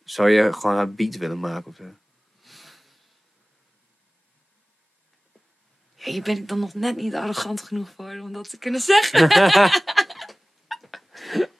Zou je gewoon haar beat willen maken of zo? Ja, hier ben ik dan nog net niet arrogant genoeg voor om dat te kunnen zeggen. Ja,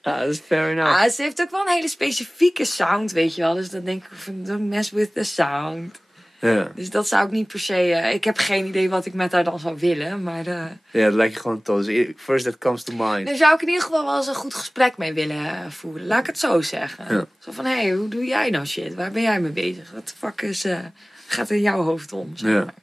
dat is fair enough. Ah, ze heeft ook wel een hele specifieke sound, weet je wel. Dus dan denk ik van, don't mess with the sound. Ja. Dus dat zou ik niet per se... eh, ik heb geen idee wat ik met haar dan zou willen. Maar eh, ja, dat lijkt je gewoon tof. Dus first that comes to mind. daar zou ik in ieder geval wel eens een goed gesprek mee willen eh, voeren. Laat ik het zo zeggen. Ja. Zo van, hé, hey, hoe doe jij nou shit? Waar ben jij mee bezig? Wat de fuck is, eh, gaat er in jouw hoofd om? Zeg Ja. maar.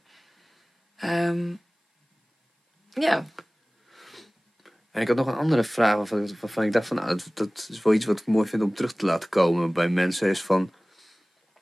Ehm, ja. En ik had nog een andere vraag waarvan ik, waarvan ik dacht van, nou, dat, dat is wel iets wat ik mooi vind om terug te laten komen bij mensen. Is van,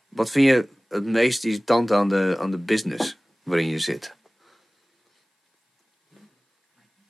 wat vind je het meest irritant aan de, aan de business waarin je zit?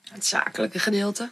Het zakelijke gedeelte.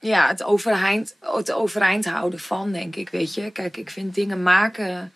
Ja, het overeind, het overeind houden van, denk ik, weet je. Kijk, ik vind dingen maken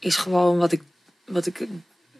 is gewoon wat ik, wat ik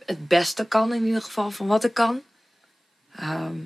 het beste kan, in ieder geval, van wat ik kan. Ehm,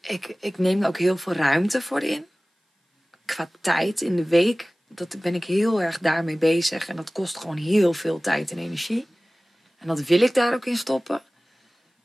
ik, ik neem er ook heel veel ruimte voor in. Qua tijd in de week, dat ben ik heel erg daarmee bezig. En dat kost gewoon heel veel tijd en energie. En dat wil ik daar ook in stoppen.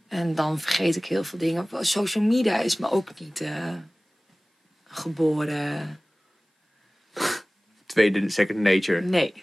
En dan vergeet ik heel veel dingen. Social media is me ook niet eh, geboren. Tweede, second nature. Nee,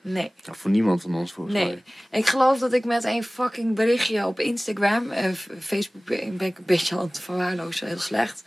nee, Nou, voor niemand van ons volgens nee. mij. Ik geloof dat ik met een fucking berichtje op Instagram... eh, Facebook ben ik een beetje aan het verwaarlozen, heel slecht.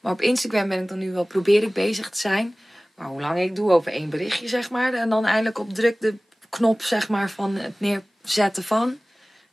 Maar op Instagram ben ik dan nu wel, probeer ik bezig te zijn. Maar hoe lang ik doe over één berichtje, zeg maar. En dan eindelijk op druk de knop, zeg maar, van het neerzetten van...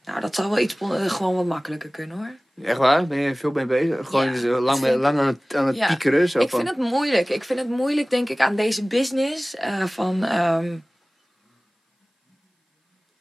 Nou, dat zou wel iets eh, gewoon wat makkelijker kunnen, hoor. Echt waar? Ben je veel mee bezig? Gewoon Ja, zo lang, mee- lang aan het, aan het Ja. piekeren? Zo Ik van, vind het moeilijk. Ik vind het moeilijk, denk ik, aan deze business. eh, van, ehm,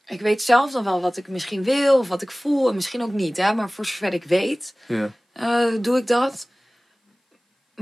ik weet zelf dan wel wat ik misschien wil of wat ik voel. En misschien ook niet, hè. Maar voor zover ik weet, ja. eh, doe ik dat.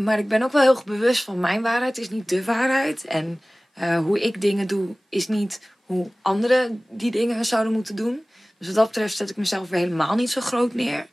Maar ik ben ook wel heel bewust van mijn waarheid is niet de waarheid. En eh, hoe ik dingen doe is niet hoe anderen die dingen zouden moeten doen. Dus wat dat betreft zet ik mezelf weer helemaal niet zo groot neer.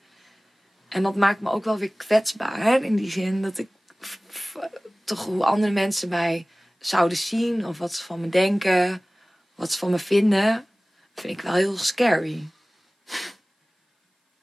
En dat maakt me ook wel weer kwetsbaar. In die zin dat ik toch hoe andere mensen mij zouden zien. Of wat ze van me denken. Wat ze van me vinden. Vind ik wel heel scary.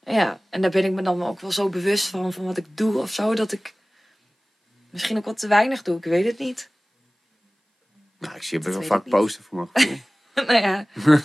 Ja, en daar ben ik me dan ook wel zo bewust van. Van wat ik doe of zo. Dat ik misschien ook wat te weinig doe. Ik weet het niet. Nou, ik zie je Dat wel vaak posten voor mijn gevoel. nou ja.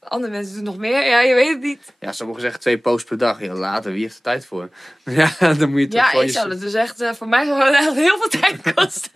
Andere mensen doen nog meer. Ja, je weet het niet. ja, sommigen zeggen twee posts per dag. Ja, later, wie heeft er tijd voor? ja, dan moet je toch Ja, ik je- zou het dus echt... eh, voor mij zou het echt heel veel tijd kosten.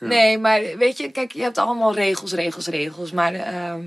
Nee, maar weet je, kijk, je hebt allemaal regels, regels, regels. Maar ehm,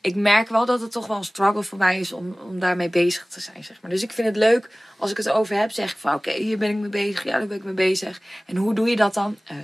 ik merk wel dat het toch wel een struggle voor mij is om, om daarmee bezig te zijn, zeg maar. Dus ik vind het leuk, als ik het over heb, zeg ik van... Oké, hier ben ik mee bezig, ja, daar ben ik mee bezig. En hoe doe je dat dan? Eh,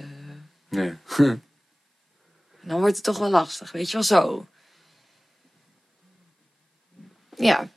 Nee. dan wordt het toch wel lastig, weet je wel, zo. Ja,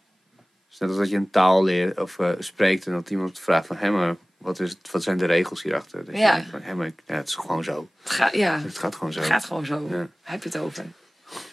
net als dat je een taal leert of eh, spreekt en dat iemand vraagt van... Hé, maar wat, is het, wat zijn de regels hierachter? Dat je Ja. denkt van, hé, maar ja, het is gewoon zo. het gaat, ja. Het gaat gewoon zo. Het gaat gewoon zo. Ja. Heb je het over.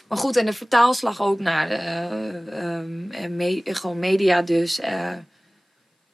Maar goed, en de vertaalslag ook naar eh, ehm, me- gewoon media dus. eh,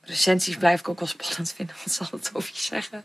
recensies blijf ik ook wel spannend vinden. Wat zal het over je zeggen?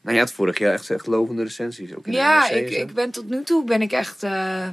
Nou, je had vorig jaar echt, echt lovende recensies. Ook in de Ja, ik, ik ben tot nu toe ben ik echt eh,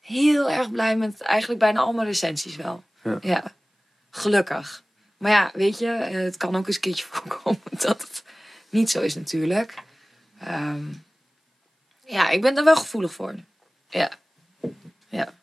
heel erg blij met eigenlijk bijna al mijn recensies wel. Ja. Gelukkig. Maar ja, weet je, het kan ook eens een keertje voorkomen dat het niet zo is natuurlijk. Ehm, ja, ik ben er wel gevoelig voor. Ja. Ja.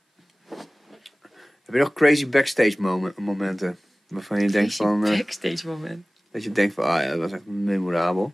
Heb je nog crazy backstage momen- momenten? Waarvan je denkt van... eh, Backstage moment. dat je denkt van, ah ja, dat was echt memorabel.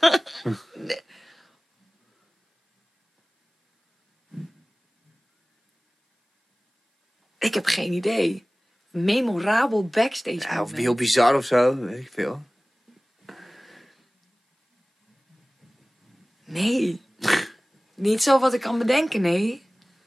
Ik heb geen idee. Memorabel backstage Ja, of moment. heel bizar of zo, weet ik veel. Nee. Niet zo wat ik kan bedenken, nee.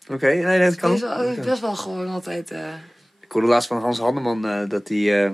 Oké, nee, dat kan. best wel, best wel gewoon altijd... eh, Ik hoorde laatst van Hans Hanneman eh, dat hij... eh,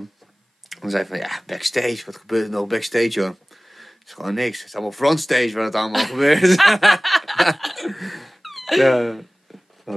dan zei van, ja, backstage, wat gebeurt er nog backstage, joh? Het is gewoon niks. Het is allemaal frontstage waar het allemaal gebeurt. ja,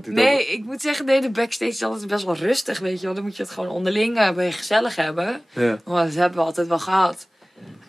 Nee, ik moet zeggen, nee, de backstage is altijd best wel rustig, weet je wel. Dan moet je het gewoon onderling hebben en gezellig hebben. Ja. Maar dat hebben we altijd wel gehad.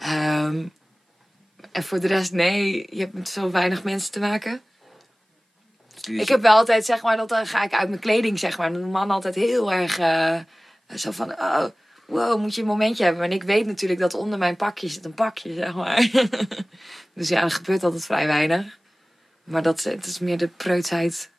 Ehm, en voor de rest, nee, je hebt met zo weinig mensen te maken. Ik heb wel altijd, zeg maar, dat dan ga ik uit mijn kleding, zeg maar. Doen mannen altijd heel erg eh, zo van, oh, wow, moet je een momentje hebben. En ik weet natuurlijk dat onder mijn pakje zit een pakje, zeg maar. dus ja, er gebeurt altijd vrij weinig. Maar dat, het is meer de preutsheid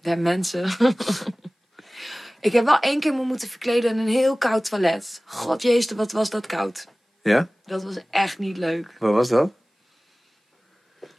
der mensen. ik heb wel één keer me moeten verkleden in een heel koud toilet. God jezus, wat was dat koud. Ja? Dat was echt niet leuk. Waar was dat?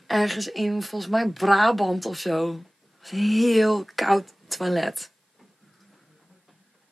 Ergens in, volgens mij, Brabant of zo. Het was een heel koud toilet.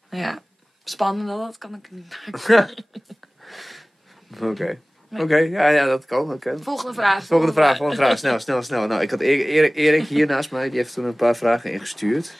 Nou ja, spannend dat kan ik niet maken. Oké. Oké, ja, ja, dat kan. Oké. Volgende vraag. Volgende vraag, volgende vraag. Snel, snel, snel. Nou, ik had Erik, Erik, hier naast mij. Die heeft toen een paar vragen ingestuurd.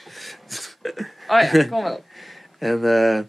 Oh ja, kom wel. En, eh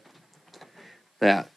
nou ja,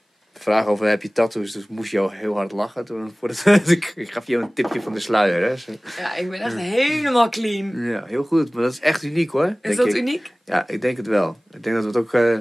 vraag over heb je tattoos, dus moest je al heel hard lachen. Toen, ik, ik gaf je een tipje van de sluier, hè. Zo. Ja, ik ben echt helemaal clean. Ja, heel goed. Maar dat is echt uniek, hoor. Is dat ik. uniek? Ja, ik denk het wel. Ik denk dat we het ook... eh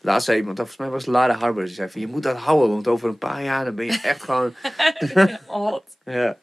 laatst zei iemand, volgens mij was Lara Harber, die zei van, je moet dat houden, want over een paar jaar dan ben je echt gewoon... Wat. ja.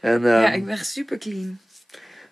En, ja, ehm, ik ben echt super clean.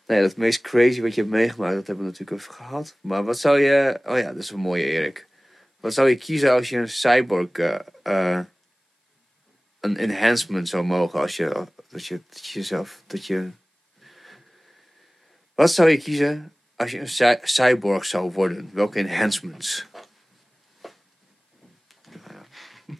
Nee, dat meest crazy wat je hebt meegemaakt, dat hebben we natuurlijk even gehad. Maar wat zou je... Oh ja, dat is een mooie Erik. Wat zou je kiezen als je een cyborg... eh, eh, een enhancement zou mogen als je... Dat je, dat je jezelf... Dat je... Wat zou je kiezen als je een cy- cyborg zou worden? Welke enhancements?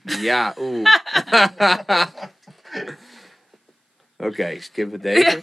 Ja, oeh. Oké, skip het even.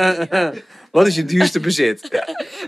Wat is je duurste bezit?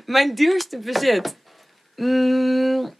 Mijn duurste bezit. Mm.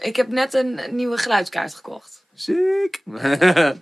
Ik heb net een nieuwe geluidskaart gekocht. Ziek.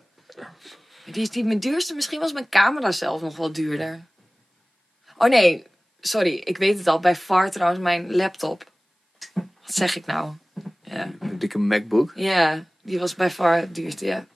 Die is niet mijn duurste. Misschien was mijn camera zelf nog wel duurder. Oh nee, sorry. Ik weet het al. Bij far trouwens mijn laptop. Wat zeg ik nou? Ja, Een dikke MacBook. ja die was bij far het duurste, ja.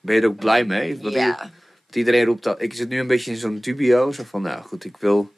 Ben je er ook blij mee? Want, ja. iedereen roept dat. Ik zit nu een beetje in zo'n dubio. Zo van, nou goed, ik wil...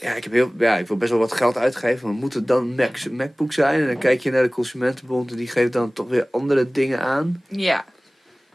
Ja, ik, heb heel, ja, ik wil best wel wat geld uitgeven. Maar moet het dan een Mac, MacBook zijn? En dan kijk je naar de Consumentenbond. En die geeft dan toch weer andere dingen aan. Ja.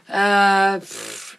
Eh, pff,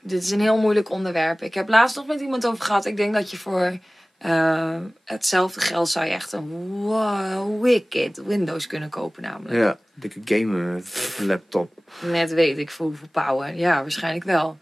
dit is een heel moeilijk onderwerp. Ik heb laatst nog met iemand over gehad. Ik denk dat je voor eh, hetzelfde geld zou je echt een wow, wicked Windows kunnen kopen namelijk. Ja, dikke gamer laptop. Net weet ik voor hoeveel power. Ja, waarschijnlijk wel.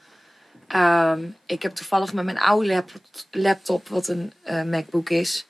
Ehm, ik heb toevallig met mijn oude lap- laptop, wat een eh, MacBook is.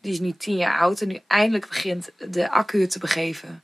Die is nu tien jaar oud en nu eindelijk begint de accu te begeven.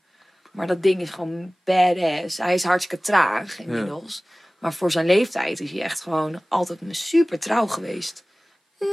Maar dat ding is gewoon badass. Hij is hartstikke traag inmiddels. Maar voor zijn leeftijd is hij echt gewoon altijd super trouw geweest.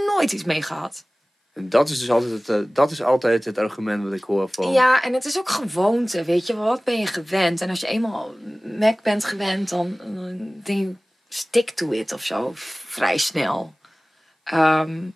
Nooit iets mee gehad. En dat is dus altijd het, eh, dat is altijd het argument wat ik hoor van... Ja, en het is ook gewoonte, weet je. Wat ben je gewend? En als je eenmaal Mac bent gewend, dan, dan denk je, stick to it of zo. Vrij snel. Ehm,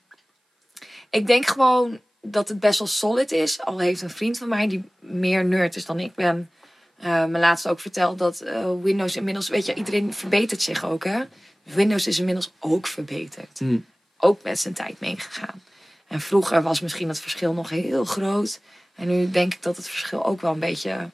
ik denk gewoon dat het best wel solid is. Al heeft een vriend van mij die meer nerd is dan ik ben... eh, me laatst ook verteld dat eh, Windows inmiddels... Weet je, iedereen verbetert zich ook, hè? Windows is inmiddels ook verbeterd. Hmm. Ook met zijn tijd meegegaan. En vroeger was misschien het verschil nog heel groot. En nu denk ik dat het verschil ook wel een beetje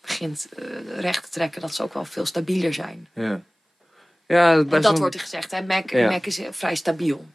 begint eh, recht te trekken, dat ze ook wel veel stabieler zijn. Ja. Ja, dat, wordt er gezegd, hè? Mac, Ja. Mac is eh, vrij stabiel.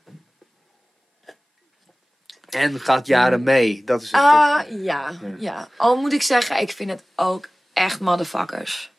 En gaat jaren mee. Dat is het. Ah, ja, ja. Al moet ik zeggen, ik vind het ook echt motherfuckers.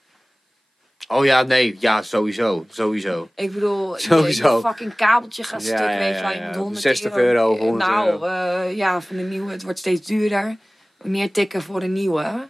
Oh ja, nee. Ja, sowieso. Sowieso. Ik bedoel, Sowieso. je fucking kabeltje gaat Ja, stuk, ja, weet je wel. Je ja. moet 100 60 euro of 100 nou, euro. eh, ja, van de nieuwe, het wordt steeds duurder. Meer tikken voor de nieuwe.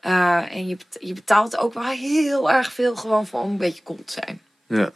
Eh, en je, je betaalt ook wel heel erg veel gewoon voor om een beetje cool te zijn. Ja.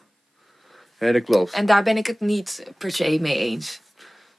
Ja, dat klopt. En daar ben ik het niet per se mee eens.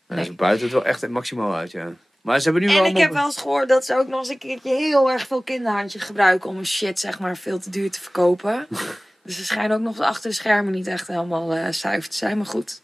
Nee. ze buiten het wel echt maximaal uit, ja. Maar ze hebben nu En wel... ik heb wel eens gehoord dat ze ook nog eens een keertje heel erg veel kinderhandjes gebruiken om een shit zeg maar veel te duur te verkopen. dus ze schijnen ook nog achter de schermen niet echt helemaal eh zuiver te zijn. Maar goed,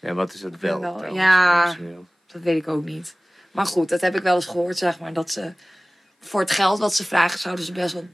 Ja, wat is dat wel? Wel, trouwens, ja. dat weet ik ook niet. Maar goed, dat heb ik wel eens gehoord zeg maar. Dat ze voor het geld wat ze vragen zouden ze best wel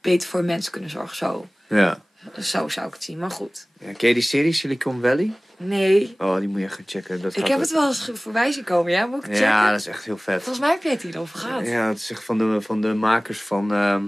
beter voor mensen kunnen zorgen. Zo, Ja. Zo zou ik het zien. Maar goed, ja. Ken je die serie Silicon Valley? nee. Oh, die moet je gaan checken. Dat Ik heb het wel eens voorbij zien komen. Ja, moet ik het checken? Ja, dat is echt heel vet. Volgens mij heb je het hierover gehad. Ja, het is echt van de, van de makers van... ehm,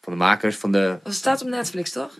van de makers van de... Dat staat op Netflix, toch?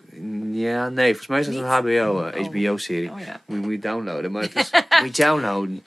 Ja, nee, volgens mij is het een? HBO, eh, Oh. HBO-serie. Oh ja. Moet, je- moet je downloaden, maar het is... moet je downloaden.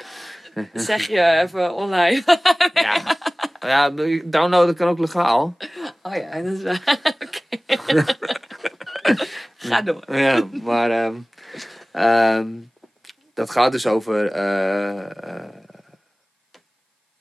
Dat zeg je even online. Ja. ja, downloaden kan ook legaal. Oh ja, dat is. Oké. Ga door. Ja, maar ehm, ehm, dat gaat dus over eh, eh,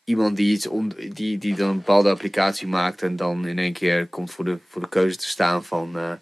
iemand die, iets on, die, die dan een bepaalde applicatie maakt en dan in één keer komt voor de, voor de keuze te staan van eh,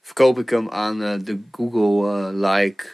verkoop ik hem aan de Google-like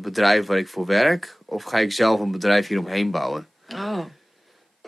bedrijf waar ik voor werk of ga ik zelf een bedrijf hieromheen bouwen? Oh.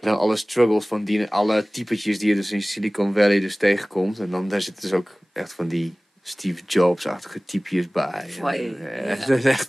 dan alle struggles van die, alle typetjes die je dus in Silicon Valley dus tegenkomt. En dan daar zitten dus ook echt van die Steve Jobs-achtige typjes bij. En, eh, ja. is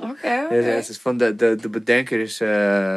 Oké. het is van de, de, de bedenker is eh,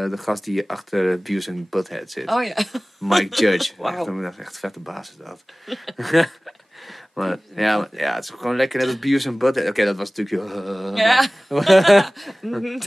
de gast die achter Beavis and Butthead zit. Oh ja. Mike Judge. Wauw. echt, echt vette baas is dat. maar, ja, maar, ja, het is gewoon lekker net als Beavis and Butthead. Oké, dat was natuurlijk... eh, Ja.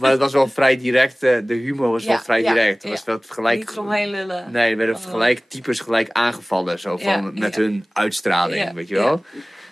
maar het was wel vrij direct. de humor was wel vrij ja, direct. Het was wel gelijk... Niet eromheen lullen. Nee, er werden Oh. gelijk types gelijk aangevallen. Zo van, met hun uitstraling, weet je ja. wel.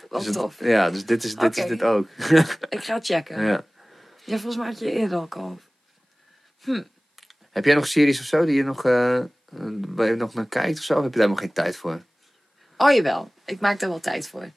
Wel Dus het- tof. ja, dus dit is dit, is dit ook. Ik ga het checken. ja. Ja, volgens mij had je eerder al al. Heb jij nog series of zo die je nog, eh, waar je nog naar kijkt of zo? Of heb je daar nog geen tijd voor? Oh jawel, ik maak daar wel tijd voor.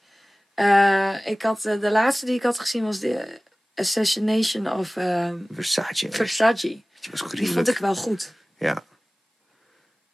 Eh, ik had, eh, de laatste die ik had gezien was de Assassination of ehm, Versace. Versace. Die was Die gruwelijk. vond ik wel goed. Ja.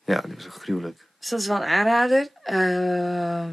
Ja, die was ook gruwelijk. Dus dat is wel een aanrader. Ehm,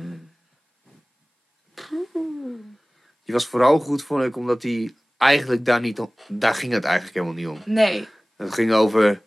Die was vooral goed, vond ik, omdat die eigenlijk daar niet... om- Daar ging het eigenlijk helemaal niet om. nee, Het ging over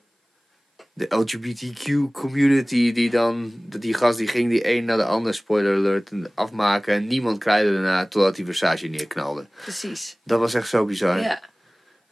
de LGBTQ community die dan, dat die gast die ging die een naar de ander, spoiler alert, afmaken en niemand krijgde daarna totdat die Versace neerknalde. precies. Dat was echt zo bizar. Ja.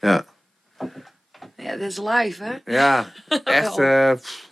Ja, ja, dat is live, hè? ja echt. eh, pff.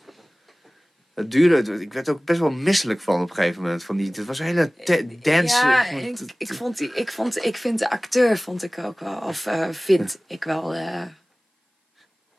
Het duurde, ik werd ook best wel misselijk van op een gegeven moment. Van die, het was een hele dance. Ja, ik, ik, vond die, ik, vond, ik vind de acteur vond ik ook wel, of eh, vind ik wel eh,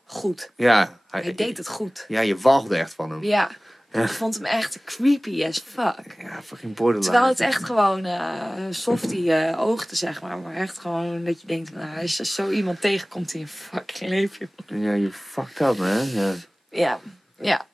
goed. ja, Hij deed het goed. Ja, je walgde echt van hem. Ja, ik vond hem echt creepy as fuck. Ja, fucking borderline. Terwijl het echt gewoon eh softie oogte, zeg maar. Maar echt gewoon dat je denkt, nou, als je zo iemand tegenkomt in je fucking leven. Ja, je fucked up, man. Ja. Ja, ja.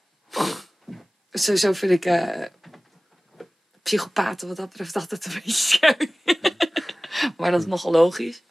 Sowieso vind ik eh psychopaten wat dat betreft altijd een beetje scary. maar dat is nogal logisch.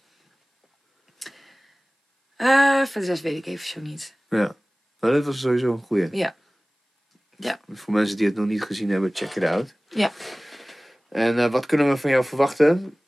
Eh voor de rest weet ik even zo niet. Ja, maar dat was sowieso een goeie. Ja. Voor mensen die het nog niet gezien hebben, check it out. Ja. En eh, wat kunnen we van jou verwachten?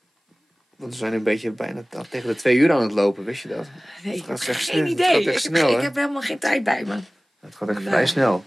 Want we zijn een beetje bijna tegen de twee uur aan het lopen, wist je dat? Nee, ik gaat heb echt geen snel. Het idee. gaat echt ik, heb, snel, ik hè? heb helemaal geen tijd bij me. Het gaat echt Nee. vrij snel.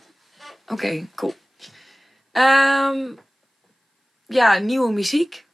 Oké, cool. Ehm, ja, nieuwe muziek.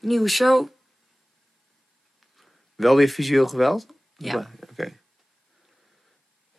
Nieuwe show. Wel weer visueel geweld? Ja. Oké.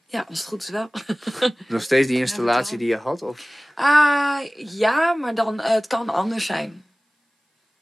Ja, als het goed is wel. Nog steeds die installatie die je had? Of? Ah, ja, maar dan, eh, het kan anders zijn.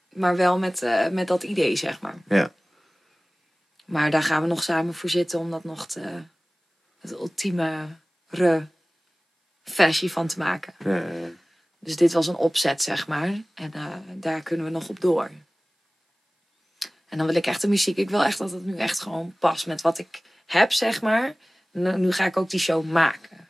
Maar wel met, eh, met dat idee, zeg maar. Ja. Maar daar gaan we nog samen voor zitten om dat nog te, het ultieme re versie van te maken. Eh, Dus dit was een opzet, zeg maar. En eh, daar kunnen we nog op door. En dan wil ik echt de muziek. Ik wil echt dat het nu echt gewoon past met wat ik heb, zeg maar. Nu ga ik ook die show maken.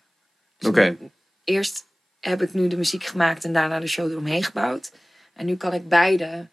Dus Oké. Eerst heb ik nu de muziek gemaakt en daarna de show eromheen gebouwd. En nu kan ik beide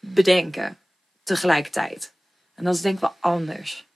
bedenken tegelijkertijd. En dat is denk ik wel anders.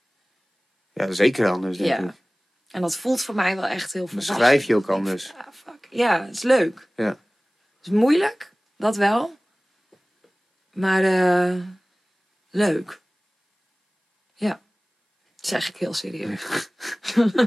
Ja, zeker anders, denk Ja. ik. En dat voelt voor mij wel echt heel volwassen. schrijf je ook anders. Ah, fuck. Ja, het is leuk. Ja. Het is moeilijk, dat wel. Maar eh, leuk. Ja, dat zeg ik heel serieus.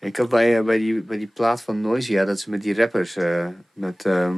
Ik had bij, eh, bij, die, bij die plaat van Noisia, dat ze met die rappers, eh, met ehm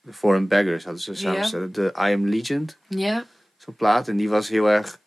de Foreign Beggars, hadden ze samen de I Am Legend, Ja, zo'n plaat. En die was heel erg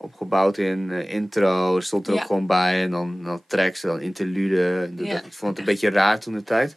opgebouwd in eh, intro, stond er Ja. ook gewoon bij. En dan, dan tracks, dan interlude. En dat- Ja. Ik vond het een beetje raar toen de tijd.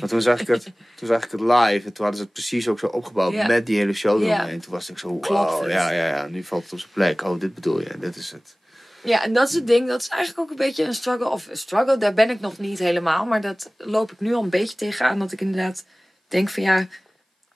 Maar toen zag ik het, toen zag ik het live en toen hadden ze het precies ook zo opgebouwd Ja. met die hele show eromheen. Toen was ik zo, wow, ja, ja, ja, nu valt het op zijn plek. Oh, dit bedoel je, dit is het. ja, en dat is het ding. Dat is eigenlijk ook een beetje een struggle. Of een struggle, daar ben ik nog niet helemaal. Maar dat loop ik nu al een beetje tegenaan. Dat ik inderdaad denk van ja,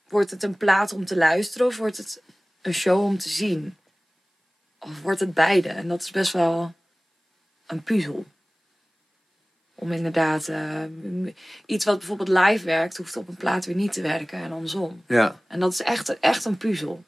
wordt het een plaat om te luisteren of wordt het een show om te zien? Of wordt het beide? En dat is best wel een puzzel. Om inderdaad eh, iets wat bijvoorbeeld live werkt, hoeft op een plaat weer niet te werken en andersom. Ja, En dat is echt, echt een puzzel.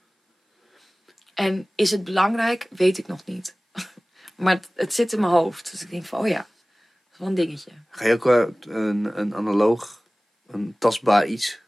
En is het belangrijk? Weet ik nog niet. Maar het, het zit in mijn hoofd. Dus ik denk van, oh ja, dat is wel een dingetje. Ga je ook eh, een, een analoog, een tastbaar iets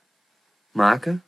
maken?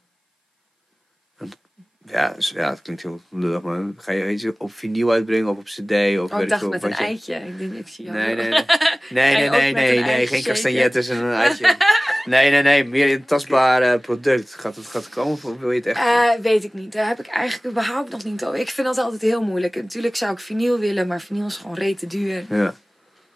Ja, dus- ja, het klinkt heel lullig, maar ga je iets op vinyl uitbrengen of op cd? Of Oh, ik dacht met een je- eitje. Ik denk, ik zie jou. Nee, nee, nee. Nee, nee, geen shaken? kastanjettes en een eitje. Nee, nee, nee, meer een tastbaar eh, product. Gaat het, gaat het komen of wil je het echt? Eh, weet ik niet. Daar heb ik eigenlijk überhaupt nog niet over. Ik vind dat altijd heel moeilijk. Natuurlijk zou ik vinyl willen, maar vinyl is gewoon rete duur. Ja,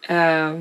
Ehm,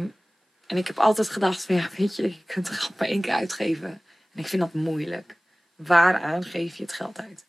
en ik heb altijd gedacht van ja, weet je, je kunt het geld maar één keer uitgeven. En ik vind dat moeilijk. Waaraan geef je het geld uit?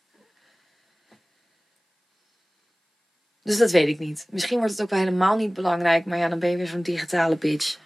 Dus dat weet ik niet. Misschien wordt het ook wel helemaal niet belangrijk, maar ja, dan ben je weer zo'n digitale bitch.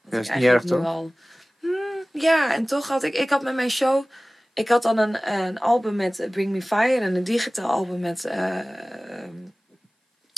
Wat Ja, is niet erg, toch? al- Hmm, ja, en toch had ik, ik had met mijn show, ik had dan een, een album met Bring Me Fire en een digitaal album met eh, ehm,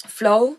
Flow.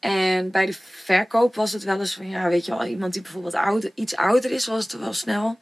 En bij de verkoop was het wel eens van, ja, weet je wel, iemand die bijvoorbeeld ouder, iets ouder is, was het wel snel.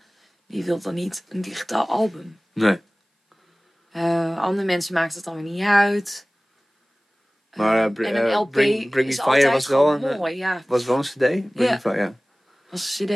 Die wil dan niet een digitaal album. nee. Eh, andere mensen maakt het dan weer niet uit. Maar, br- en een eh, LP Bring- Bring is Fire was wel een, eh, mooi, ja. Was wel een cd? Bring Ja. Fire, ja. Als een cd.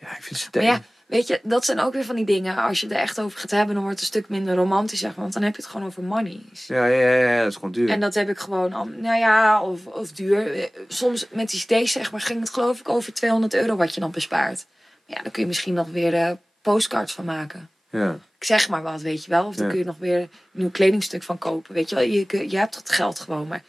Ja, ik vind cd. Maar ja, weet je, dat zijn ook weer van die dingen. Als je er echt over gaat hebben, dan wordt het een stuk minder romantisch, zeg maar. Want dan heb je het gewoon over monies. Ja, ja, ja, ja, dat is gewoon duur. En dat heb ik gewoon, al- nou ja, of, of duur. Soms met die cd's, zeg maar, ging het geloof ik over 200 euro wat je dan bespaart. Maar ja, dan kun je misschien nog weer eh, postcards van maken. Ja. Ik zeg maar wat, weet je wel. Of dan Ja. kun je nog weer een nieuw kledingstuk van kopen. Weet je wel, je, je hebt het geld gewoon. Maar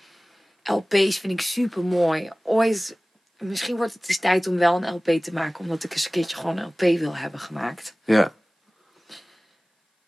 LP's vind ik super mooi. Ooit, misschien wordt het eens tijd om wel een LP te maken. Omdat ik eens een keertje gewoon een LP wil hebben gemaakt. ja.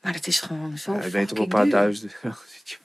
Maar het is gewoon zo ja ik weet wel een paar duur. duizenden.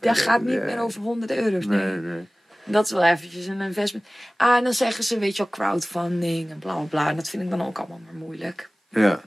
Dat gaat niet meer over honderden euro's. Nee. Nee, nee. Dat is wel eventjes een investment. Ah, en dan zeggen ze, weet je wel, crowdfunding en bla bla bla. En dat vind ik dan ook allemaal maar moeilijk. Ja.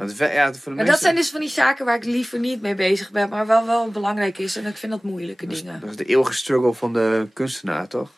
Want ve- ja, voor de Maar dat zijn dus van die zaken waar ik liever niet mee bezig ben. Maar wel wel belangrijk is. En ik vind dat moeilijke dat is, dingen. dat is de eeuwige struggle van de kunstenaar, toch?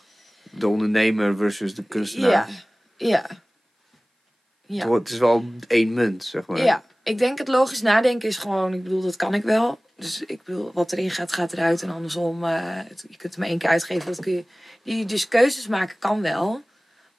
De ondernemer versus de kunstenaar. Ja, ja. Ja. Het is wel één munt, zeg maar. ja, ik denk het logisch nadenken is gewoon, ik bedoel, dat kan ik wel. Dus ik bedoel, wat erin gaat, gaat eruit. En andersom, eh, het- je kunt maar één keer uitgeven. Dat kun je, die, dus keuzes maken kan wel.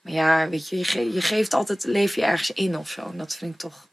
Maar ja, weet je, je, ge- je geeft altijd, leef je ergens in of zo. En dat vind ik toch...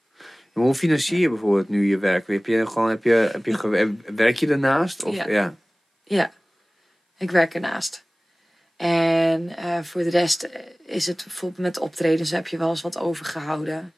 Maar hoe financier je bijvoorbeeld nu je werk? Heb je gewoon, heb je, heb je, werk je ernaast? Of, Ja. ja. Ja, ik werk ernaast. En eh, voor de rest eh, is het bijvoorbeeld met optredens heb je wel eens wat overgehouden.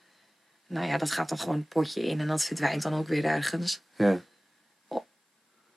Nou ja, dat gaat dan gewoon potje in en dat verdwijnt dan ook weer ergens. ja.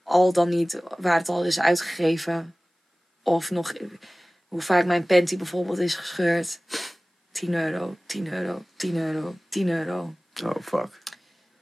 Al dan niet waar het al is uitgegeven. Of nog hoe vaak mijn panty bijvoorbeeld is gescheurd. 10 euro, 10 euro, 10 euro, 10 euro. Oh, fuck.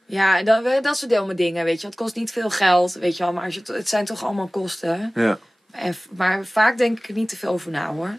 Ja, dat, dat soort domme dingen, weet je. Het kost niet veel geld, weet je wel. Maar als je, het- zijn toch allemaal kosten. Ja. En, maar vaak denk ik er niet te veel over na, hoor.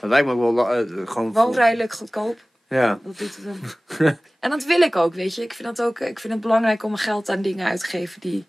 Dat lijkt me ook wel eh, gewoon... Woonrijlijk goedkoop. Ja, Dat doet het hem. en dat wil ik ook, weet je. Ik vind, dat ook, ik vind het belangrijk om mijn geld aan dingen uit te geven die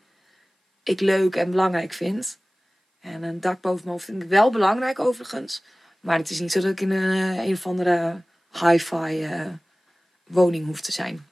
ik leuk en belangrijk vind. En een dak boven mijn hoofd vind ik wel belangrijk overigens. Maar het is niet zo dat ik in een, eh, een of andere hi-fi eh, woning hoef te zijn.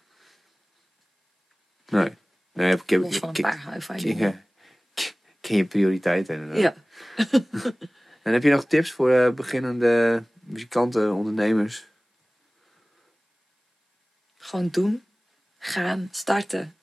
nee. Nee, ik heb... Los van een ik- paar ken, je- prioriteiten inderdaad. Ja. En heb je nog tips voor eh, beginnende muzikanten, ondernemers? Gewoon doen. Gaan. Starten.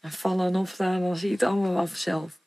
En vallen en opstaan, dan zie je het allemaal wel vanzelf.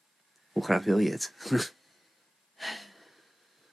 Hoe graag wil je het?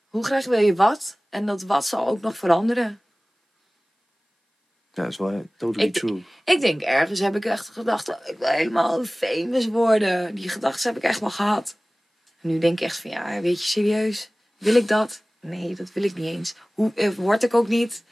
Hoe graag wil je wat? En dat wat zal ook nog veranderen. Ja, dat is wel totally Ik- true. Ik denk ergens heb ik echt gedacht, oh, ik wil helemaal famous worden. Die gedachten heb ik echt wel gehad. En nu denk ik echt van, ja, weet je serieus? Wil ik dat? Nee, dat wil ik niet eens. Hoe, eh, word ik ook niet.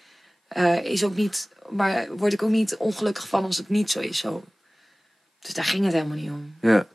eh, is ook niet. Maar word ik ook niet ongelukkig van als het niet zo is. Zo. Dus daar ging het helemaal niet om. Ja.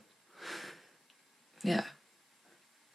Ja.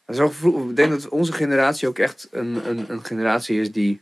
Ook vroeg- ik denk dat onze generatie ook echt een, een, een generatie is die...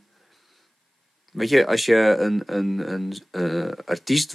Weet je, als je een, een, een eh, artiest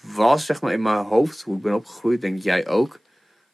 was, zeg maar, in mijn hoofd, hoe ik ben opgegroeid, denk jij ook.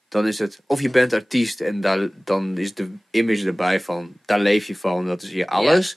Dan is het, of je bent artiest en daar, dan is de image erbij van, daar leef je van, dat is je alles.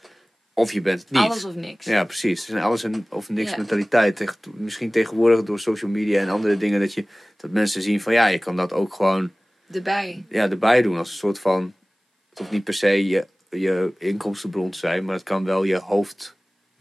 Of je bent het niet. Alles of niks. Ja, precies. Het is een alles en, of niks Ja. mentaliteit. Misschien tegenwoordig door social media en andere dingen dat, je, dat mensen zien van ja, je kan dat ook gewoon Erbij. ja, erbij doen als een soort van. Het hoeft niet per se je, je inkomstenbron te zijn, maar het kan wel je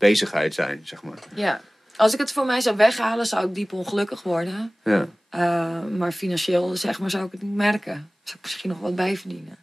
hoofdbezigheid zijn, zeg maar. Ja. Als ik het voor mij zou weghalen, zou ik diep ongelukkig worden. Ja, Eh, maar financieel, zeg maar, zou ik het niet merken. Zou ik misschien nog wat bijverdienen.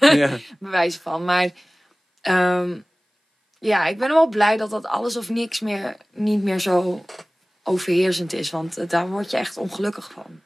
ja. bewijs van. Maar ehm, ja, ik ben wel blij dat dat alles of niks meer niet meer zo overheersend is. Want eh, daar word je echt ongelukkig van.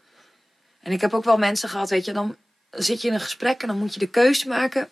En ik heb ook wel mensen gehad, weet je, dan zit je in een gesprek en dan moet je de keuze maken.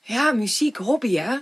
Ja, muziek, hobby hè.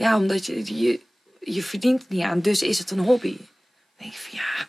Ja, omdat je, je, je verdient het niet aan, dus is het een hobby. Dan denk ik van ja,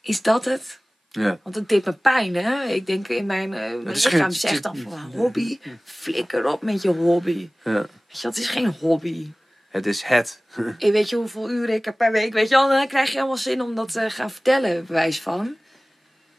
is dat het? ja. Want het deed me pijn, hè? Ik denk in mijn, eh, mijn lichaam geen- zegt dan van hobby. Flikker op met je hobby. ja. Weet je, dat is geen hobby. Het is het. En weet je hoeveel uren ik er per week... Weet je wel, dan krijg je helemaal zin om dat te gaan vertellen, bewijs van.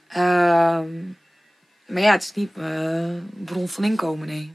Ehm, maar ja, het is niet mijn bron van inkomen, nee.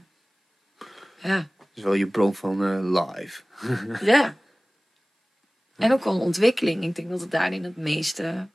Ja, is wel je bron van eh, live. ja. En ook wel een ontwikkeling. Ik denk dat het daarin het meeste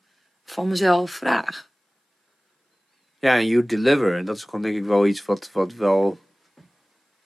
van mezelf vraag. Ja, en you deliver. En dat is gewoon denk ik wel iets wat, wat wel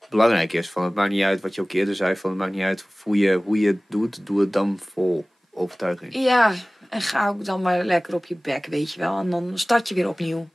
belangrijk is. Van, het maakt niet uit wat je ook eerder zei. Van, het maakt niet uit hoe je, hoe je het doet. Doe het dan vol overtuiging. Ja, en ga ook dan maar lekker op je bek, weet je wel. En dan start je weer opnieuw.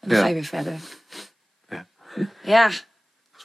En dan Ja. ga je weer verder. Ja. Ja,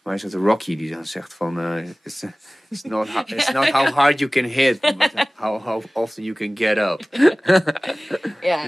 Mij is het Rocky die dan zegt van... eh, it's, it's, not how, it's not how hard you can hit, but how, how often you can get up. ja,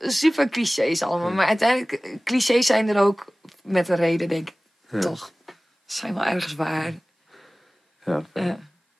super clichés allemaal. Maar uiteindelijk, clichés zijn er ook met een reden, denk ik. Ja. Toch? Zijn wel ergens waar. Ja.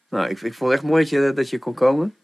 Nou, ik, ik vond het echt mooi dat je, dat je kon komen.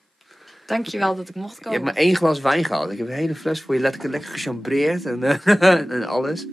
Dankjewel dat ik mocht Je komen. hebt maar één glas wijn gehad. Ik heb een hele fles voor je lekker, lekker gechambreerd en, eh, en alles.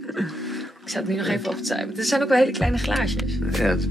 Ik het nu nog even op het zuiver. Het zijn ook wel hele kleine glaasjes. Ja, het-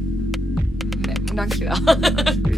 Nee, maar dankjewel.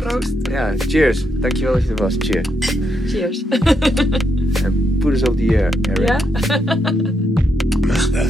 Proost. ja, cheers. Dankjewel dat je er was. Cheers. Cheers. En put us op the air, Eric. Ja? Magda.